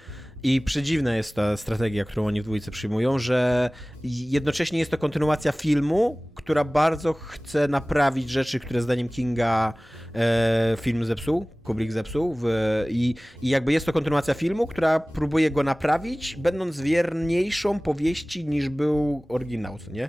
i przedziwna jest ta strategia, którą oni w dwójce przyjmują, że jednocześnie jest to kontynuacja filmu, która bardzo chce naprawić rzeczy, które zdaniem Kinga e, film zepsuł, Kubrick zepsuł. W, i, I jakby jest to kontynuacja filmu, która próbuje go naprawić, będąc wierniejszą powieści niż był oryginał, nie?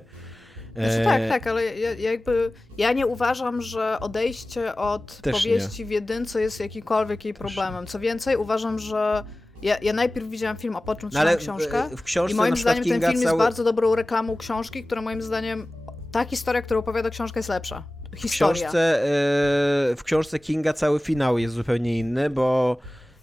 Znaczy, tak, tak, ale ja, ja, jakby ja nie uważam, że odejście od Też powieści nie. w jedynce jest jakikolwiek jej problemem. Co więcej, uważam, że ja, ja najpierw widziałam film, a po czym no, czytałam książkę. W książce I moim zdaniem ten film cały... jest bardzo dobrą reklamą książki, która moim zdaniem ta historia, którą opowiada książka jest lepsza. Historia. W książce, yy, w książce Kinga cały finał jest zupełnie inny, bo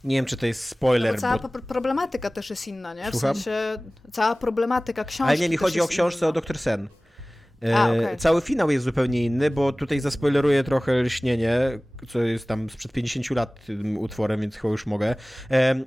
nie wiem, czy to jest spoiler. No, cała bo... problematyka też jest inna, nie? W Słucham? sensie cała problematyka książki. Ale nie, mi chodzi o książce inna. o Dr. Sen. A, okay. Cały finał jest zupełnie inny, bo tutaj zaspoileruję trochę lśnienie, co jest tam sprzed 50 lat tym utworem, więc chyba już mogę.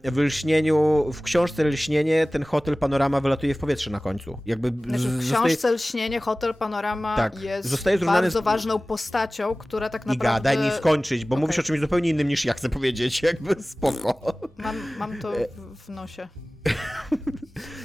W lśnieniu, w książce lśnienie ten hotel panorama wylatuje w powietrze na końcu. Jakby znaczy, w książce zostaje... lśnienie hotel panorama tak, jest zostaje bardzo z... ważną postacią, która tak naprawdę... Iga, daj mi skończyć, bo okay. mówisz o czymś zupełnie innym niż ja chcę powiedzieć, jakby spoko. Mam, mam to w, w nosie.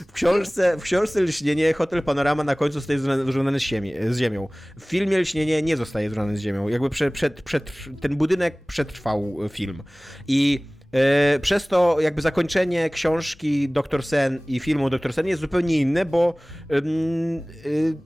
W, książce, w książce Lśnienie Hotel Panorama na końcu zostaje zrównany z, z ziemią. W filmie Lśnienie nie zostaje zrównany z ziemią. Jakby przed, przed, przed, ten budynek przetrwał film. I e, przez to jakby zakończenie książki Dr. Sen i filmu Dr. Sen jest zupełnie inne, bo e,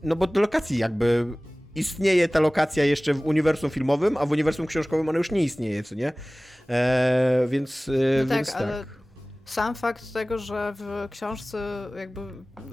no bo do lokacji jakby istnieje ta lokacja jeszcze w uniwersum filmowym, a w uniwersum książkowym ona już nie istnieje, co nie? E, więc, e, no tak, więc tak. Ale sam fakt tego, że w książce jakby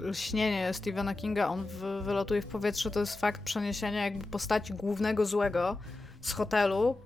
lśnienie Stephena Kinga on w, wylatuje w powietrze, to jest fakt przeniesienia jakby postaci głównego złego z hotelu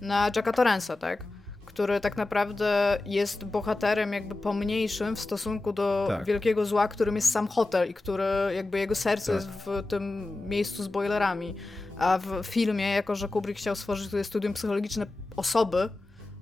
na Jacka Torrensa, tak? Który tak naprawdę jest bohaterem jakby pomniejszym w stosunku do tak. wielkiego zła, którym jest sam hotel i który jakby jego serce tak. jest w tym miejscu z boilerami. A w filmie, jako że Kubrick chciał stworzyć tutaj studium psychologiczne osoby,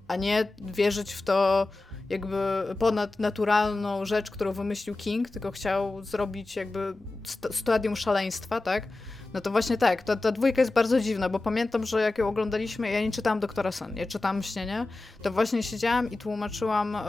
a nie wierzyć w to, jakby ponadnaturalną rzecz, którą wymyślił King, tylko chciał zrobić jakby st stadium szaleństwa, tak? No to właśnie tak, ta, ta dwójka jest bardzo dziwna, bo pamiętam, że jak ją oglądaliśmy, ja nie czytałam Doktora Sen, nie czytałam Śnienie, to właśnie siedziałam i tłumaczyłam e,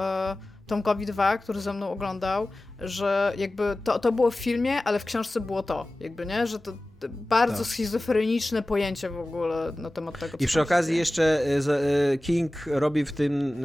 Tomkowi 2, który ze mną oglądał, że jakby to, to było w filmie, ale w książce było to, jakby, nie? Że to bardzo tak. schizofreniczne pojęcie w ogóle na temat tego. I przy okazji jeszcze e, e, King robi w tym, e,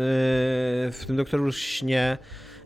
w tym Doktoru Śnie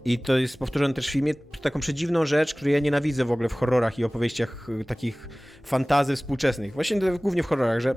i to jest powtórzone też w filmie, taką przedziwną rzecz, której ja nienawidzę w ogóle w horrorach i opowieściach takich fantazy współczesnych. Właśnie głównie w horrorach, że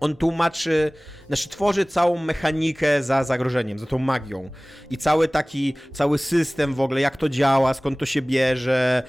on tłumaczy, znaczy tworzy całą mechanikę za zagrożeniem, za tą magią. I cały taki, cały system w ogóle, jak to działa, skąd to się bierze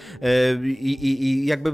yy, i, i jakby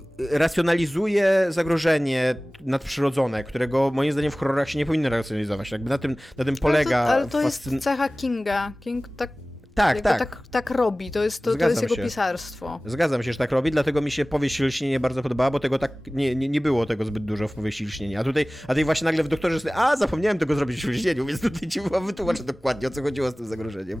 racjonalizuje zagrożenie nadprzyrodzone, którego moim zdaniem w horrorach się nie powinno racjonalizować. Jakby na tym, na tym polega... Ale to, ale to fascyn... jest cecha Kinga. King tak tak, tak. tak. Tak robi, to jest, to, to jest jego się. pisarstwo. Zgadzam się, że tak robi, dlatego mi się powieść Lśnienie bardzo podobała, bo tego tak nie, nie, nie było tego zbyt dużo w powieści Lśnienie. A tutaj, a tutaj właśnie nagle w doktorze, a zapomniałem tego zrobić w Lśnieniu, więc tutaj ci wytłumaczę dokładnie, o co chodziło z tym zagrożeniem.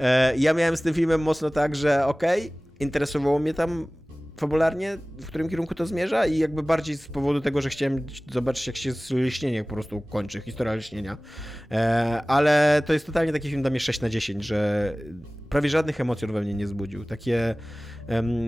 E, ja miałem z tym filmem mocno tak, że okej, okay, interesowało mnie tam fabularnie, w którym kierunku to zmierza i jakby bardziej z powodu tego, że chciałem zobaczyć, jak się lśnienie po prostu kończy, historia lśnienia. E, ale to jest totalnie taki film dla mnie 6 na 10, że prawie żadnych emocji we mnie nie zbudził. Takie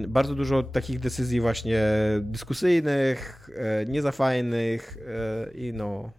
bardzo dużo takich decyzji właśnie dyskusyjnych, e, niezafajnych e, i no...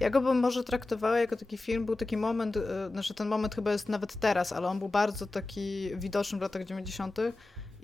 Ja go bym może traktowała jako taki film, był taki moment, znaczy ten moment chyba jest nawet teraz, ale on był bardzo taki widoczny w latach 90.,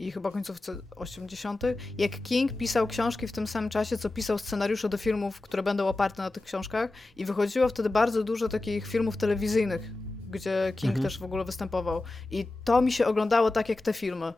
i chyba końcówce 80., jak King pisał książki w tym samym czasie, co pisał scenariusze do filmów, które będą oparte na tych książkach i wychodziło wtedy bardzo dużo takich filmów telewizyjnych, gdzie King mhm. też w ogóle występował. I to mi się oglądało tak jak te filmy.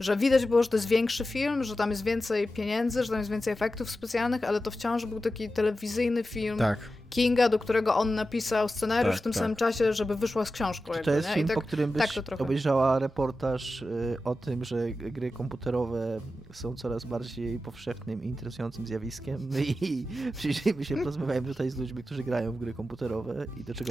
Że widać było, że to jest większy film, że tam jest więcej pieniędzy, że tam jest więcej efektów specjalnych, ale to wciąż był taki telewizyjny film. Tak Kinga, do którego on napisał scenariusz tak, w tym tak. samym czasie, żeby wyszła z książką. To, to jest nie? film, tak, po którym byś tak trochę... obejrzała reportaż y, o tym, że gry komputerowe są coraz bardziej powszechnym i interesującym zjawiskiem i przyjrzyjmy się, porozmawiajmy tutaj z ludźmi, którzy grają w gry komputerowe i do czego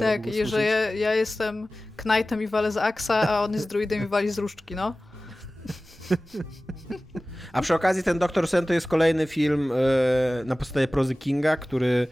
Tak, i że ja, ja jestem Knightem i walę z Axa, a on jest druidem i wali z różdżki, no. A przy okazji ten Doktor Sen to jest kolejny film e, na podstawie prozy Kinga, który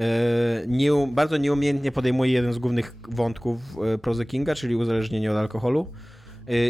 E, nie, bardzo nieumiejętnie podejmuje jeden z głównych wątków e, prozy Kinga, czyli uzależnienie od alkoholu.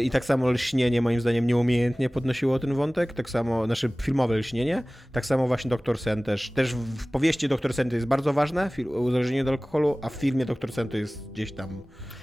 I tak samo lśnienie, moim zdaniem, nieumiejętnie podnosiło ten wątek. Tak samo, znaczy filmowe lśnienie. Tak samo właśnie Dr. Sen też. Też w powieści Dr. Sen to jest bardzo ważne, uzależnienie od alkoholu, a w filmie Dr. Sen to jest gdzieś tam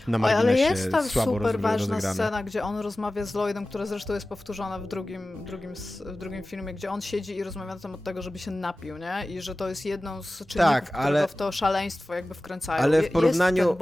na Ale jest tam super ważna rozegrane. scena, gdzie on rozmawia z Lloydem, która zresztą jest powtórzona w drugim, drugim, w drugim filmie, gdzie on siedzi i rozmawia na temat tego, żeby się napił, nie? I że to jest jedną z czynników, Tak, które ale- go w to szaleństwo jakby wkręcają. Ale w porównaniu-.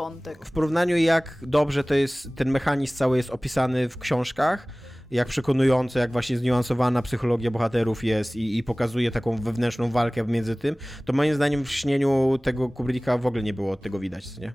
W porównaniu jak dobrze to jest, ten mechanizm cały jest opisany w książkach, jak przekonujące, jak właśnie zniuansowana psychologia bohaterów jest i, i pokazuje taką wewnętrzną walkę między tym, to moim zdaniem w śnieniu tego Kubricka w ogóle nie było tego widać, nie?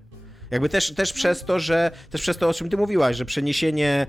Jakby też, też przez to, że też przez to, o czym ty mówiłaś, że przeniesienie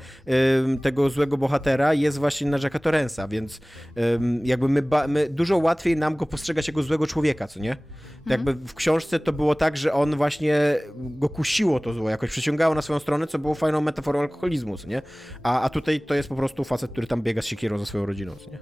ym, tego złego bohatera jest właśnie na Jacka Torrensa, więc ym, jakby my, ba, my dużo łatwiej nam go postrzegać jako złego człowieka, co nie? To Jakby w książce to było tak, że on właśnie go kusiło to zło, jakoś przyciągało na swoją stronę, co było fajną metaforą alkoholizmu, co nie? A, a tutaj to jest po prostu facet, który tam biega z siekierą za swoją rodziną, co nie?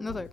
No tak.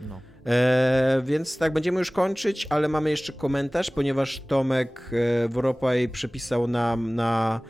No. E, więc tak, będziemy już kończyć, ale mamy jeszcze komentarz, ponieważ Tomek e, Woropaj przypisał nam na,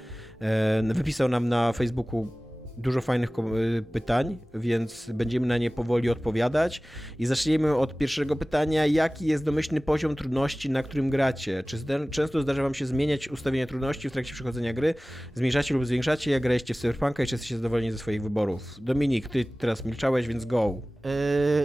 e, wypisał nam na Facebooku dużo fajnych e, pytań, więc będziemy na nie powoli odpowiadać. I zaczniemy od pierwszego pytania. Jaki jest domyślny poziom trudności, na którym gracie? Czy często zdarza wam się zmieniać ustawienie trudności w trakcie przechodzenia gry? Zmniejszacie lub zwiększacie? Jak graliście w Cyberpunka i czy jesteście zadowoleni ze swoich wyborów? Dominik, ty teraz milczałeś, więc go.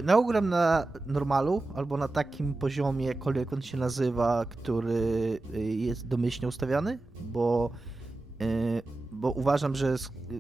Yy, gram na normalu, albo na takim poziomie, jakkolwiek on się nazywa, który yy, jest domyślnie ustawiany, bo, bo uważam, że,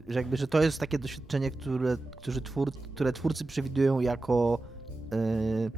że, jakby, że to jest takie doświadczenie, które, którzy twór, które twórcy przewidują jako, yy,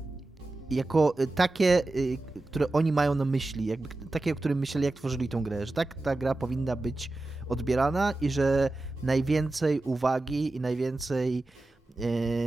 jako y, takie, yy, które oni mają na myśli, jakby takie, o którym myśleli, jak tworzyli tą grę, że tak ta gra powinna być odbierana i że najwięcej uwagi i najwięcej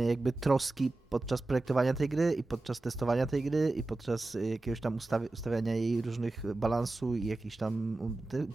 jakby troski podczas projektowania tej gry i podczas testowania tej gry i podczas e, jakiegoś tam ustawi- ustawiania jej różnych balansu i jakichś tam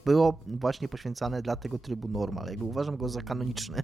było właśnie poświęcane dla tego trybu normal. Jakby uważam go za kanoniczny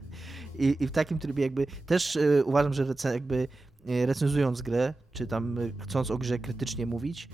i, i w takim trybie jakby też e, uważam, że jakby e, recenzując grę, czy tam chcąc o grze krytycznie mówić,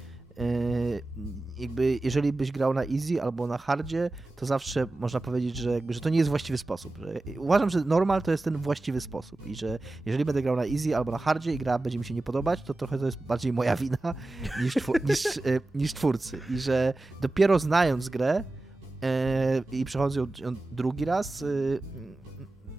jakby jeżeli byś grał na easy albo na hardzie, to zawsze można powiedzieć, że, jakby, że to nie jest właściwy sposób. Uważam, że normal to jest ten właściwy sposób i że jeżeli będę grał na easy albo na hardzie i gra będzie mi się nie podobać, to trochę to jest bardziej moja wina niż, twu- niż, e, niż twórcy. I że dopiero znając grę e, i przechodząc ją, drugi raz, e,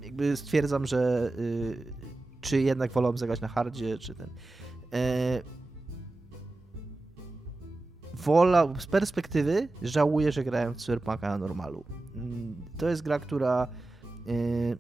jakby stwierdzam, że czy jednak wolałbym zagrać na hardzie, czy ten. E, wola, z perspektywy żałuję, że grałem w Cyberpunka na normalu. Mm, To jest gra, która y,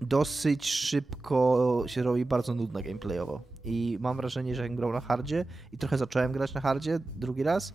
dosyć szybko się robi bardzo nudna gameplayowo. I mam wrażenie, że jak grał na hardzie i trochę zacząłem grać na hardzie drugi raz,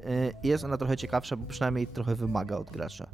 y, jest ona trochę ciekawsza, bo przynajmniej trochę wymaga od gracza.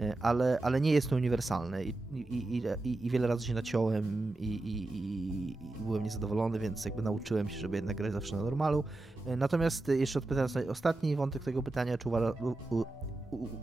Y, Ale, ale nie jest to uniwersalne i, i, i, i, wiele razy się naciąłem i, byłem niezadowolony, więc jakby nauczyłem się, żeby jednak grać zawsze na normalu. E, Natomiast e, jeszcze odpowiadając na ostatni wątek tego pytania, czy uważa, u, u,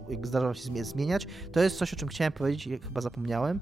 jakby zdarza wam się zmie- zmieniać, to jest coś, o czym chciałem powiedzieć, chyba zapomniałem,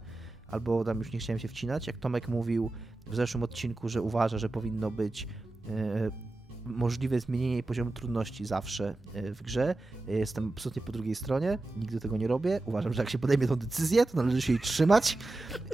albo tam już nie chciałem się wcinać, jak Tomek mówił w zeszłym odcinku, że uważa, że powinno być e, możliwe zmienienie poziomu trudności zawsze e, w grze. E, Jestem absolutnie po drugiej stronie, nigdy tego nie robię. Uważam, że jak się podejmie tą decyzję, to należy się jej trzymać.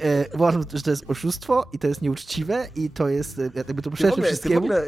E, Uważam, że to jest oszustwo i to jest nieuczciwe i to jest, jakby to przede ogóle,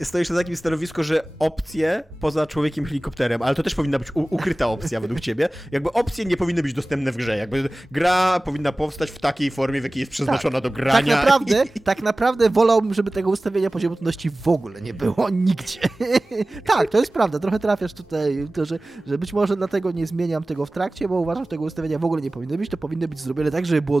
stoisz na takim stanowisku, że opcje poza człowiekiem helikopterem, ale to też powinna być ukryta opcja według ciebie. Jakby opcje nie powinny być dostępne w grze. Jakby gra powinna powstać w takiej formie, w jakiej jest przeznaczona do Tak grania. naprawdę, tak naprawdę wolałbym, żeby tego ustawienia poziomu trudności w ogóle nie było nigdzie. tak, to jest prawda, trochę trafiasz tutaj, to, że, że być może dlatego nie zmieniam tego w trakcie, bo uważam, że tego ustawienia w ogóle nie powinno być, to powinno być zrobione tak, żeby było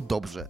dobrze.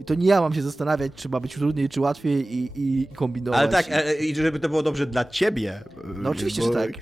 I to nie ja mam się zastanawiać, czy ma być trudniej, czy łatwiej i, i kombinować. Ale tak, e, i żeby to było dobrze dla ciebie. No oczywiście, bo że tak.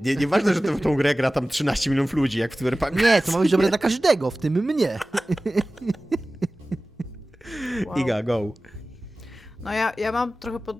Nie, nieważne, że to w tą grę gra tam 13 milionów ludzi, jak w Cyberpunk. Nie, to ma być dobre dla każdego, w tym mnie. Wow. Iga, go. No ja, ja mam trochę pod...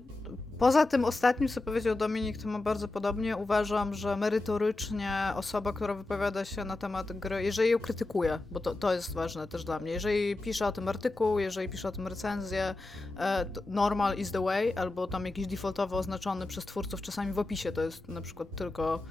Poza tym ostatnim, co powiedział Dominik, to mam bardzo podobnie. Uważam, że merytorycznie osoba, która wypowiada się na temat gry, jeżeli ją krytykuje, bo to, to jest ważne też dla mnie, jeżeli pisze o tym artykuł, jeżeli pisze o tym recenzję, e, normal is the way, albo tam jakiś defaultowo oznaczony przez twórców, czasami w opisie to jest na przykład tylko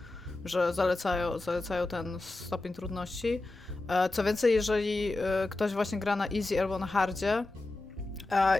że zalecają, zalecają ten stopień trudności. E, co więcej, jeżeli e, ktoś właśnie gra na easy albo na hardzie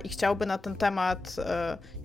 i chciałby na ten temat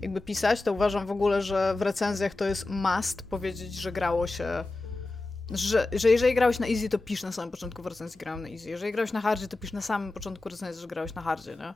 jakby pisać, to uważam w ogóle, że w recenzjach to jest must powiedzieć, że grało się że, że jeżeli grałeś na easy, to pisz na samym początku w recenzji grałem na easy. Jeżeli grałeś na hardzie, to pisz na samym początku recenzji, że grałeś na hardzie, nie?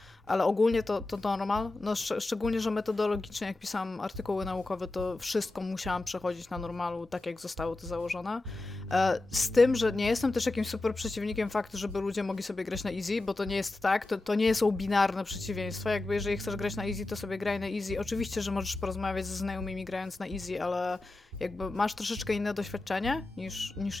Ale ogólnie to, to, normal. No, sz szczególnie, że metodologicznie, jak pisałam artykuły naukowe, to wszystko musiałam przechodzić na normalu, tak jak zostało to założone. E, z tym, że nie jestem też jakimś super przeciwnikiem faktu, żeby ludzie mogli sobie grać na easy, bo to nie jest tak, to, to nie są binarne przeciwieństwa. Jakby jeżeli chcesz grać na easy, to sobie graj na easy. Oczywiście, że możesz porozmawiać ze znajomymi grając na easy, ale jakby masz troszeczkę inne doświadczenie niż, niż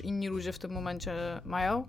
inni ludzie w tym momencie mają.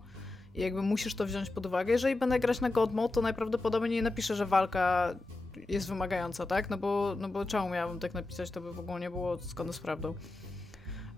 Jakby musisz to wziąć pod uwagę. Jeżeli będę grać na God Mode, to najprawdopodobniej nie napiszę, że walka jest wymagająca, tak? No bo, no bo czemu miałabym tak napisać, to by w ogóle nie było zgodne z prawdą.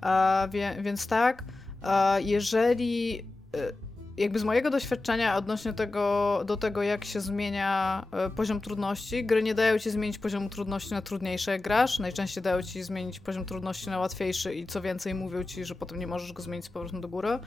A, wie, więc tak, a jeżeli y, jakby z mojego doświadczenia odnośnie tego, do tego, jak się zmienia e, poziom trudności, gry nie dają ci zmienić poziomu trudności na trudniejsze, jak grasz. Najczęściej dają ci zmienić poziom trudności na łatwiejszy i co więcej mówią ci, że potem nie możesz go zmienić z powrotem do góry.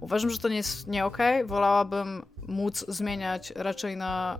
Uważam, że to nie jest nie okej. Okay. Wolałabym móc zmieniać raczej na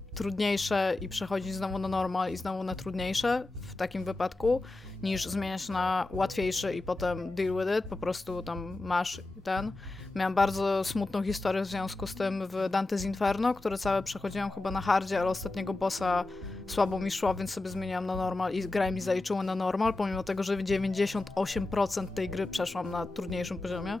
trudniejsze i przechodzić znowu na normal i znowu na trudniejsze w takim wypadku, niż zmieniać na łatwiejszy i potem deal with it, po prostu tam masz ten. Miałam bardzo smutną historię w związku z tym w Dante's Inferno, które całe przechodziłam chyba na hardzie, ale ostatniego bossa słabo mi szło, więc sobie zmieniłam na normal i gra mi zaliczyło na normal, pomimo tego, że 98% tej gry przeszłam na trudniejszym poziomie.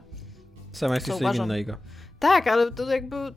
Sama jesteś co inna Iga. Tak, ale to jakby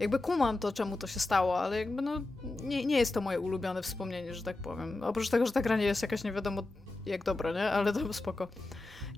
jakby kumam to, czemu to się stało, ale jakby no nie, nie jest to moje ulubione wspomnienie, że tak powiem. Oprócz tego, że ta gra nie jest jakaś nie wiadomo jak dobra, nie? Ale to spoko.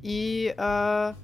I e,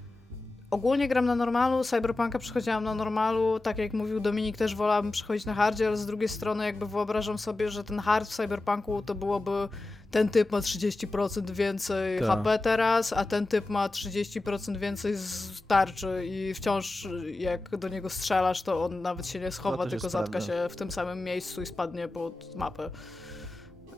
ogólnie gram na normalu, Cyberpunka przechodziłam na normalu, tak jak mówił Dominik, też wolałabym przechodzić na hardzie, ale z drugiej strony jakby wyobrażam sobie, że ten hard w Cyberpunku to byłoby ten typ ma 30% więcej Ta. HP teraz, a ten typ ma 30% więcej z tarczy i wciąż jak do niego strzelasz, to on nawet się nie schowa, tylko zatka się w tym samym miejscu i spadnie pod mapę.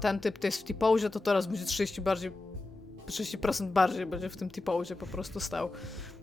Ten typ to jest w T-pose, to teraz będzie 30 bardziej 30% bardziej będzie w tym T-pose po prostu stał.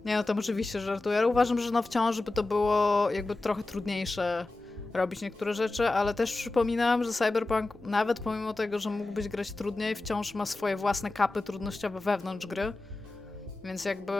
Nie no, tam oczywiście żartuję, ale uważam, że no wciąż by to było jakby trochę trudniejsze robić niektóre rzeczy, ale też przypominam, że Cyberpunk nawet pomimo tego, że mógłbyś grać trudniej, wciąż ma swoje własne kapy trudnościowe wewnątrz gry. Więc jakby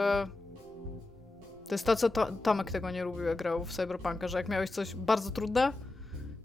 to jest to, co to, Tomek tego nie lubił, jak grał w Cyberpunka, że jak miałeś coś bardzo trudne,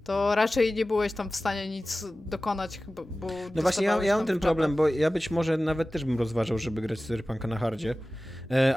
to raczej nie byłeś tam w stanie nic dokonać, bo, bo No właśnie, ja, ja mam ten problem, bo ja być może nawet też bym rozważał, żeby grać Cyberpunka na hardzie,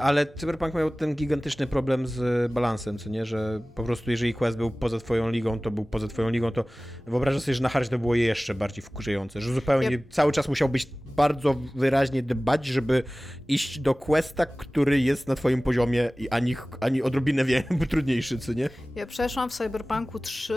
ale Cyberpunk miał ten gigantyczny problem z balansem, co nie, że po prostu jeżeli quest był poza twoją ligą, to był poza twoją ligą, to wyobrażasz sobie, że na hardzie to było jeszcze bardziej wkurzające, że zupełnie cały czas musiałbyś bardzo wyraźnie dbać, żeby iść do questa, który jest na twoim poziomie i ani, ani odrobinę wie, trudniejszy, co nie? Ja przeszłam w Cyberpunku trzy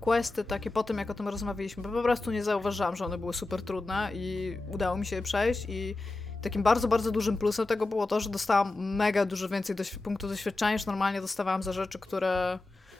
questy takie po tym, jak o tym rozmawialiśmy, bo po prostu nie zauważyłam, że one były super trudne i udało mi się je przejść i takim bardzo, bardzo dużym plusem tego było to, że dostałam mega dużo więcej doświ punktów doświadczenia niż normalnie dostawałam za rzeczy, które,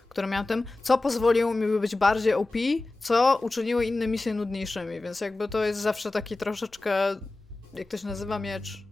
które miałam tym, co pozwoliło mi być bardziej OP, co uczyniło inne misje nudniejszymi, więc jakby to jest zawsze taki troszeczkę, jak to się nazywa, miecz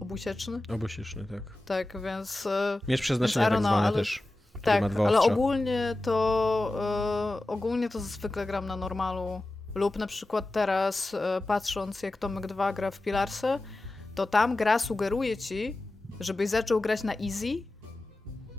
obusieczny? Obusieczny, tak. Tak, więc... E, miecz przeznaczenia tak zwany ale... też. Tak, ale ogólnie to, yy, ogólnie to zwykle gram na normalu lub na przykład teraz, e, patrząc jak Tomek 2 gra w Pilarsy, to tam gra sugeruje ci, żebyś zaczął grać na easy,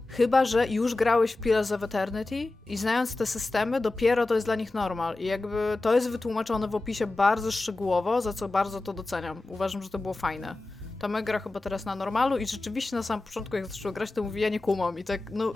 chyba że już grałeś w Pillars of Eternity i znając te systemy, dopiero to jest dla nich normal. I jakby to jest wytłumaczone w opisie bardzo szczegółowo, za co bardzo to doceniam. Uważam, że to było fajne. Tomek gra chyba teraz na normalu i rzeczywiście na samym początku, jak zaczął grać, to mówi, ja nie kumam. I tak, no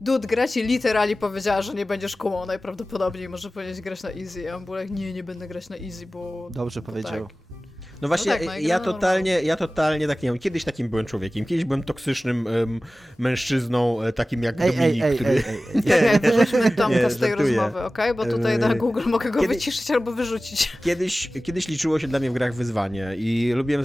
Dud gra ci literalnie powiedziała, że nie będziesz kumał najprawdopodobniej, może powiedzieć grać na easy, a on był jak, nie, nie będę grać na easy, bo... Dobrze bo powiedział. Tak. No właśnie, no tak, no ja, totalnie, ja totalnie tak nie mam. Kiedyś takim byłem człowiekiem, kiedyś byłem toksycznym um, mężczyzną, e, takim jak ej, Dominik, ej, który... Ej, ej, ej. Czekaj, wyrzućmy Tomka z tej żartuję. rozmowy, okej? Okay? Bo tutaj na Google mogę go Kiedy... wyciszyć albo wyrzucić. Kiedyś, kiedyś liczyło się dla mnie w grach wyzwanie i lubiłem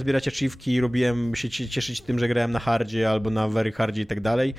zbierać achievki, lubiłem się cieszyć tym, że grałem na hardzie albo na very hardzie i tak dalej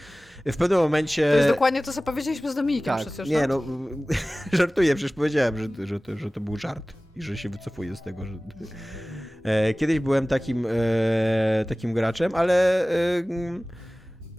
w pewnym momencie... To jest dokładnie to, co powiedzieliśmy z Dominikiem tak, przecież. Nie, tak? no, żartuję, przecież powiedziałem, że, że, to, że to był żart i że się wycofuję z tego, że... E, kiedyś byłem takim, e, takim graczem, ale e,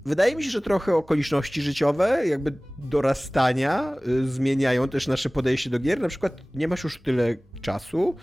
wydaje mi się, że trochę okoliczności życiowe, jakby dorastania, e, zmieniają też nasze podejście do gier. Na przykład nie masz już tyle czasu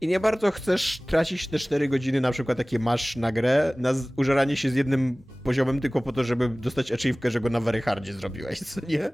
i nie bardzo chcesz tracić te 4 godziny, na przykład takie masz na grę, na użeranie się z jednym poziomem tylko po to, żeby dostać achievekę, że go na very hardzie zrobiłeś, co nie?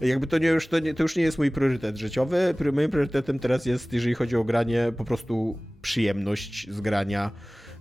Jakby to, nie już, to, nie, to już nie jest mój priorytet życiowy. Moim priorytetem teraz jest, jeżeli chodzi o granie, po prostu przyjemność z grania.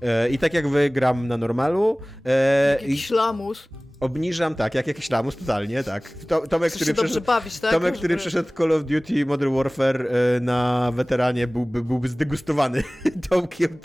E, I tak jak wy gram na normalu. E, i Jakiś lamus. Obniżam, tak, jak jakiś lamus, totalnie, tak. To, Tomek, który przeszedł, bawić, tak? Tomek, który przeszedł Call of Duty Modern Warfare e, na weteranie, byłby, byłby zdegustowany Tomkiem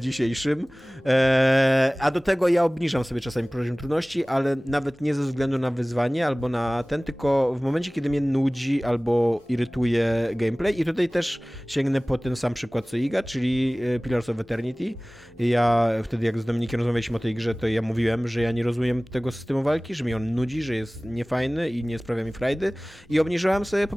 dzisiejszym. E, a do tego ja obniżam sobie czasami poziom trudności, ale nawet nie ze względu na wyzwanie albo na ten, tylko w momencie, kiedy mnie nudzi albo irytuje gameplay. I tutaj też sięgnę po ten sam przykład co Iga, czyli e, Pillars of Eternity. Ja wtedy, jak z Dominikiem rozmawialiśmy o tej grze, to ja mówiłem, że ja nie rozumiem tego systemu walki, że mi on nudzi, że jest niefajny i nie sprawia mi frajdy. I obniżyłem sobie po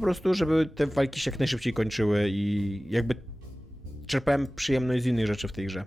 prostu, żeby te walki się jak najszybciej kończyły i jakby czerpałem przyjemność z innych rzeczy w tej grze.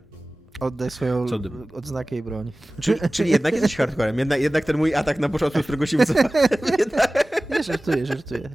Oddaj swoją Co odznakę i broń. Czyli, czyli jednak jesteś hardcorem, jednak, jednak ten mój atak na początku, z którego się wycofałem. Nie, żartuję, żartuję.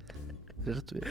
Żartuję.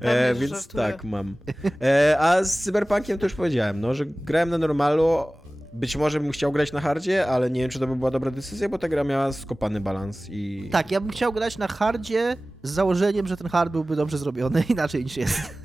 E, więc żartuję. tak, mam. E, a z Cyberpunkiem to już powiedziałem, no, że grałem na normalu. Być może bym chciał grać na hardzie, ale nie wiem, czy to by była dobra decyzja, bo ta gra miała skopany balans i... Tak, ja bym chciał grać na hardzie z założeniem, że ten hard byłby dobrze zrobiony, inaczej niż jest.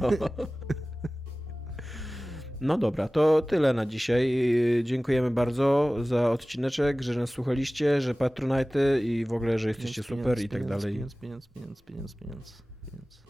No. No dobra, to tyle na dzisiaj. Dziękujemy bardzo za odcineczek, że nas słuchaliście, że Patronite i w ogóle, że jesteście Pieniądz, super i tak pieniądz, dalej. Pieniądz, pieniądz, pieniądz, pieniądz, pieniądz, pieniądz.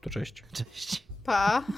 To cześć. Cześć. Pa.